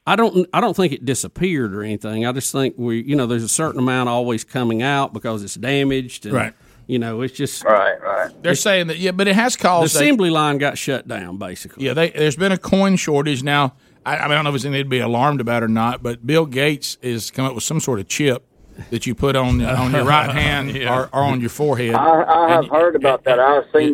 I don't. I don't think it disappeared or anything. I just think we, you know, there's a certain amount always coming out because it's damaged. And, Right. You know, it's just right, right. They're saying that yeah, but it has The caused a- assembly line got shut down, basically. Yeah, they, there's been a coin shortage now. I, I, mean, I don't know if it's anything to be alarmed about or not, but Bill Gates is come up with some sort of chip that you put on on your right hand Yeah. or, or on your forehead. I, I have And- heard about that. I've seen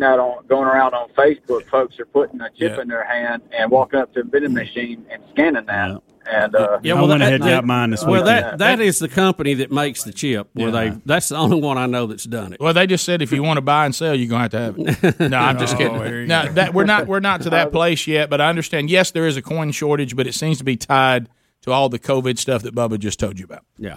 that on going around on Facebook. Folks are putting a chip Yeah. in their hand and walking up to a vending machine and scanning that. And uh, Yeah, I well, went that- ahead and got mine this Well, weekend. that that is the company that makes the chip. Where Yeah. they that's the only one I know that's done it. Well, they just said if you want to buy and sell, you're gonna have to have it. No, I'm just Oh, kidding. here No, that we're not we're not to that place yet, but I understand. Yes, there is a coin shortage, but it seems to be tied to all the COVID stuff that Bubba just told you about. Yeah.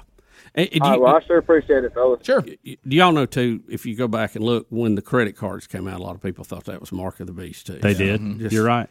And- and you- right, well, I sure appreciate it, fellas. Sure. do y'all know too? If you go back and look when the credit cards came out, a lot of people thought that was mark of the beast too. They did. Mm-hmm. Just- You're right.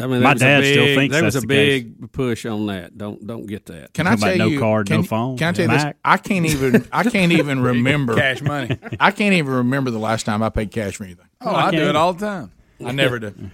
I mean, My there was a dad big, still thinks there was a the case. big push on that. Don't don't get that. Can I Talking about tell no you? card, can, no phone, Can I tell you Mac? this? I can't even. I can't even remember Cash money. I can't even remember the last time I paid cash for anything. Oh, I do it all the time. I never do.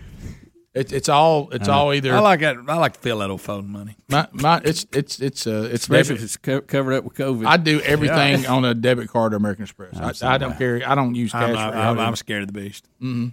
It, it's all. It's all either. I like that. I like to feel that old phone money. my, my. It's it's it's uh it's Especially debit- if it's co- covered up with COVID. I do everything Yeah. on a debit card or American Express. I, I don't carry. I don't use cash. I'm, for I'm. I'm scared of the beast. Mhm.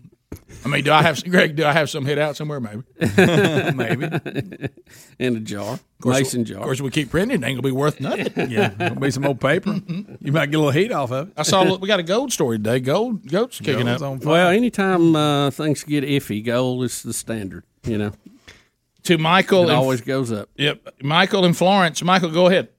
I mean, do I have Greg? Do I have some hid out somewhere? Maybe. Maybe. in a jar, course, mason jar. Of jar. course, we keep printing. It ain't gonna be worth nothing. Yeah, there'll be some old paper. You might get a little heat off of it. I saw. We got a gold story today. Gold, goat's kicking Gold's up. Well, anytime uh, things get iffy, gold is the standard. You know, To Michael, it and- always goes up. Yep, Michael and Florence. Michael, go ahead.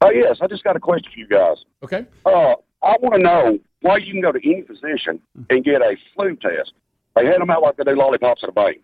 Oh yes, I just got a question for you guys. Okay. Uh, I want to know why you can go to any physician and get a flu test. They hand them out like they do lollipops at a bank,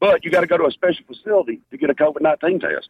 but you got to go to a special facility to get a COVID nineteen test.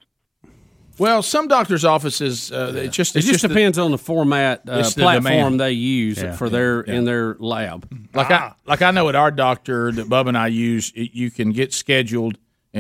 Well, some doctors' offices, uh, it just It it's just, the- depends on the format uh, It's the platform they use Yeah. for their in their lab. like I like I know at our doctor that Bub and I use, it, you can get scheduled,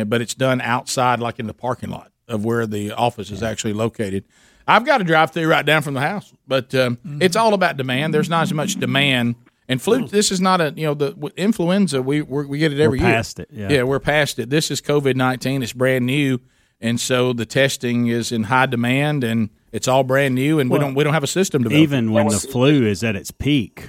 but it's done outside, like in the parking lot of where the office is actually located. I've got a drive through right down from the house, but um, it's all about demand. There's not as much demand. And flu, this is not a you know the influenza. We we're, we get it every We're year. past it, yeah. we're past it. This is COVID nineteen. It's brand new, and so the testing is in high demand, and it's all brand new, and we don't we don't have a system developed. Even when the flu is at its peak,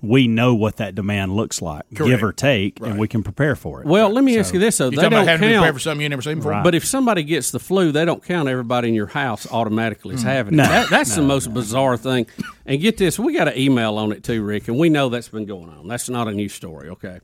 we know what that demand looks like, give or take, and we can prepare for it. Well, let me ask you this: though, You're they talking don't having to prepare count for something you never seen before. Right. But if somebody gets the flu, they don't count everybody in your house automatically as Mm. having it. No, That, that's the no, most bizarre thing. And get this, we got an email on it too, Rick, and we know that's been going on. That's not a new story, okay?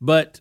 But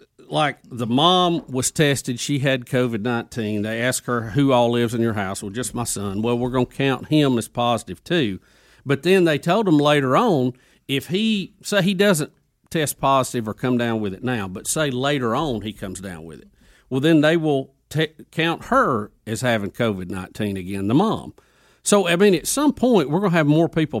like the mom was tested, she had COVID nineteen. They asked her who all lives in your house. Well, just my son. Well, we're going to count him as positive too. But then they told him later on if he say he doesn't test positive or come down with it now, but say later on he comes down with it. Well, then they will t- count her as having COVID 19 again, the mom. So, I mean, at some point, we're going to have more people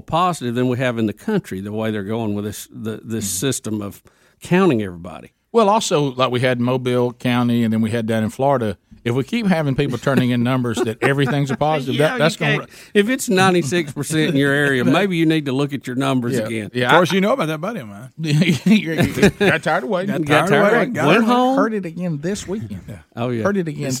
positive than we have in the country, the way they're going with this, the, this mm-hmm. system of counting everybody. Well, also like we had Mobile County, and then we had down in Florida. If we keep having people turning in numbers that everything's a positive, Yeah, that, that's going. can't- If it's 96% in your area, maybe you need to look at your numbers Yeah, again. yeah, Of course, you know about that buddy of mine. got tired of waiting. Got tired of waiting. Went home. Heard it again this weekend. Oh, yeah. Heard it again. It's,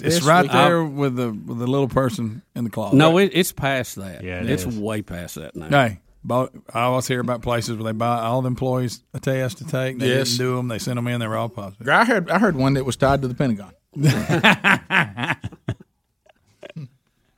this it's right weekend. there with the with the little person in the closet. No, it, it's past that. Yeah, it it's is. way past that now. Hey, bought, I always hear about places where they buy all the employees a test to take. They Yes. didn't do them. They sent them in. They were all positive. I heard. I heard one that was tied to the Pentagon.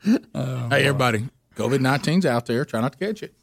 hey, everybody! COVID 19's out there. Try not to catch it.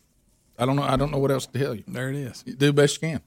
I don't know. I don't know what else to tell you. There it is. You do the best you can.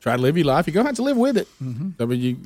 Try to live your life. You're gonna have to live with it. I mean, you,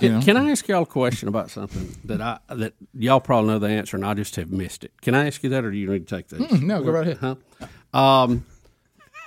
you know. Can I ask y'all a question about something that I that y'all probably know the answer and I just have missed it? Can I ask you that, or do you need to take this? Mm, no, go right ahead. Huh? Um,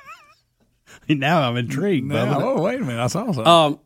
now I'm intrigued. Now, oh, wait a minute. I saw something. um,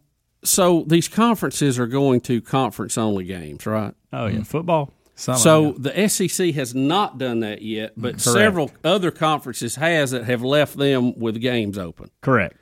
so these conferences are going to conference only games, right? Oh yeah, football. Something so the SEC has not done that yet, but Correct. several other conferences has that have left them with games open. Correct.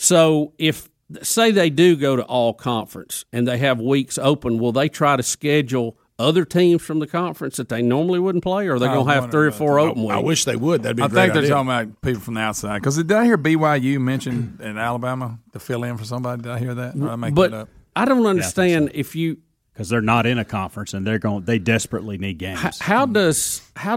So if say they do go to all conference and they have weeks open, will they try to schedule other teams from the conference that they normally wouldn't play, or are they going to have three or four that. open weeks? I wish they would. That'd be a I great think they're idea. talking about people from the outside. Because did I hear BYU mentioned in Alabama to fill in for somebody? Did I hear that? Or did I make but that up? I don't understand if you because they're not in a conference and they're going. They desperately need games. H- how hmm. does how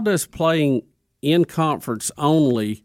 does playing in conference only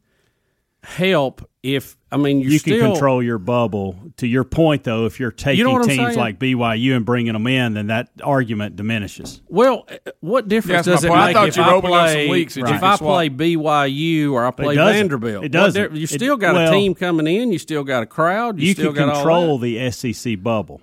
help if I mean you're you still, can control your bubble. To your point, though, if you're taking know teams saying? like BYU and bringing them in, then that argument diminishes. Well, uh, what difference Yeah, does it my point. I make thought if you were I opening some play weeks that you if I play BYU or I play doesn't. Vanderbilt? It doesn't. You still got well, a team coming in. You still got a crowd. You, You, still can got control all that. the SEC bubble.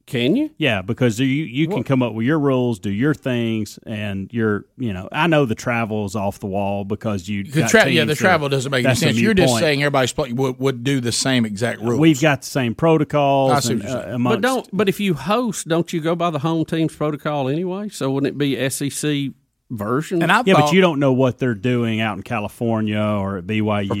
Can you? Yeah, because you you can come up with your rules, do your things, and you're you know I know the travel is off the wall because you The got tra- yeah, the travel doesn't make any sense. You're just point. saying everybody's play, would, would do the same exact rules. We've got the same protocols. I see and, what you're uh, amongst- But don't. But if you host, don't you go by the home team's protocol anyway? So wouldn't it be SEC version? And I yeah, thought- but you don't know what they're doing out in California or at BYU or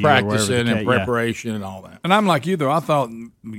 practicing wherever the and ca- yeah. preparation and all that. And I'm like you though. I thought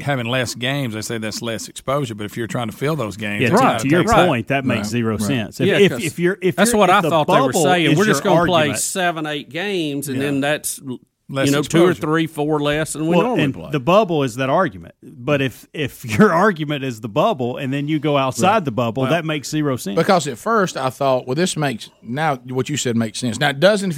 having less games, they say that's less exposure. But if you're trying to fill those games, Yeah, it's to, gotta your take some- point, that makes Right, zero right. sense. If, Yeah, if, 'cause if you're, if that's you're- what if I the thought they were saying. We're just going to play seven, eight games, and Yeah. then that's Less you know two or three, four less than we Well, normally and play. the bubble is that argument. But if if your argument is the bubble and then you go outside Right. the bubble, Well, that makes zero sense. Because at first I thought, well, this makes now what you said makes sense. Now it doesn't if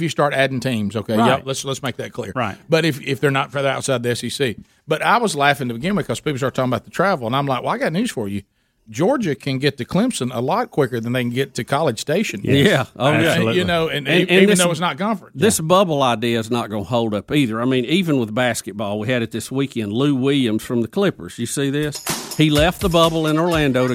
you start adding teams. Okay, Right. yeah, let's let's make that clear. Right. But if if they're not further outside the SEC, but I was laughing to begin with because people start talking about the travel, and I'm like, well, I got news for you. Georgia can get to Clemson a lot quicker than they can get to College Station. Yeah, oh yeah, And, you know, and, e- even though it's not conference. This bubble idea is not going to hold up either. I mean, even with basketball, we had it this weekend. Lou Williams from the Clippers. You see this? He left the bubble in Orlando to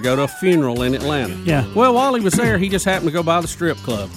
go to a funeral in Atlanta. Yeah. Well, while he was there, he just happened to go by the strip club.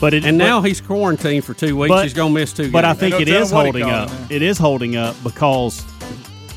But it, and but- now he's quarantined for two weeks. But- he's going to miss two. Games. But I think it is holding up. It is holding up because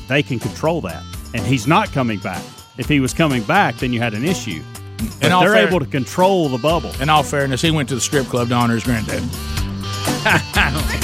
they can control that, and he's not coming back. If he was coming back, then you had an issue. But all they're fair- able to control the bubble. In all fairness, he went to the strip club to honor his granddad.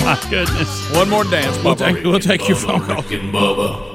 My goodness. One more dance. We'll Bubba take, we'll take your phone call. Rick and Bubba.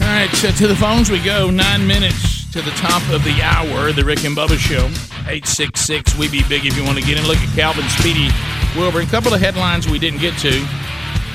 All right, so to the phones we go. Nine minutes to the top of the hour. The Rick and Bubba Show. 866 We Be Big if you want to get in. Look at Calvin Speedy Wilbur. A couple of headlines we didn't get to.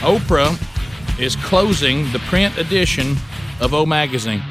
Oprah is closing the print edition of O Magazine.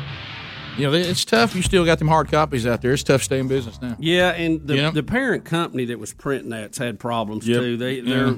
You know, it's tough. You still got them hard copies out there. It's tough staying in business now. Yeah, and the, the parent company that was printing that's had problems Yep. too. They Yeah.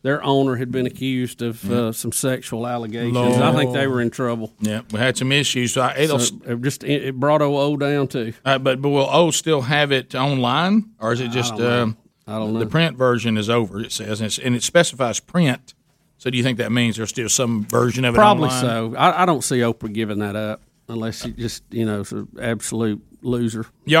Their owner had been accused of Yeah. uh, some sexual allegations. I think they were in trouble. Yeah, we had some issues. So, I, it'll, So it just it brought O down too. Uh, but but will O still have it online, or is it just don't know. um, I don't know. the print version is over? It says, and, it's, and it specifies print. So do you think that means there's still some version of it? Probably online? so. I, I don't see Oprah giving that up unless she just you know absolute loser. Y'all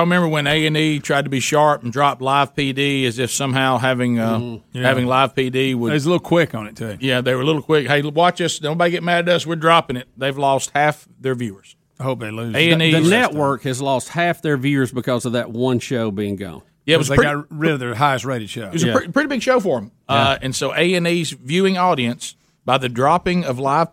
remember when A and E tried to be sharp and dropped live PD as if somehow having uh, Yeah. having live PD would. They was a little quick on it too. Yeah, they were a little quick. Hey, watch us! Don't nobody get mad at us. We're dropping it. They've lost half their viewers. I hope they lose. A and The, E. the network has lost half their viewers because of that one show being gone. Yeah, it was they pretty- got rid of their highest rated show. It was a pretty, pretty big show for them. Uh, and so A and E's viewing audience by the dropping of live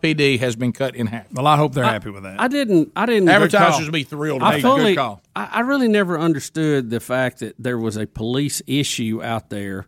PD has been cut in half. Well, I hope they're happy with that. I didn't. I didn't. Advertisers will be thrilled. I about that. fully. I, I really never understood the fact that there was a police issue out there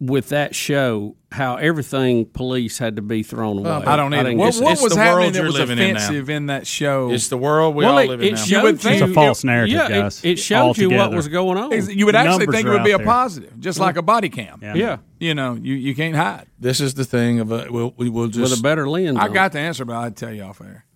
with that show. How everything police had to be thrown away. I don't either. didn't What, get what that. was the happening world that you're was living in now. offensive in, that show? It's the world we Well, all it- live in it now. showed You think you- It's a false narrative, yeah, it- guys. It, showed you what was going on. you would actually think it would be out a there. positive, just like a body cam. Yeah. Yeah, You know, you, you can't hide. This is the thing of a, we'll, we will just with a better lens. I got the answer, but I'd tell you off air.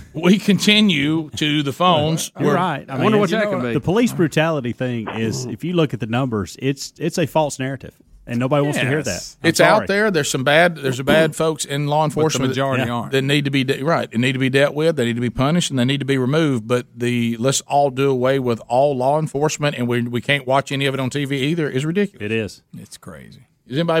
we continue to the phones. You're right. I, I wonder mean, what you that could be. The police brutality thing is, if you look at the numbers, it's it's a false narrative, and nobody wants to hear that. I'm It's sorry. out there. There's some bad. There's a bad folks in law enforcement majority that, aren't. that need to be de- right. They need to be dealt with. They need to be punished, and they need to be removed. But the let's all do away with all law enforcement, and we we can't watch any of it on TV either. Is ridiculous. It is. It's crazy. Has anybody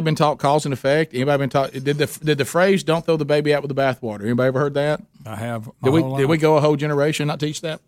been taught cause and effect? Anybody been taught? Did the did the phrase "Don't throw the baby out with the bathwater"? Anybody ever heard that? I have. Did we did we go a whole generation not teach that?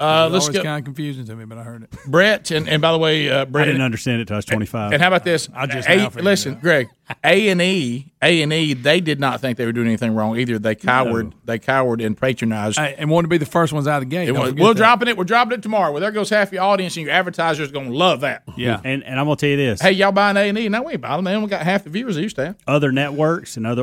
Uh, it was let's always go, kind of confusing to me, but I heard it. Brett. And, and by the way, uh, Brett, I didn't understand it till I was 25. And how about this? I just A- listen, Greg. A and E, A and E, they did not think they were doing anything wrong either. They cowered, they cowered and patronized. Hey, and wanted to be the first ones out of the gate. Was- we're that. dropping it. We're dropping it tomorrow. Well, there goes half your audience, and your advertisers are going to love that. Yeah. And and I'm gonna tell you this. Hey, y'all buying A and E? No, we ain't buying them. They only got half the viewers they used to have. Other networks and other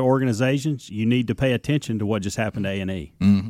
organizations, you need to pay attention to what just happened to A and E. Mm-hmm.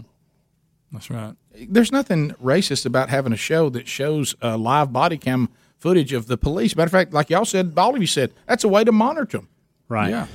That's right. There's nothing racist about having a show that shows uh, live body cam footage of the police. Matter of fact, like y'all said, all of you said, that's a way to monitor them. Right. Yeah.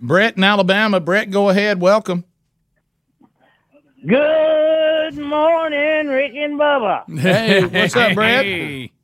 Brett in Alabama. Brett, go ahead. Welcome. Good morning, Rick and Bubba. Hey, what's up, Brett?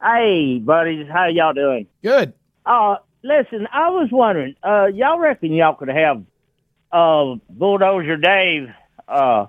Hey, buddies, how y'all doing? Good. Uh, listen, I was wondering, uh, y'all reckon y'all could have uh Bulldozer Dave uh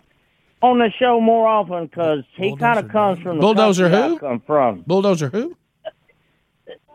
on the show more often because he kind of comes from the Bulldozer country I who? come from. Bulldozer who?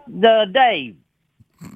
The Dave.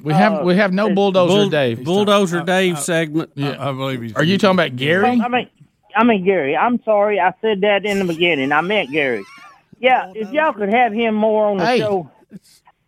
We have we have no bulldozer Bull- Dave. Bulldozer Dave segment. Yeah. I, believe he's. Are you talking about Gary? Well, I mean, I mean Gary. I'm sorry, I said that in the beginning. I meant Gary. Yeah, if y'all could have him more on the Hey. show.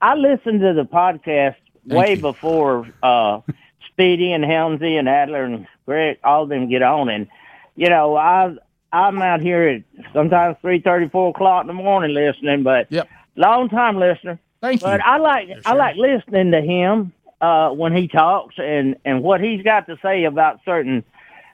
I listened to the podcast way before uh, Speedy and Helmsy and Adler and Greg, all of them get on, and you know I I'm out here at sometimes three thirty, four o'clock in the morning listening, but yep. long time listener. Thank but you. I like I like listening to him uh, when he talks and and what he's got to say about certain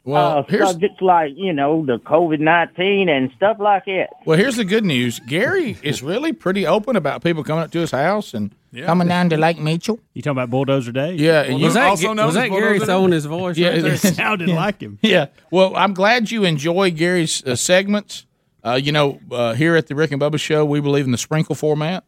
Well, uh, here's- subjects like you know the COVID nineteen and stuff like that. Well, here's the good news. Gary is really pretty open about people coming up to his house and coming down to Lake Mitchell. You talking about Bulldozer Dave? Yeah, and was you that, was that Gary throwing his voice? Yeah, right there? it sounded Yeah. like him. Yeah. Well, I'm glad you enjoy Gary's uh, segments. Uh, you know, uh, here at the Rick and Bubba Show, we believe in the sprinkle format.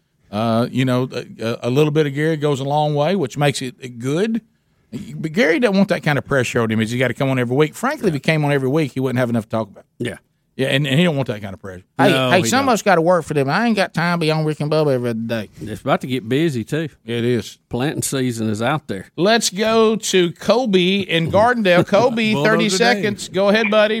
Uh, you know, a, a little bit of Gary goes a long way, which makes it good. But Gary doesn't want that kind of pressure on him. Is he got to come on every week? Frankly, if he came on every week, he wouldn't have enough to talk about. Yeah. Yeah, and, and he don't want that kind of pressure. Hey, No, hey, he some of us got to work for them. I ain't got time to be on Rick and Bubba every day. It's about to get busy too. It is. Planting season is out there. Let's go to Kobe in Gardendale. Kobe, Bulldozer 30 seconds. Go ahead, buddy.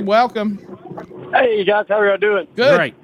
Welcome. Hey, you guys, how are y'all doing? Good. Great.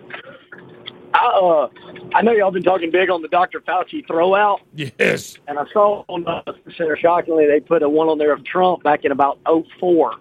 I, uh, I know y'all been talking big on the Dr. Fauci throwout, Yes. and I saw on the center shockingly they put a one on there of Trump back in about '04,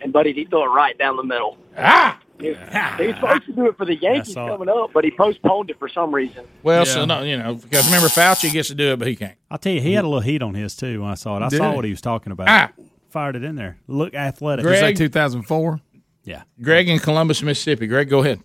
and buddy, he threw it right down the middle. Ah. He, he was supposed to do it for the Yankees coming up, but he postponed it for some reason. Well, so no, you know, because remember Fauci gets to do it, but he can't. I'll tell you, he had a little heat on his too when I saw it. I Did saw he? what he was talking about. Ah. Fired it in there. Look athletic. Greg? Is that 2004? Yeah. Greg in Columbus, Mississippi. Greg, go ahead.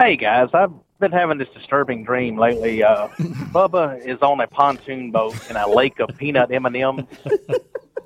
Hey guys, I've been having this disturbing dream lately. Uh, Bubba is on a pontoon boat in a lake of peanut M and M's,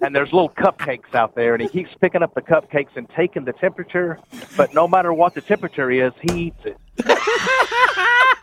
and there's little cupcakes out there, and he keeps picking up the cupcakes and taking the temperature. But no matter what the temperature is, he eats it.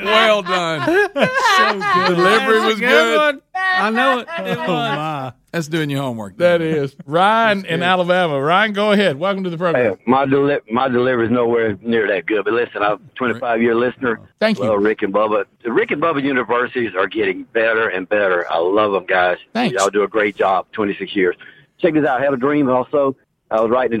Well done. so good. Delivery was good good. I know it. It Oh was. my. That's doing your homework. That is Ryan in Alabama. Ryan, go ahead. Welcome to the program. My deli- my delivery is nowhere near that good. But listen, I'm a 25 year listener. Thank you. Love Rick and Bubba. The Rick and Bubba universities are getting better and better. I love them, guys. Thanks. Y'all do a great job. 26 years. Check this out. I have a dream also. I was writing a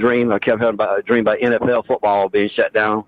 dream. I kept having a dream about NFL football being shut down.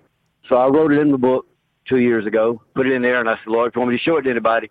So I wrote it in the book two years ago, put it in there, and I said, Lord, if you want me to show it to anybody,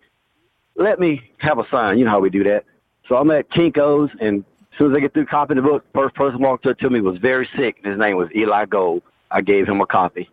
let me have a sign. You know how we do that. So I'm at Kinko's, and as soon as I get through copying the book, first person walked up to me was very sick, and his name was Eli Gold. I gave him a copy.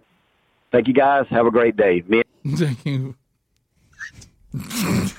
Thank you, guys. Have a great day. Me- Thank you.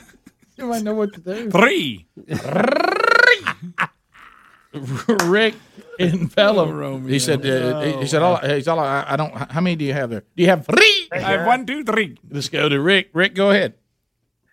you might know what to do. Three. Rick in Pelham. He said. Uh, he, he said. All, he's all. I, I don't. How many do you have there? Do you have three? I have one, two, three. Let's go to Rick. Rick, go ahead.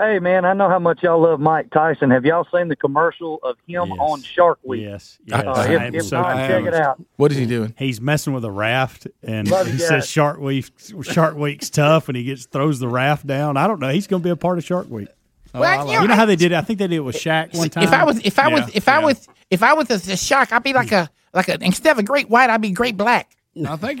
Hey, man, I know how much y'all love Mike Tyson. Have y'all seen the commercial of him on Shark Week? Yes. yes. Uh, I if am if so not, check it out. What is he doing? He's messing with a raft, and Love he guys. says Shark Week. Shark Week's tough, and he gets throws the raft down. I don't know. He's going to be a part of Shark Week. Well, like you know it. how they did it? I think they did it with Shaq one time. If I was, if I was, Yeah, if I was, if I was a, a shark, I'd be like a, like a instead of a great white, I'd be great black. I think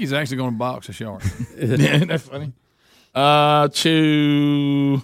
he's actually going to box a shark. yeah, that's funny. Uh, to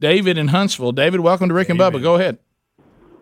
David in Huntsville. David, welcome to Rick and Bubba. Go ahead.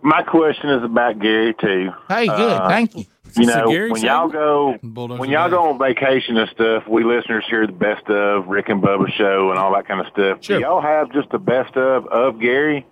My question is about Gary too. Hey, good. Uh, Thank you. You Is this a know, Gary when y'all go Bulldozer when y'all go on vacation and stuff, we listeners hear the best of Rick and Bubba show and all that kind of stuff. Do y'all have just the best of of Gary?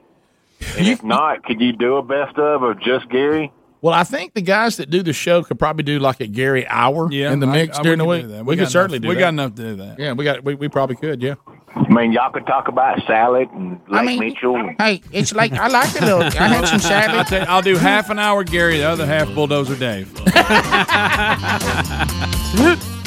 And if not, could you do a best of of just Gary? Well, I think the guys that do the show could probably do like a Gary hour Yeah, in the mix I- during the week. could do that. We, We could certainly enough- do we that. got enough to do that. Yeah, we got we, we probably could. Yeah. I mean, y'all could talk about salad and Lake I mean, Mitchell. Hey, it's like I like a little. I had some I'll, salad. tell you, I'll do half an hour Gary, the other half Bulldozer Dave.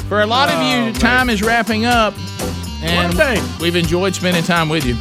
For a lot of you, oh, time is wrapping up, and we've enjoyed spending time with you.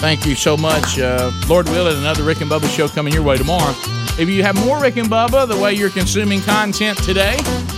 Thank you so much. Uh, Lord willing, another Rick and Bubba show coming your way tomorrow. If you have more Rick and Bubba the way you're consuming content today,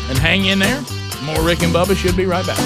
and hang in there, more Rick and Bubba should be right back.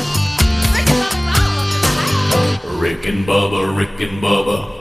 Rick and Bubba, Rick and Bubba.